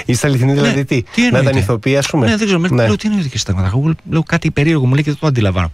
Είστε αληθινοί, δηλαδή Ναι, τι, τι να εννοείται; ήταν ηθοποιοί, ας πούμε; Ναι, δεν ξέρω. Με Ναι. λέω τι εννοείται και συνταγματάρχα. Εγώ λέω κάτι περίεργο, μου λέει και δεν το αντιλαμβάνω.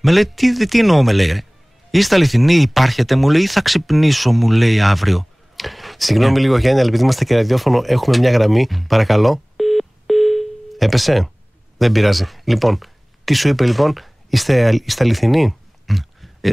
Με λέει τι, τι εννοώ, με λέει. Ρε. Είστε αληθινοί, υπάρχετε, μου λέει, ή θα ξυπνήσω, μου λέει αύριο. Συγγνώμη Ναι. λίγο, Γιάννη, αλλά επειδή είμαστε και ραδιόφωνο, έχουμε μια γραμμή. Παρακαλώ. Έπεσε. Δεν πειράζει. Λοιπόν, τι σου είπε λοιπόν, είστε, αλ- είστε αληθινοί; Ε,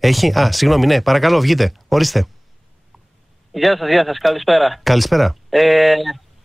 Έχει; Α, συγγνώμη, ναι, παρακαλώ, βγείτε. Ορίστε. Γεια σας, γεια σας, καλησπέρα. Καλησπέρα. Ε,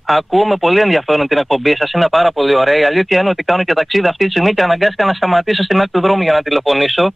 ακούμε πολύ ενδιαφέρον την εκπομπή σας, είναι πάρα πολύ ωραία. Η αλήθεια είναι ότι κάνω και ταξίδι αυτή τη στιγμή και αναγκάστηκα να σταματήσω στην άκρη του δρόμου για να τηλεφωνήσω.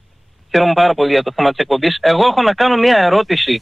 Χαίρομαι πάρα πολύ για το θέμα της εκπομπής. Εγώ έχω να κάνω μια ερώτηση.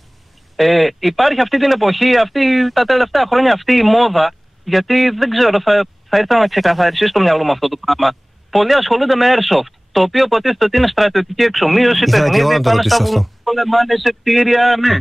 Ε, υπάρχει αυτή την εποχή, αυτή, τα τελευταία χρόνια αυτή η μόδα, γιατί δεν ξέρω, θα, θα ήθελα να ξεκαθαριστεί στο μυαλό μου αυτό το πράγμα. Πολλοί ασχολούνται με airsoft, το οποίο υποτίθεται ότι είναι στρατιωτική εξομοίωση, Ήθελα και εγώ παιχνίδι, να το πάνε στα ρωτήσω αυτό. πολεμάνε σε κτίρια, ναι.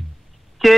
Και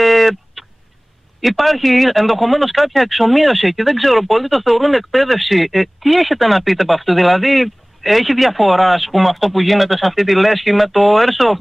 υπάρχει ενδεχομένως κάποια εξομοίωση και δεν ξέρω, πολλοί το θεωρούν εκπαίδευση. Ε, τι έχετε να πείτε από αυτό, δηλαδή έχει διαφορά ας πούμε αυτό που γίνεται σε αυτή τη λέσχη με το airsoft;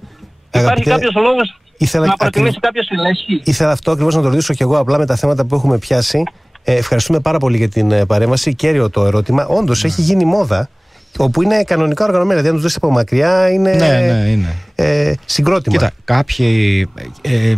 Υπάρχει Αγαπητέ, κάποιος λόγος ήθελα να ακριβώς- προτιμήσει κάποιος τη λέσχη; Ήθελα αυτό ακριβώς να το ρωτήσω και εγώ απλά με τα θέματα που έχουμε πιάσει. Ε, ευχαριστούμε πάρα πολύ για την ε, παρέμβαση. Κέριο το ερώτημα. Όντως έχει γίνει μόδα, όπου είναι κανονικά οργανωμένα. Δηλαδή, αν τους δεις από μακριά, είναι, ναι, ναι, είναι. ε, συγκρότημα. Κοίτα, κάποιοι. Ε,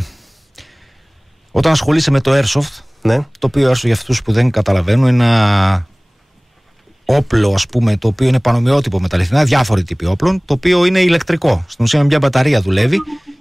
όταν ασχολείσαι με το airsoft, Ναι. το οποίο airsoft για αυτούς που δεν καταλαβαίνουν είναι ένα όπλο ας πούμε το οποίο είναι πανομοιότυπο με τα αληθινά, διάφοροι τύποι όπλων, το οποίο είναι ηλεκτρικό. Στην ουσία με μια μπαταρία δουλεύει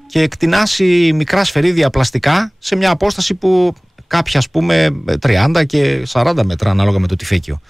και εκτινάσει μικρά σφαιρίδια πλαστικά σε μια απόσταση που κάποια ας πούμε 30 και 40 μέτρα ανάλογα με το τυφέκιο.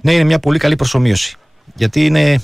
Ναι, είναι μια πολύ καλή προσωμείωση. Γιατί είναι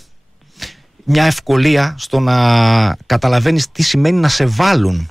μια ευκολία στο να καταλαβαίνεις τι σημαίνει να σε βάλουν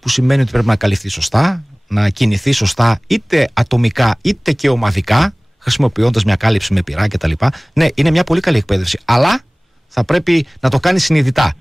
που σημαίνει ότι πρέπει να καλυφθείς σωστά, να κινηθείς σωστά είτε ατομικά είτε και ομαδικά χρησιμοποιώντας μια κάλυψη με πυρά κτλ. Ναι, είναι μια πολύ καλή εκπαίδευση, αλλά θα πρέπει να το κάνεις συνειδητά.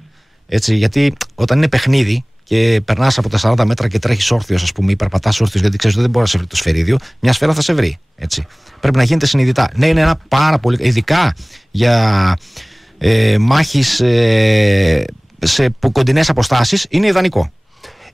Έτσι, γιατί όταν είναι παιχνίδι και περνάς από τα 40 μέτρα και τρέχεις όρθιος, ας πούμε, ή περπατάς όρθιος, γιατί ξέρεις ότι δεν μπορείς να σε βρει το σφαιρίδιο, μια σφαίρα θα σε βρει. Έτσι. Πρέπει να γίνεται συνειδητά. Ναι, είναι ένα πάρα πολύ. ειδικά για ε, μάχης ε, σε κοντινές αποστάσεις, είναι ιδανικό.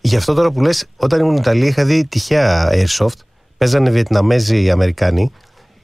Γι' αυτό τώρα που λες, όταν ήμουν στην Ιταλία είχα δει τυχαία airsoft. Παίζανε Βιετναμέζοι οι Αμερικάνοι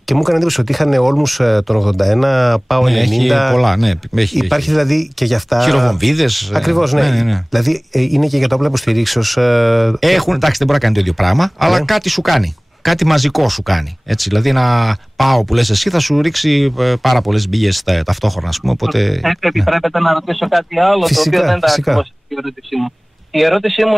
και μου έκανε εντύπωση ότι είχαν όλμους τον 81, πάω 90. Ναι, έχει πολλά, ναι. Έχει, Υπάρχει δηλαδή και για αυτά. Χειροβομβίδες. Ακριβώς, ναι. Δηλαδή ε, είναι και για το όπλα υποστηρίξεως. Ε, Έχουν, εντάξει, δεν μπορεί να κάνει το ίδιο πράγμα, αλλά Ναι. κάτι σου κάνει. Κάτι μαζικό σου κάνει. Έτσι, δηλαδή ένα πάω που λες εσύ θα σου ρίξει ε, πάρα πολλές μπύγες ταυτόχρονα, ας πούμε. Οπότε, Ε, ναι. επιτρέπετε να ρωτήσω κάτι άλλο, Φυσικά, το οποίο δεν ήταν φυσικά. ακριβώς η ερώτησή μου. Η ερώτησή μου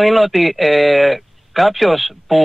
είναι ότι ε, κάποιος που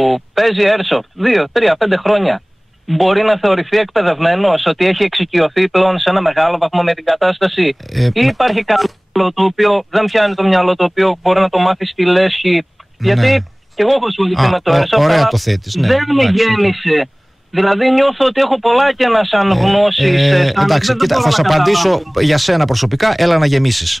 παίζει airsoft 2, 3, 5 χρόνια μπορεί να θεωρηθεί εκπαιδευμένος ότι έχει εξοικειωθεί πλέον σε ένα μεγάλο βαθμό με την κατάσταση; Ε, ή υπάρχει κάτι άλλο το οποίο δεν πιάνει το μυαλό το οποίο μπορεί να το μάθει στη λέσχη; Γιατί Ναι. και εγώ έχω ασχοληθεί Α, με το ω- airsoft ωραία αλλά το θέτεις, ναι. δεν με Εντάξει, γέμισε Δηλαδή νιώθω ότι έχω πολλά κενά σαν γνώσεις. Ε, σαν- εντάξει, δεν κοίτα, μπορώ θα να σου απαντήσω καταλάβω. για σένα προσωπικά, έλα να γεμίσεις.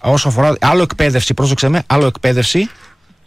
Όσο αφορά. Άλλο εκπαίδευση, πρόσεξε με, άλλο εκπαίδευση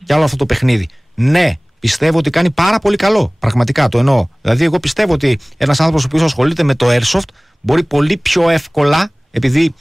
και άλλο αυτό το παιχνίδι. Ναι, πιστεύω ότι κάνει πάρα πολύ καλό. Πραγματικά το εννοώ. Δηλαδή, εγώ πιστεύω ότι ένας άνθρωπος ο οποίος ασχολείται με το airsoft μπορεί πολύ πιο εύκολα, επειδή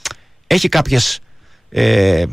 έχει κάποιες. Ε,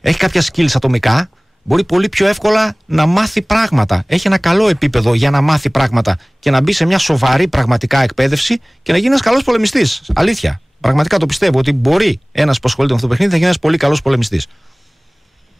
έχει κάποια skills ατομικά, μπορεί πολύ πιο εύκολα να μάθει πράγματα. Έχει ένα καλό επίπεδο για να μάθει πράγματα και να μπει σε μια σοβαρή πραγματικά εκπαίδευση και να γίνει ένας καλός πολεμιστής. Αλήθεια. Πραγματικά το πιστεύω ότι μπορεί ένας που ασχολείται με αυτό το παιχνίδι να γίνει ένας πολύ καλός πολεμιστής.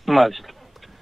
Μάλιστα.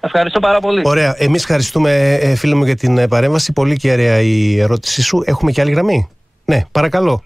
Ευχαριστώ πάρα πολύ. Ωραία. Εμείς ευχαριστούμε, ε, φίλε μου, για την ε, παρέμβαση. Πολύ κέρια η ερώτησή σου. Έχουμε και άλλη γραμμή; Ναι, παρακαλώ.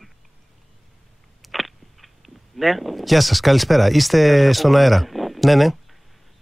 Ναι, Γεια σας, καλησπέρα. Είστε στον αέρα. Ναι, ναι.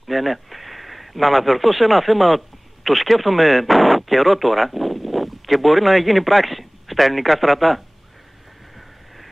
Ναι, ναι. Να αναφερθώ σε ένα θέμα, το σκέφτομαι καιρό τώρα και μπορεί να γίνει πράξη στα ελληνικά στρατά.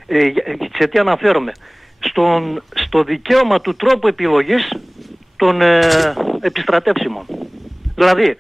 Ε, για- σε τι αναφέρομαι. Στον, στο δικαίωμα του τρόπου επιλογής των ε, επιστρατεύσιμων. Δηλαδή,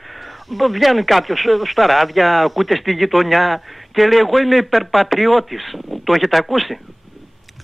μπ- βγαίνει κάποιος ε, στα ράδια, ακούτε στη γειτονιά και λέει εγώ είμαι υπερπατριώτης. Το έχετε ακούσει;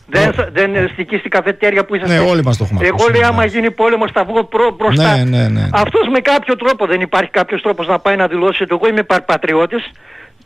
Δεν, σα- δεν είναι εκεί στην καφετέρια που είσαστε; Ναι, όλοι μας το έχουμε Εγώ ακούσει, λέει ναι. άμα γίνει πόλεμος θα βγω προ, μπροστά. Ναι, ναι, ναι. Αυτός με κάποιο τρόπο δεν υπάρχει κάποιος τρόπος να πάει να δηλώσει ότι εγώ είμαι παρπατριώτης.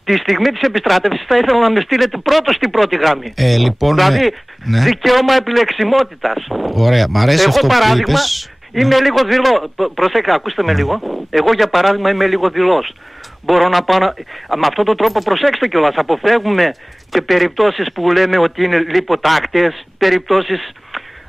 Τη στιγμή της επιστράτευσης θα ήθελα να με στείλετε πρώτο στην πρώτη γραμμή. Ε, λοιπόν, δηλαδή ναι. δικαίωμα επιλεξιμότητας. Ωραία, μ' αρέσει Εγώ αυτό που παράδειγμα είπες. Είμαι λίγο δηλό. Π- Προσέξτε, ακούστε Ναι. με λίγο. Εγώ για παράδειγμα είμαι λίγο δηλός. Μπορώ να πάω να... Με αυτόν τον τρόπο προσέξτε κιόλας. Αποφεύγουμε και περιπτώσεις που λέμε ότι είναι λιποτάκτες, περιπτώσεις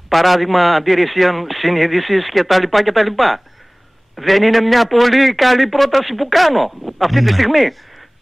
παράδειγμα αντιρρησίαν συνείδησης κτλ. κτλ. Δεν είναι μια πολύ καλή πρόταση που κάνω αυτή Ναι. τη στιγμή.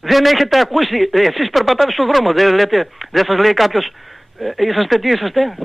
Δεν έχετε ακούσει, ε, εσείς περπατάτε στον δρόμο, δεν, λέτε, δεν σας λέει κάποιος, ε, είσαστε τι είσαστε,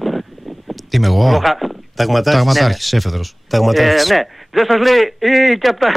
Τι είμαι εγώ; Λογα- Ταγματάρχης. Ταγματάρχης, έφεδρος. Ταγματάρχης. ε, ναι, δεν σας λέει ή και από, τα,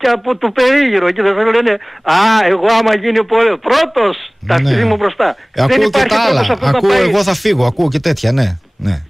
και από το περίγυρο εκεί δεν σας λένε Α, εγώ άμα γίνει πόλεμο, πρώτος τα Ναι. αρχίζει μου μπροστά. Ε, δεν Ακούω και υπάρχει τα άλλα. τρόπος αυτός να Ακούω, πάει. εγώ θα φύγω, ακούω και τέτοια, ναι. ναι.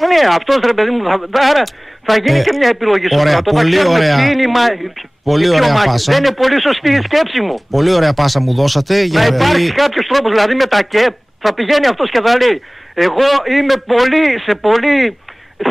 Ναι, αυτός ρε παιδί μου, θα, άρα θα γίνει Ε, και μια επιλογή στο ωραία, στρατό. Θα πολύ ξέρουμε ωραία. ποιοι είναι οι μα- Πολύ οι πιο ωραία μάχες. πάσα. Δεν είναι πολύ σωστή η σκέψη μου. Πολύ ωραία πάσα μου δώσατε. Να Γιατί... υπάρχει κάποιος τρόπος, δηλαδή με τα ΚΕΠ θα πηγαίνει αυτός και θα λέει εγώ είμαι πολύ, σε πολύ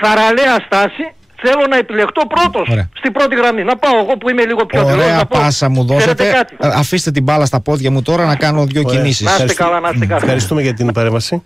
θαραλέα στάση, θέλω να επιλεχτώ πρώτος Ωραία. στην πρώτη γραμμή. Να πάω εγώ που είμαι λίγο πιο δηλός, Ωραία να πω, πάσα μου «Ξέρετε δώσατε. κάτι». Ε, Αφήστε την μπάλα στα πόδια μου τώρα να κάνω δύο Ωραία. κινήσεις. Να είστε Ευχαριστώ- καλά, να είστε καλά. Ευχαριστούμε για την παρέμβαση.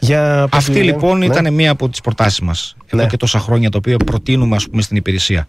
Για Αυτή πες, λοιπόν ναι. ήταν μία από τις προτάσεις μας εδώ Ναι. και τόσα χρόνια το οποίο προτείνουμε ας πούμε στην υπηρεσία.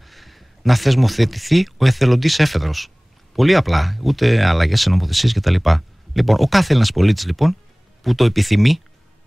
Να θεσμοθετηθεί ο εθελοντής έφεδρος. Πολύ απλά, ούτε αλλαγές σε νομοθεσίες κτλ. Λοιπόν, ο κάθε Έλληνας πολίτης λοιπόν που το επιθυμεί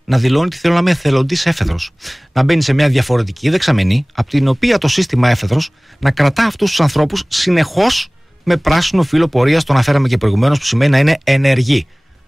να δηλώνει ότι θέλω να είμαι εθελοντής έφεδρος. Να μπαίνει σε μια διαφορετική δεξαμενή, από την οποία το σύστημα έφεδρος να κρατά αυτούς τους ανθρώπους συνεχώς με πράσινο φύλλο πορεία, το αναφέραμε και προηγουμένως, που σημαίνει να είναι ενεργοί.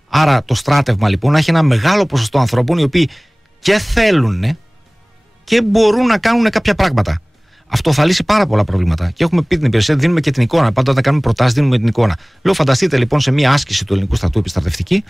Άρα το στράτευμα λοιπόν να έχει ένα μεγάλο ποσοστό ανθρώπων οι οποίοι και θέλουν και μπορούν να κάνουν κάποια πράγματα. Αυτό θα λύσει πάρα πολλά προβλήματα. Και έχουμε πει την υπηρεσία, δίνουμε και την εικόνα. Πάντα όταν κάνουμε προτάσεις, δίνουμε την εικόνα. Λέω, φανταστείτε λοιπόν σε μια άσκηση του ελληνικού στρατού επιστρατευτική,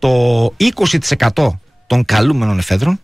το 20% των καλούμενων εφέδρων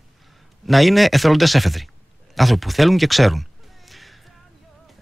να είναι εθελοντές έφεδροι. Άνθρωποι που θέλουν και ξέρουν.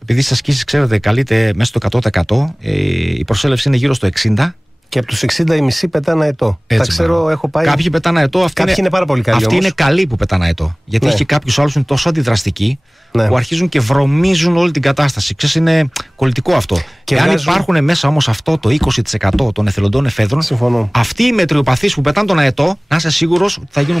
Επειδή στις ασκήσεις, ξέρετε, καλείται μέσα στο 100%, ε, η προσέλευση είναι γύρω στο 60%. Και από τους 60 η μισή πετάνε ετώ. Έτσι, Τα ξέρω, μπράβο. έχω πάει. Κάποιοι πετάνε αετό. Αυτή Κάποιοι είναι πάρα πολύ καλοί Αυτή όμως. είναι καλή που πετάνε αετό. Γιατί Ναι. έχει κάποιους άλλους που είναι τόσο αντιδραστικοί Ναι. που αρχίζουν και βρωμίζουν όλη την κατάσταση. Ξέρεις, είναι κολλητικό αυτό. Και Και αν βγάζουν- υπάρχουν μέσα όμως αυτό το 20% των εθελοντών εφέδρων, Συμφωνώ. αυτοί οι μετριοπαθείς που πετάνε τον αετό, να είσαι σίγουρος ότι θα γίνουν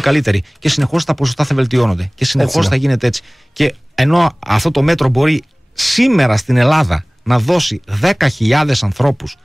καλύτεροι. Και συνεχώς τα ποσοστά θα βελτιώνονται. Και συνεχώς είναι. θα γίνεται έτσι. Και ενώ αυτό το μέτρο μπορεί σήμερα στην Ελλάδα να δώσει 10.000 ανθρώπους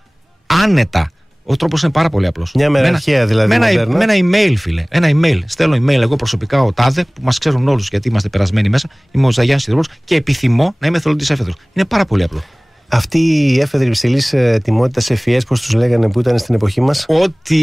άνετα. Ο τρόπος είναι πάρα πολύ απλός. Μια μεραρχία δηλαδή Με ένα, μοντέρνα. με ένα email, φίλε. Ένα email. Στέλνω email εγώ προσωπικά ο Τάδε, που μας ξέρουν όλους γιατί είμαστε περασμένοι μέσα. Είμαι ο Ζαγιάννης Σιδηρόπουλο και επιθυμώ να είμαι εθελοντής έφεδρος. Είναι πάρα πολύ απλό. Αυτοί οι έφεδροι υψηλής τιμότητα FES, πώς τους λέγανε που ήταν στην εποχή μας; Ό,τι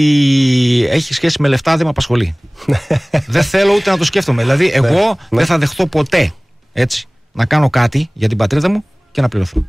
έχει σχέση με λεφτά δεν με απασχολεί. δεν θέλω ούτε να το σκέφτομαι. Δηλαδή, εγώ ναι. δεν θα δεχτώ ποτέ έτσι να κάνω κάτι για την πατρίδα μου και να πληρωθώ.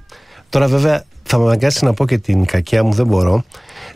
Τώρα, βέβαια, θα με αναγκάσει να πω και την κακιά μου, δεν μπορώ.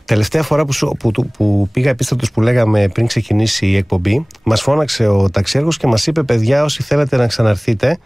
Τελευταία φορά που, σου- που, του- που πήγα επίστρατο που λέγαμε πριν ξεκινήσει η εκπομπή, μας φώναξε ο ταξιέργος και μας είπε: Παιδιά, όσοι θέλετε να ξαναρθείτε,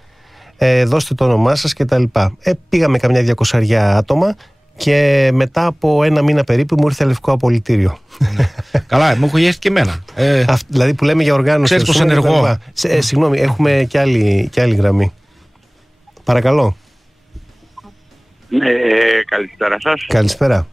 ε, δώστε το όνομά σας κτλ. Ε, πήγαμε καμιά διακοσαριά άτομα και μετά από ένα μήνα περίπου μου ήρθε λευκό απολυτήριο. Καλά, μου έχει έρθει και εμένα. Ε, Αυτ- δηλαδή που λέμε για οργάνωση. Ξέρεις ας πως πούμε, ενεργώ. κτλ. Σε- ε, συγγνώμη, έχουμε και άλλη, και άλλη γραμμή. Παρακαλώ. Ναι, ε, καλησπέρα σας. Καλησπέρα.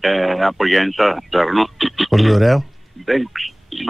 Ε, από Γέννητσα παίρνω. Πολύ ωραία. Δεν,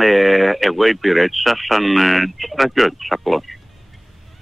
ε, εγώ υπηρέτησα σαν ε, στρατιώτης απλώς.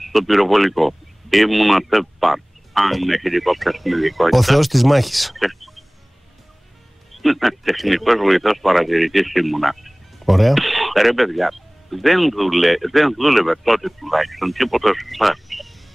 Στο πυροβολικό. Ήμουνα third part. Αν έχετε υπόψη στην ειδικότητα. Ο Θεός της μάχης. Τεχνικός βοηθός παρατηρητής ήμουνα. Ωραία. Ρε παιδιά, δεν, δούλε, δεν δούλευε τότε τουλάχιστον τίποτα σωστά.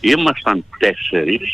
Ήμασταν τέσσερις,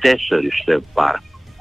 τέσσερις στεπάρ.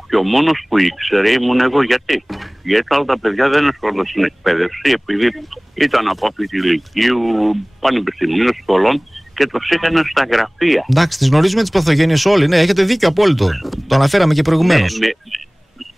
Και ο μόνος που ήξερε ήμουν εγώ γιατί; Γιατί όλα τα παιδιά δεν ασχολούνται στην εκπαίδευση επειδή ήταν από αυτή τη ηλικίου, πανεπιστημίου, σχολών και τους είχαν στα γραφεία. Εντάξει, τις γνωρίζουμε τις παθογένειες όλοι. Ναι, έχετε δίκιο απόλυτο. Το αναφέραμε και προηγουμένως. Ναι,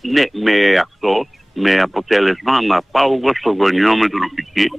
με, ναι, με αυτό, με αποτέλεσμα να πάω εγώ στο γωνιό με τροπική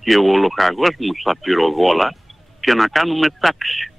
και ο λοχαγός μου στα πυροβόλα και να κάνουμε τάξη.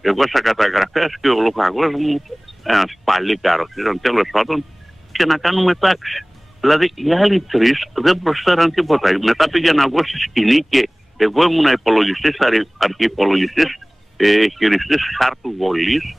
Εγώ σαν καταγραφέας και ο λοχαγός μου, ένας παλίκαρος ήταν τέλος πάντων, και να κάνουμε τάξη. Δηλαδή οι άλλοι τρεις δεν προσφέραν τίποτα. Μετά πήγαινα εγώ στη σκηνή και εγώ ήμουν υπολογιστής, αρχιυπολογιστής, ε, χειριστής χάρτου βολής,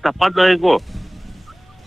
τα πάντα εγώ.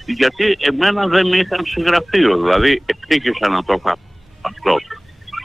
Γιατί εμένα δεν με είχαν συγγραφείο, δηλαδή ευτύχησα να το είχα αυτό.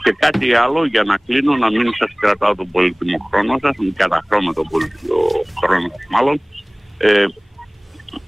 Και κάτι άλλο για να κλείνω, να μην σας κρατάω τον πολύτιμο χρόνο σας, μην καταχρώνω τον πολύτιμο χρόνο σας μάλλον. Ε,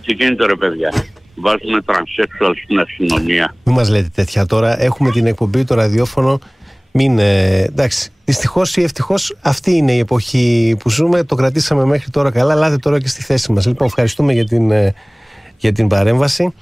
τι γίνεται ρε παιδιά βάζουμε τρανσέξουαλ στην αστυνομία. Μην μας λέτε τέτοια τώρα. Έχουμε την εκπομπή, το ραδιόφωνο. Μην, ε, εντάξει, δυστυχώς ή ευτυχώς αυτή είναι η εποχή που ζούμε. Το κρατήσαμε μέχρι τώρα καλά. Λάτε τώρα και στη θέση μας. Λοιπόν, ευχαριστούμε για την, ε, για την παρέμβαση.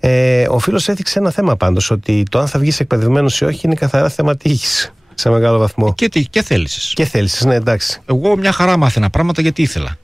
Ε, ο φίλος έθιξε ένα θέμα πάντως, ότι το αν θα βγεις εκπαιδευμένος ή όχι είναι καθαρά θέμα τύχης σε μεγάλο βαθμό. Και, και θέληση. Και θέληση, ναι, εντάξει. Εγώ μια χαρά μάθαινα πράγματα γιατί ήθελα.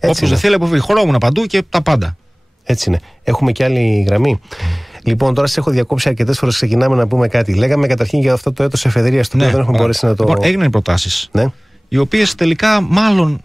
Όποιο δεν θέλει, αποφύγει. παντού και τα πάντα. Έτσι είναι. Έχουμε και άλλη γραμμή. Λοιπόν, τώρα σε έχω διακόψει αρκετές φορές. Ξεκινάμε να πούμε κάτι. Λέγαμε καταρχήν για αυτό το έτος εφεδρείας, το ναι, οποίο δεν έχουμε μπορέσει να το. Λοιπόν, έγιναν προτάσεις. Ναι. Οι οποίες τελικά μάλλον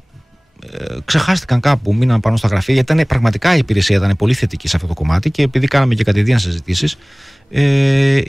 ε, ξεχάστηκαν κάπου, μείναν πάνω στα γραφεία, γιατί ήταν πραγματικά η υπηρεσία ήταν πολύ θετική σε αυτό το κομμάτι και επειδή κάναμε και κατηδίαν συζητήσεις, ε,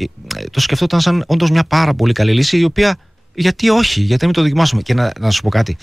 το σκεφτόταν σαν όντως μια πάρα πολύ καλή λύση, η οποία γιατί όχι, γιατί μην το δοκιμάσουμε. Και να, να σου πω κάτι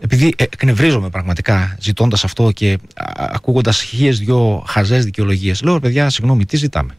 επειδή εκνευρίζομαι πραγματικά ζητώντας αυτό και ακούγοντας χίλιες δυο χαζές δικαιολογίες, λέω παιδιά, συγγνώμη, τι ζητάμε;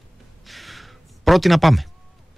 Πρώτη να πάμε.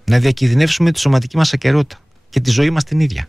Να διακινδυνεύσουμε τη σωματική μας ακαιρεότητα και τη ζωή μας την ίδια.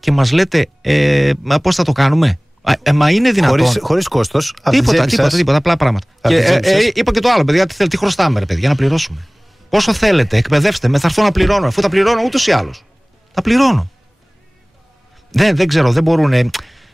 Και μας λέτε, ε, πώς θα το κάνουμε; Ε, μα είναι δυνατόν. Χωρίς κόστος. Τίποτα, τίποτα, τίποτα, απλά πράγματα. Και, ε, ε, είπα και το άλλο, παιδιά, τι, θέλετε, τι χρωστάμε, ρε παιδιά, να πληρώσουμε; Πόσο θέλετε, εκπαιδεύστε με, θα έρθω να πληρώνω. Αφού τα πληρώνω ούτως ή άλλως. Τα πληρώνω. Δεν, δεν ξέρω, δεν μπορούν.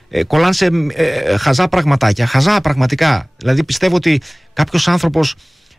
Ε, κολλάνε σε ε, χαζά πραγματάκια. Χαζά πραγματικά. Δηλαδή πιστεύω ότι κάποιος άνθρωπος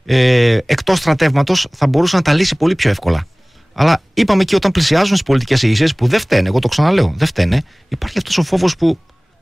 ε, εκτός στρατεύματος θα μπορούσε να τα λύσει πολύ πιο εύκολα. Αλλά είπαμε και όταν πλησιάζουν τι πολιτικές ηγεσίες που δεν φταίνε, εγώ το ξαναλέω, δεν φταίνε, υπάρχει αυτός ο φόβος που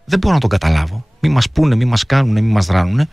δεν μπορώ να τον καταλάβω. Μη μας πούνε, μη μας κάνουν, μη μας δράνουν.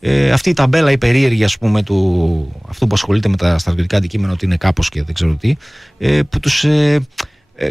Ε, αυτή η ταμπέλα η περίεργη, ας πούμε, του αυτού που ασχολείται με τα στρατιωτικά αντικείμενα, ότι είναι κάπως και δεν ξέρω τι, ε, που τους ε, ε,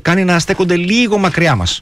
κάνει να στέκονται λίγο μακριά μας.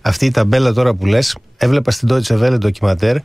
Αυτή η ταμπέλα τώρα που λες, έβλεπα στην Deutsche Welle ντοκιματέρ,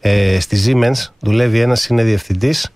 ε, στη Siemens δουλεύει ένας είναι διευθυντής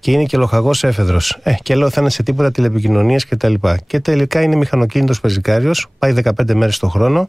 και είναι και λοχαγός έφεδρος. Ε, και λέω θα είναι σε τίποτα τηλεπικοινωνίες και τα λοιπά. Και τελικά είναι μηχανοκίνητος πεζικάριος, πάει 15 μέρες το χρόνο,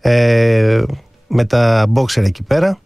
ε, με τα boxer εκεί πέρα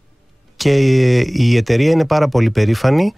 και η εταιρεία είναι πάρα πολύ περήφανη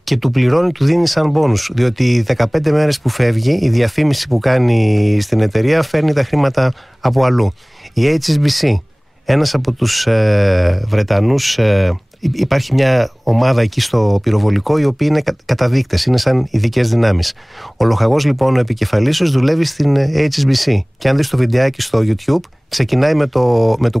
και του πληρώνει, του δίνει σαν μπόνους. Διότι 15 μέρες που φεύγει, η διαφήμιση που κάνει στην εταιρεία φέρνει τα χρήματα από αλλού. Η HSBC, ένας από τους ε, Βρετανούς, ε, υπάρχει μια ομάδα εκεί στο πυροβολικό, οι οποίοι είναι καταδείκτες, είναι σαν ειδικές δυνάμεις. Ο λοχαγός λοιπόν, ο επικεφαλής δουλεύει στην HSBC. Και αν δεις το βιντεάκι στο YouTube, ξεκινάει με το, με το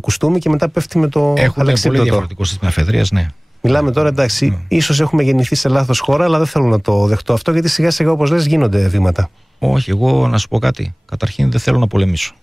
κουστούμι και μετά πέφτει με το Έχουν πολύ διαφορετικό σύστημα εφεδρείας, ναι. Μιλάμε τώρα, εντάξει, mm. ίσως έχουμε γεννηθεί σε λάθος χώρα, αλλά δεν θέλω να το δεχτώ αυτό, γιατί σιγά σιγά, όπως λες, γίνονται βήματα. Όχι, εγώ να σου πω κάτι. Καταρχήν δεν θέλω να πολεμήσω.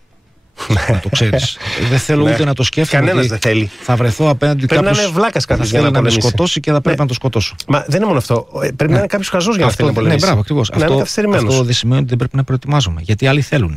να το ξέρεις. δεν θέλω ναι. ούτε να το σκέφτομαι. Κανένας δεν θέλει. Θα βρεθώ απέναντι Πρέπει κάποιος να είναι βλάκας κάποιος για να, να με σκοτώσει και θα πρέπει ναι. να το σκοτώσω. Μα δεν είναι μόνο αυτό. Ε, πρέπει να είναι κάποιος χαζός για να θέλει να ναι, πολεμήσει. Ναι, μπράβο, ακριβώς. Αυτό, αυτό δεν σημαίνει ότι δεν πρέπει να προετοιμάζομαι. Γιατί άλλοι θέλουν.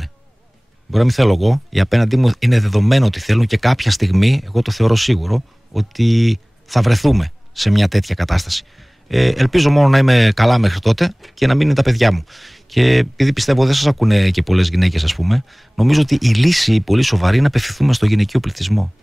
Μπορεί να μην θέλω εγώ. Η απέναντί μου είναι δεδομένο ότι θέλουν και κάποια στιγμή, εγώ το θεωρώ σίγουρο, ότι θα βρεθούμε σε μια τέτοια κατάσταση. Ε, ελπίζω μόνο να είμαι καλά μέχρι τότε και να μην είναι τα παιδιά μου. Και επειδή πιστεύω δεν σας ακούνε και πολλές γυναίκες, ας πούμε, νομίζω ότι η λύση πολύ σοβαρή είναι να απευθυνθούμε στο γυναικείο πληθυσμό.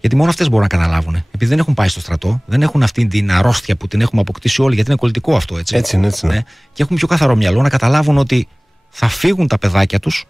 Γιατί μόνο αυτές μπορούν να καταλάβουν. Επειδή δεν έχουν πάει στο στρατό, δεν έχουν αυτή την αρρώστια που την έχουμε αποκτήσει όλοι, γιατί είναι κολλητικό αυτό έτσι. Έτσι είναι, έτσι είναι. Ναι. Και έχουν πιο καθαρό μυαλό να καταλάβουν ότι θα φύγουν τα παιδάκια τους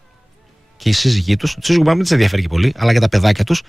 και οι σύζυγοί τους. Του σύζυγοι δεν τι ενδιαφέρει και πολύ, αλλά για τα παιδάκια τους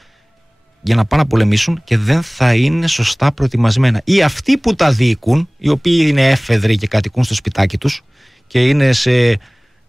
για να πάνε να πολεμήσουν και δεν θα είναι σωστά προετοιμασμένα. Ή αυτοί που τα δίκουν, οι οποίοι είναι έφεδροι και κατοικούν στο σπιτάκι τους και είναι σε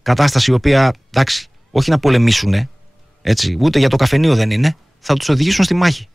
κατάσταση η οποία, εντάξει, όχι να πολεμήσουν, έτσι, ούτε για το καφενείο δεν είναι, θα τους οδηγήσουν στη μάχη.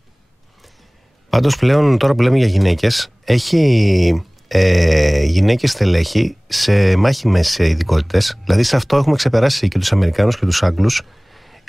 Πάντως πλέον, τώρα που λέμε για γυναίκες, έχει ε, γυναίκες στελέχη σε μάχημε ειδικότητες. Δηλαδή σε αυτό έχουμε ξεπεράσει και τους Αμερικάνους και τους Άγγλους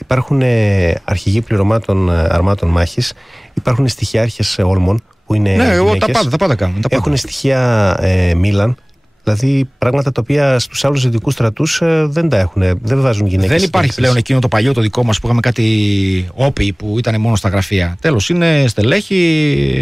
Υπάρχουν ε, αρχηγοί πληρωμάτων ε, αρμάτων μάχης, υπάρχουν στοιχειάρχε όλμων που είναι. Ναι, εγώ τα γυναίκες. πάντα, τα πάντα κάνουμε. Τα πάντα. Έχουν στοιχεία ε, Μίλαν. Δηλαδή πράγματα τα οποία στους άλλους δυτικού στρατούς δεν τα έχουν. Δεν βάζουν γυναίκες. Δεν υπάρχει πλέον εκείνο το παλιό το δικό μας που είχαμε κάτι όπι που ήταν μόνο στα γραφεία. Τέλος, είναι στελέχη,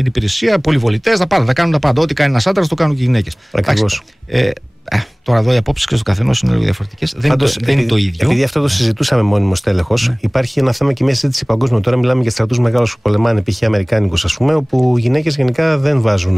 υπηρεσία, πολυβολητές, τα πάντα. Θα κάνουν τα πάντα. Ό,τι κάνει ένας άντρας το κάνουν και οι γυναίκες. Ακριβώς. Ε, ε, τώρα εδώ οι απόψεις και στο καθενός είναι λίγο διαφορετικές. Δεν, είναι το- δεν είναι το ίδιο. Επειδή αυτό το συζητούσαμε μόνιμος τέλεχο, Ναι. υπάρχει ένα θέμα και μια συζήτηση παγκόσμια. Τώρα μιλάμε για στρατούς μεγάλους που πολεμάνε, π.χ. Αμερικάνικους, ας πούμε, όπου οι γυναίκες γενικά δεν βάζουν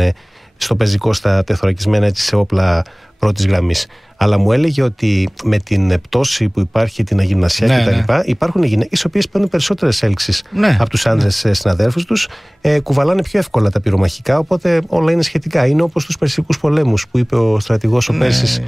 στο πεζικό στα τεθωρακισμένα έτσι σε όπλα πρώτης γραμμής. Αλλά μου έλεγε ότι με την πτώση που υπάρχει, την αγυμνασιά Ναι, κτλ., υπάρχουν γυναίκες οι οποίες παίρνουν περισσότερες έλξεις Ναι. από τους άντρε συναδέλφου τους, ε, κουβαλάνε πιο εύκολα τα πυρομαχικά, οπότε όλα είναι σχετικά. Είναι όπως τους Περσικούς πολέμους που είπε ο στρατηγός ο Ναι. Πέρσης,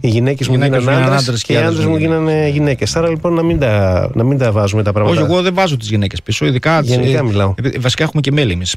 Οι γυναίκες μου γυναίκες γίνανε γίνανε άντρε άντρες και οι άντρε μου γίνανε γυναίκες. Άρα λοιπόν να μην, τα, να μην τα βάζουμε τα πράγματα. Όχι, εγώ δεν βάζω τις γυναίκες πίσω. Ειδικά τις- Γενικά ε, μιλάω. ε, Βασικά έχουμε και μέλη εμείς.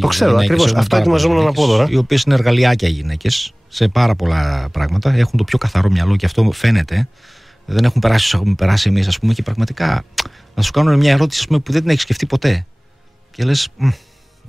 Το ξέρω, ακριβώς. Αυτό ετοιμαζόμουν να πω τώρα. Οι οποίες είναι εργαλειάκια οι γυναίκες σε πάρα πολλά πράγματα. Έχουν το πιο καθαρό μυαλό και αυτό φαίνεται. Δεν έχουν περάσει όσο έχουμε περάσει εμείς, ας πούμε, και πραγματικά να σου κάνουν μια ερώτηση ας πούμε, που δεν την έχεις σκεφτεί ποτέ. Και λες,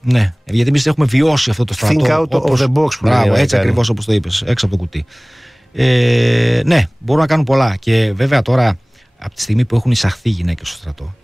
ναι, γιατί εμείς έχουμε βιώσει αυτό το στρατό. Think out of the box που λένε οι Μπράβο, έτσι Αμερικάνοι. ακριβώς όπως το είπες, έξω από το κουτί. Ε, ναι, μπορούν να κάνουν πολλά. Και βέβαια τώρα, από τη στιγμή που έχουν εισαχθεί γυναίκες στο στρατό,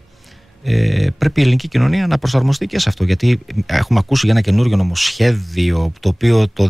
ε, πρέπει η ελληνική κοινωνία να προσαρμοστεί και σε αυτό. Γιατί έχουμε ακούσει για ένα καινούριο νομοσχέδιο το οποίο το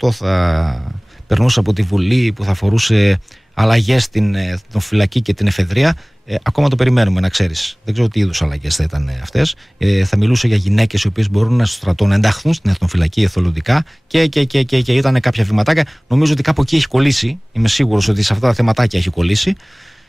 2018 θα περνούσε από τη Βουλή που θα αφορούσε αλλαγές στην ε, φυλακή και την εφεδρεία. Ε, ακόμα το περιμένουμε να ξέρεις. Δεν ξέρω τι είδους αλλαγές θα ήταν αυτές. Ε, θα μιλούσε για γυναίκες οι οποίες μπορούν να στο στρατό να ενταχθούν στην εθνοφυλακή εθελοντικά και, και, και, και, και ήταν κάποια βηματάκια. Νομίζω ότι κάπου εκεί έχει κολλήσει. Είμαι σίγουρος ότι σε αυτά τα θεματάκια έχει κολλήσει.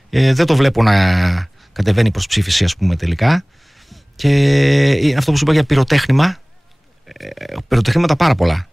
Ε, δεν το βλέπω να κατεβαίνει προς ψήφιση, ας πούμε, τελικά. Και είναι αυτό που σου είπα για πυροτέχνημα. Ε, πυροτεχνήματα πάρα πολλά.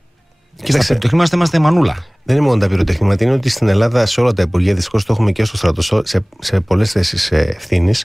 Κοίταξε. Στα πυροτεχνήματα είμαστε μανούλα. Δεν είναι μόνο τα πυροτεχνήματα, είναι ότι στην Ελλάδα σε όλα τα υπουργεία, δυστυχώς το έχουμε και στο στρατό, σε, σε πολλές θέσεις ευθύνης.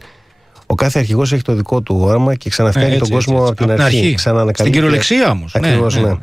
Ο κάθε αρχηγός έχει το δικό του όραμα και ξαναφτιάχνει Ε, τον έτσι, κόσμο έτσι. από την Απ' την αρχή. αρχή. Ξαναανακαλύπτει- Στην κυριολεξία όμως. Ναι, Ακριβώς, ναι, ναι. ναι.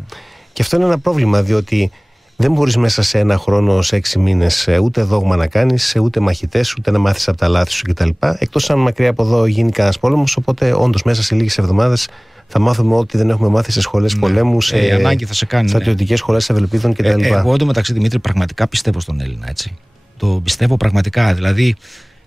Και αυτό είναι ένα πρόβλημα, διότι δεν μπορείς μέσα σε ένα χρόνο, σε έξι μήνες, ούτε δόγμα να κάνεις, ούτε μαχητές, ούτε να μάθεις από τα λάθη σου κτλ. Εκτός αν μακριά από εδώ γίνει κανένας πόλεμος. Οπότε, όντως, μέσα σε λίγες εβδομάδες θα μάθουμε ό,τι δεν έχουμε μάθει σε σχολές πολέμου, σε Ε, η ανάγκη θα σε κάνει, ναι. στρατιωτικές σχολές ευελπίδων κτλ. Ε, εγώ εντωμεταξύ Δημήτρη πραγματικά πιστεύω στον Έλληνα έτσι. Το πιστεύω πραγματικά. Δηλαδή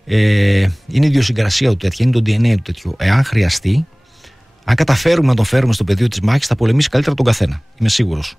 ε, είναι η ιδιοσυγκρασία του τέτοια, είναι το DNA του τέτοιου. Εάν χρειαστεί, αν καταφέρουμε να τον φέρουμε στο πεδίο της μάχης, θα πολεμήσει καλύτερα τον καθένα. Είμαι σίγουρος.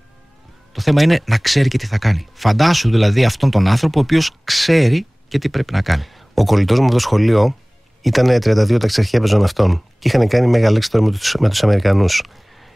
Το θέμα είναι να ξέρει και τι θα κάνει. Φαντάσου δηλαδή αυτόν τον άνθρωπο ο οποίος ξέρει και τι πρέπει να κάνει. Ο κολλητός μου από το σχολείο ήταν 32 ταξιαρχεία έπαιζαν αυτών και είχαν κάνει μεγάλη λέξη τώρα με τους με τους Αμερικανούς.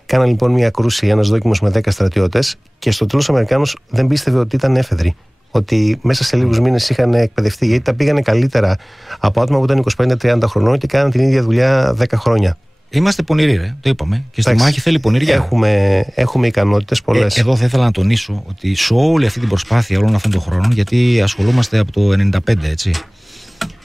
Κάναν λοιπόν μια κρούση, ένας δόκιμος με 10 στρατιώτες και στο τέλος ο Αμερικάνος δεν πίστευε ότι ήταν έφεδροι. Ότι μέσα σε λίγους μήνες είχαν εκπαιδευτεί γιατί τα πήγανε καλύτερα από άτομα που ήταν 25-30 χρονών και κάναν την ίδια δουλειά 10 χρόνια. Είμαστε πονηροί, ρε. Το είπαμε. Και στη Εντάξει, μάχη θέλει πονηριά. Έχουμε, έχουμε ικανότητες πολλές. Ε, εδώ θα ήθελα να τονίσω ότι σε όλη αυτή την προσπάθεια όλων αυτών των χρόνων, γιατί ασχολούμαστε από το 95, έτσι.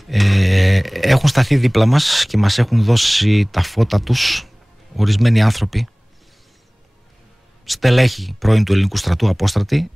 Ε, έχουν σταθεί δίπλα μας και μας έχουν δώσει τα φώτα τους ορισμένοι άνθρωποι στελέχη πρώην του ελληνικού στρατού απόστρατοι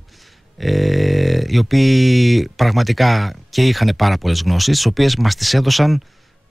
ε, οι οποίοι πραγματικά και είχαν πάρα πολλές γνώσεις τις οποίες μας τις έδωσαν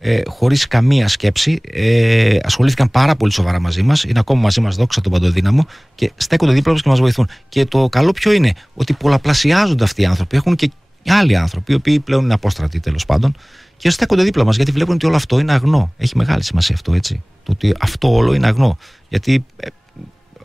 ε, χωρίς καμία σκέψη ε, ασχολήθηκαν πάρα πολύ σοβαρά μαζί μας είναι ακόμα μαζί μας δόξα τον παντοδύναμο και στέκονται δίπλα μας και μας βοηθούν. Και το καλό ποιο είναι ότι πολλαπλασιάζονται αυτοί οι άνθρωποι. Έχουν και άλλοι άνθρωποι οι οποίοι πλέον είναι απόστρατοι τέλος πάντων και στέκονται δίπλα μας γιατί βλέπουν ότι όλο αυτό είναι αγνό. Έχει μεγάλη σημασία αυτό έτσι. Το ότι αυτό όλο είναι αγνό. Γιατί ε,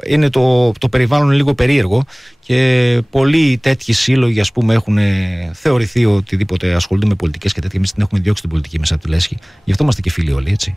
είναι το, το περιβάλλον λίγο περίεργο και πολλοί τέτοιοι σύλλογοι ας πούμε έχουν ε, θεωρηθεί οτιδήποτε ασχολούνται με πολιτικές και τέτοια. Εμείς την έχουμε διώξει την πολιτική μέσα από τη λέσχη. Γι' αυτό είμαστε και φίλοι όλοι έτσι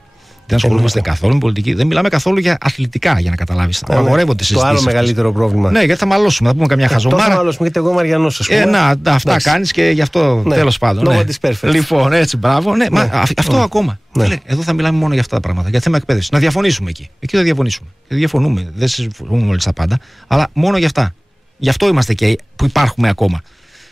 δεν ασχολούμαστε Εννοείται. καθόλου με πολιτική. Δεν μιλάμε καθόλου για αθλητικά, για να καταλάβεις. Ναι, ναι. Απαγορεύονται Το συζητήσεις άλλο αυτές. μεγαλύτερο πρόβλημα. Ναι, γιατί θα μαλώσουμε, θα πούμε καμιά Ε, Τόσο χαζομάρα. μάλλον, γιατί εγώ είμαι Αριανός, ας πούμε. Ε, να, να, αυτά Εντάξει. κάνεις και γι' αυτό Ναι. τέλος πάντων. Λόγω ναι. της perfect. Λοιπόν, έτσι, μπράβο. Ναι, Μα, Ναι. α- αυτό Ναι. ακόμα. Ναι. Φίλε, εδώ θα μιλάμε μόνο για αυτά τα πράγματα. Για θέμα εκπαίδευσης. Να διαφωνήσουμε εκεί. Εκεί θα διαφωνήσουμε. Και διαφωνούμε. Δεν συμφωνούμε όλοι στα πάντα. Αλλά μόνο για αυτά. Γι' αυτό είμαστε και που υπάρχουμε ακόμα.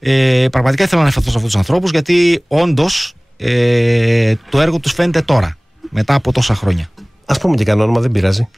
Ε, πραγματικά ήθελα να αναφερθώ σε αυτούς τους ανθρώπους γιατί όντως ε, το έργο τους φαίνεται τώρα. Μετά από τόσα χρόνια. Α πούμε και κανένα όνομα, δεν πειράζει.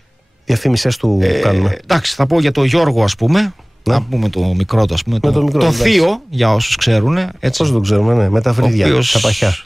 Διαφήμισες του Ε, κάνουμε. εντάξει, θα πω για το Γιώργο, ας πούμε. Ναι. Να πούμε το μικρό του, ας πούμε. Με το, το μικρό, το εντάξει. Θείο, για όσους ξέρουν. Έτσι. Πώ δεν το ξέρουμε, ναι. Με τα ο βρύδια, οποίος- τα παχιά.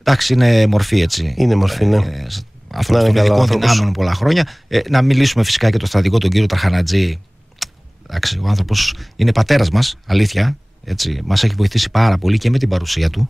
Εντάξει, είναι μορφή έτσι. Είναι μορφή, ναι. Ε, Να είναι ανθρωπιστικών καλά άνθρωπος. δυνάμεων πολλά χρόνια. Ε, να μιλήσουμε φυσικά και το στρατηγό τον κύριο Τραχανατζή. Εντάξει, ο άνθρωπος είναι πατέρας μας, αλήθεια. Έτσι, μας έχει βοηθήσει πάρα πολύ και με την παρουσία του.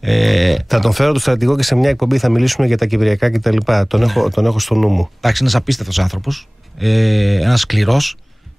Ε, Θα τον φέρω το στρατηγό και σε μια εκπομπή θα μιλήσουμε για τα κυπριακά κτλ. Τον, έχω, τον έχω στο νου μου. Εντάξει, είναι ένας απίστευτος άνθρωπος. Ε, ένας σκληρός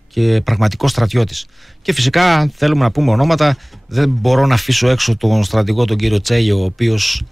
και πραγματικός στρατιώτης. Και φυσικά, αν θέλουμε να πούμε ονόματα, δεν μπορώ να αφήσω έξω τον στρατηγό τον κύριο Τσέγιο, ο οποίος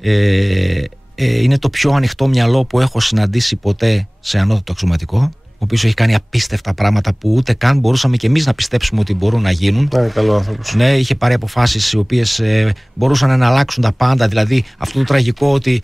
ε, ε, είναι το πιο ανοιχτό μυαλό που έχω συναντήσει ποτέ σε ανώτατο αξιωματικό. Ο οποίος έχει κάνει απίστευτα πράγματα που ούτε καν μπορούσαμε κι εμείς να πιστέψουμε ότι μπορούν να γίνουν. Να είναι καλό άνθρωπος. Ναι, είχε πάρει αποφάσεις οι οποίες ε, μπορούσαν να αλλάξουν τα πάντα. Δηλαδή, αυτό το τραγικό ότι,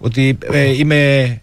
ότι ε, είμαι,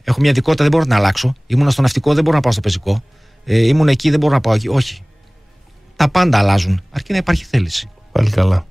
έχω μια ειδικότητα, δεν μπορώ να την αλλάξω. Ήμουν στο ναυτικό, δεν μπορώ να πάω στο πεζικό. Ε, ήμουν εκεί, δεν μπορώ να πάω εκεί. Όχι. Τα πάντα αλλάζουν. Αρκεί να υπάρχει θέληση. Πάλι καλά.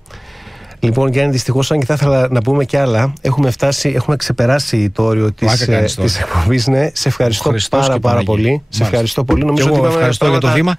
Λοιπόν, Γιάννη, δυστυχώς, αν και θα ήθελα να πούμε κι άλλα, έχουμε, φτάσει, έχουμε ξεπεράσει το όριο της Πλάκα κάνεις τώρα. εκπομπής. Ναι, σε ευχαριστώ Χριστός πάρα, και πάρα Παναγία. πολύ. Σε Μάλιστα. ευχαριστώ πολύ. Και εγώ είπαμε ευχαριστώ για το πράγματα- βήμα.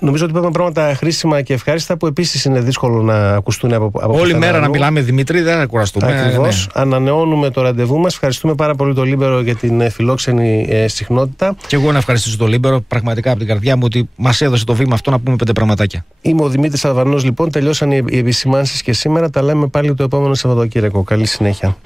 Νομίζω ότι είπαμε πράγματα χρήσιμα και ευχάριστα που επίσης είναι δύσκολο να ακουστούν από, από Όλη πουθενά μέρα να αλλού. μιλάμε Δημήτρη, δεν θα κουραστούμε. Ακριβώς. Ναι. Ανανεώνουμε το ραντεβού μας. Ευχαριστούμε πάρα πολύ το Λίμπερο για την ε, φιλόξενη ε, συχνότητα. Και εγώ να ευχαριστήσω τον Λίμπερο πραγματικά από την καρδιά μου ότι μας έδωσε το βήμα αυτό να πούμε πέντε πραγματάκια. Είμαι ο Δημήτρης Αλβανός. Λοιπόν, τελειώσαν οι, οι επισημάνσεις και σήμερα. Τα λέμε πάλι το επόμενο Σαββατοκύριακο. Καλή συνέχεια.